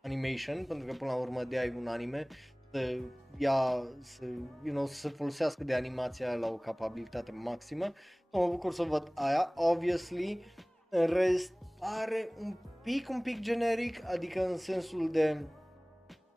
animation, pentru că până la urmă de ai un anime, să ia, să, you know, să folosească de animația la o capabilitate maximă. Mă bucur să văd aia, obviously, în rest pare un pic, un pic generic, adică în sensul de,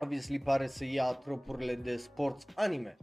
obviously pare să ia tropurile de sports anime.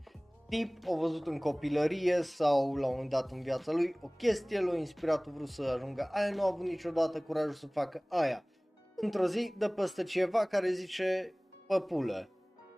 Tip o văzut în copilărie sau la un moment dat în viața lui o chestie, l-a inspirat, a vrut să ajungă aia, nu a avut niciodată curajul să facă aia. Într-o zi dă peste ceva care zice, păpulă,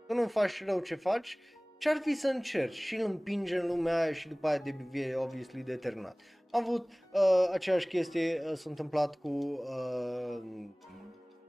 tu nu faci rău ce faci, ce-ar fi să încerci și îl împinge în lumea aia și după aia devie obviously determinat. Am avut uh, aceeași chestie, uh, s-a întâmplat cu uh,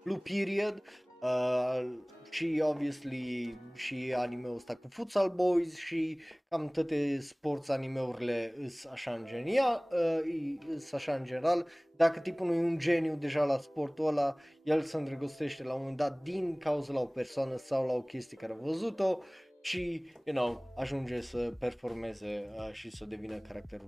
Blue Period uh, și obviously și anime-ul ăsta cu Futsal Boys și cam toate sports anime-urile îs așa în genial, uh, îs așa în general. Dacă tipul nu e un geniu deja la sportul ăla, el se îndrăgostește la un moment dat din cauza la o persoană sau la o chestie care a văzut-o și, you know, ajunge să performeze uh, și să devină caracterul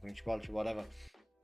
principal și whatever.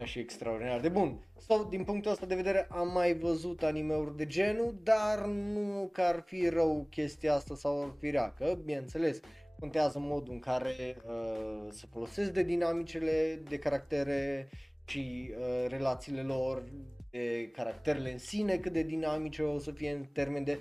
Și extraordinar de bun. Sau, din punctul ăsta de vedere, am mai văzut animeuri de genul, dar nu că ar fi rău chestia asta sau ar fi rea, că, bineînțeles, contează modul în care uh, se folosesc de dinamicele de caractere și uh, relațiile lor, de caracterele în sine, cât de dinamice o să fie în termen de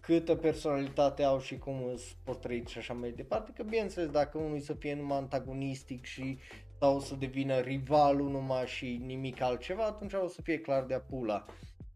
câtă personalitate au și cum sunt portrăiți și așa mai departe, că bineînțeles dacă unul să fie numai antagonistic și sau să devină rivalul numai și nimic altceva, atunci o să fie clar de-a pula.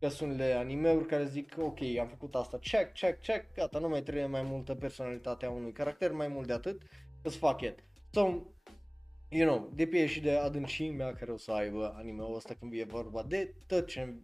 Că sunt unele anime-uri care zic, ok, am făcut asta, check, check, check, gata, nu mai trebuie mai multă personalitate a unui caracter, mai mult de atât, let's fuck it. So, you know, depinde și de adâncimea care o să aibă anime-ul ăsta când e vorba de tot ce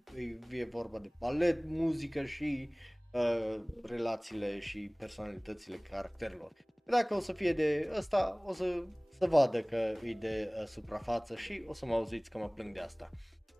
e vorba de palet, muzică și uh, relațiile și personalitățile caracterelor. Dacă o să fie de ăsta, o să, să vadă că e de uh, suprafață și o să mă auziți că mă plâng de asta.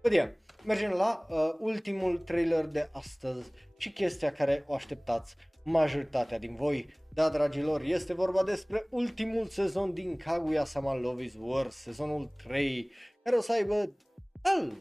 But yeah, mergem la uh, ultimul trailer de astăzi și chestia care o așteptați majoritatea din voi. Da, dragilor, este vorba despre ultimul sezon din Kaguya-sama Love is War, sezonul 3, care o să aibă al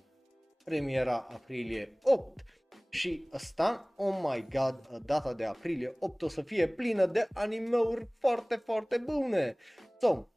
premiera aprilie 8 și ăsta, oh my god, data de aprilie 8 o să fie plină de animeuri foarte, foarte bune. So,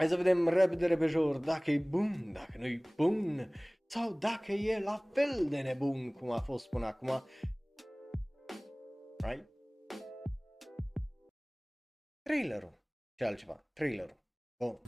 hai să vedem repede repejor dacă e bun, dacă nu e bun sau dacă e la fel de nebun cum a fost până acum. Right? Trailerul. Ce altceva? Trailerul. Bun.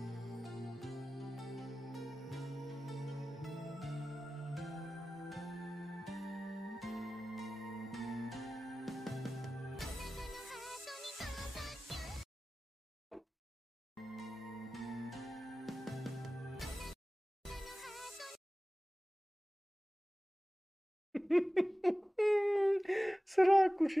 Săracul și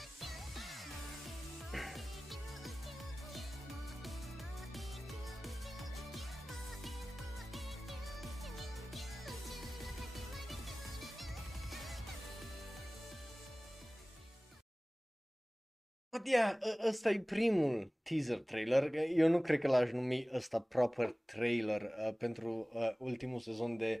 But yeah, ă- ăsta e primul teaser trailer. Eu nu cred că l-aș numi ăsta proper trailer uh, pentru uh, ultimul sezon de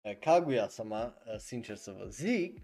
uh, Kaguya-sama, uh, sincer să vă zic.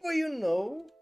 But you know,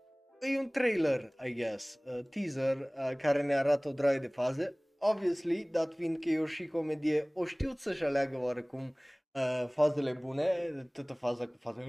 e un trailer, I guess, uh, teaser uh, care ne arată o draie de faze. Obviously, dat fiind că e o și comedie, o știu să-și aleagă oarecum uh, fazele bune, toată faza cu faza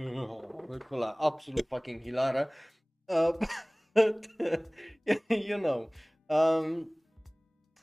cu la absolut fucking hilară. Uh, you know. Um,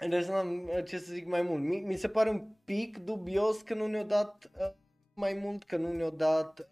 deci n-am ce să zic mai mult. Mi, mi se pare un pic dubios că nu ne-au dat uh, mai mult, că nu ne-au dat,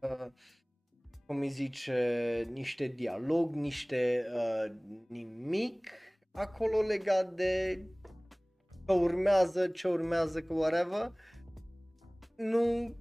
uh, uh, cum îi zice, niște dialog, niște uh, nimic acolo legat de că urmează, ce urmează, că whatever. Nu,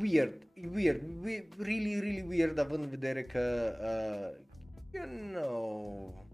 weird, e weird, we, really, really weird având în vedere că, uh, you know,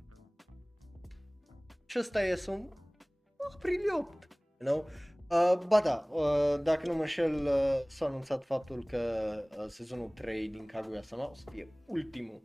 și ăsta e un aprilie 8, you know? Uh, ba da, uh, dacă nu mă înșel, uh, s-a anunțat faptul că uh, sezonul 3 din Kaguya-sama o să fie ultimul.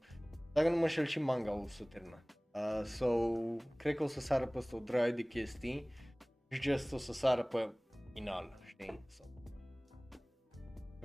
Dacă nu mă înșel și manga o să termina. Uh, so, cred că o să sară peste o draie de chestii și just o să sară pe final, știi? So,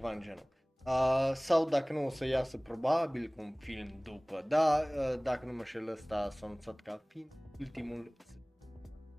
ceva în genul. Uh, sau dacă nu o să iasă probabil cu un film după, da, uh, dacă nu mă înșel ăsta s-a anunțat ca fiind ultimul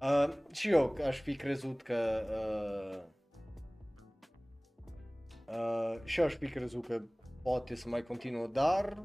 Uh, și eu aș fi crezut că uh, uh, și eu aș fi crezut că poate să mai continuă, dar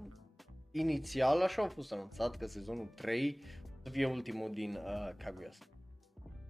inițial așa a fost anunțat că sezonul 3 să fie ultimul din uh, Kaguya.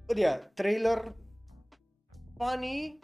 But yeah, trailer funny,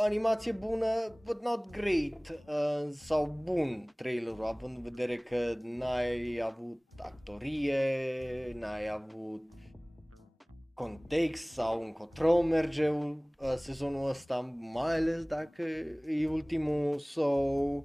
animație bună, but not great, uh, sau bun trailerul, având în vedere că n-ai avut actorie, n-ai avut context sau încotro merge uh, sezonul ăsta, mai ales dacă e ultimul sau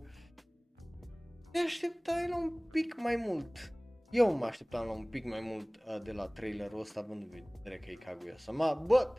te așteptai la un pic mai mult. Eu mă așteptam la un pic mai mult uh, de la trailerul ăsta, având în vedere că e Kaguya-sama, but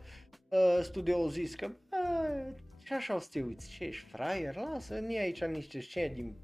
uh, studio au zis că uh, și așa o să te uiți, ce ești fraier, lasă, ni aici niște scene din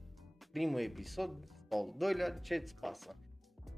primul episod sau al doilea, ce-ți pasă?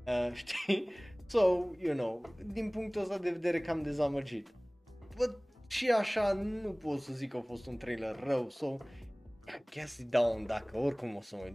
Uh, știi? So, you know, din punctul ăsta de vedere cam dezamăgit. But și așa nu pot să zic că a fost un trailer rău, so I guess it down dacă oricum o să mă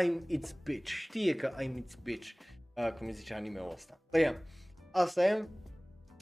I'm its bitch, știe că I'm its bitch, uh, cum zice anime-ul ăsta. But yeah, asta e,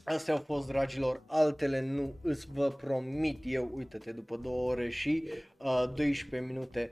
Astea au fost, dragilor, altele nu îți vă promit eu, uite-te, după 2 ore și uh, 12 minute.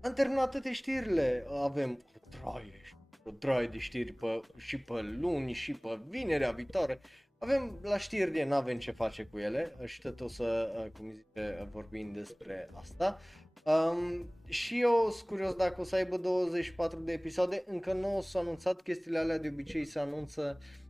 Am terminat toate știrile, avem o draie o draie de știri pe, și pe luni și pe vinerea viitoare. Avem la știri de n-avem ce face cu ele și tot o să, uh, cum zice, vorbim despre asta. Um, și eu sunt curios dacă o să aibă 24 de episoade, încă nu s-au anunțat chestiile alea, de obicei se anunță uh,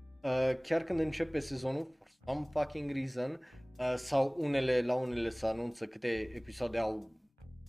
chiar când începe sezonul, for some fucking reason, uh, sau unele, la unele se anunță câte episoade au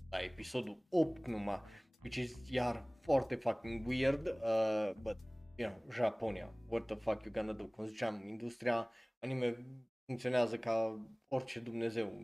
la episodul 8 numai, which is iar foarte fucking weird, uh, but, you know, Japonia, what the fuck you gonna do? Cum ziceam, industria anime funcționează ca orice Dumnezeu.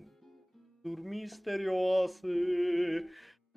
Duri misterioase.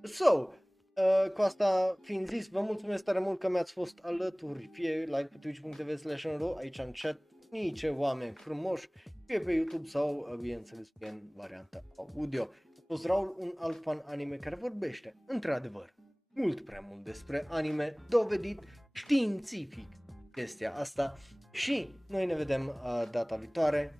So, uh, cu asta fiind zis, vă mulțumesc tare mult că mi-ați fost alături, fie like pe twitch.tv slash aici în chat, nici oameni frumoși, fie pe YouTube sau, uh, bineînțeles, fie în varianta audio. A fost Raul, un alt fan anime care vorbește, într-adevăr, mult prea mult despre anime, dovedit științific chestia asta și noi ne vedem uh, data viitoare,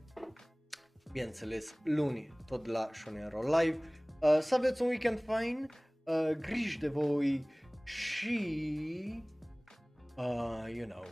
bineînțeles luni, tot la Shonen Roll Live. Uh, să aveți un weekend fain, uh, griji de voi și, uh, you know,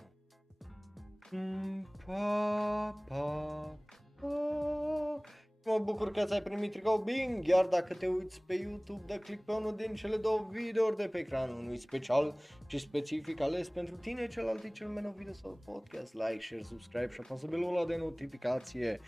mm, pa, pa, pa. Mă bucur că ți-ai primit tricou Bing, iar dacă te uiți pe YouTube, dă click pe unul din cele două videouri de pe ecran, unul special și specific ales pentru tine, celălalt e cel mai nou video sau podcast, like, share, subscribe și apasă belul ăla de notificație.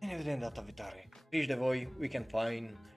Ne vedem data viitoare. Griji de voi, weekend fine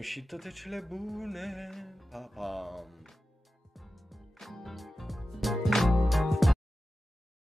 și toate cele bune. Pa, pa!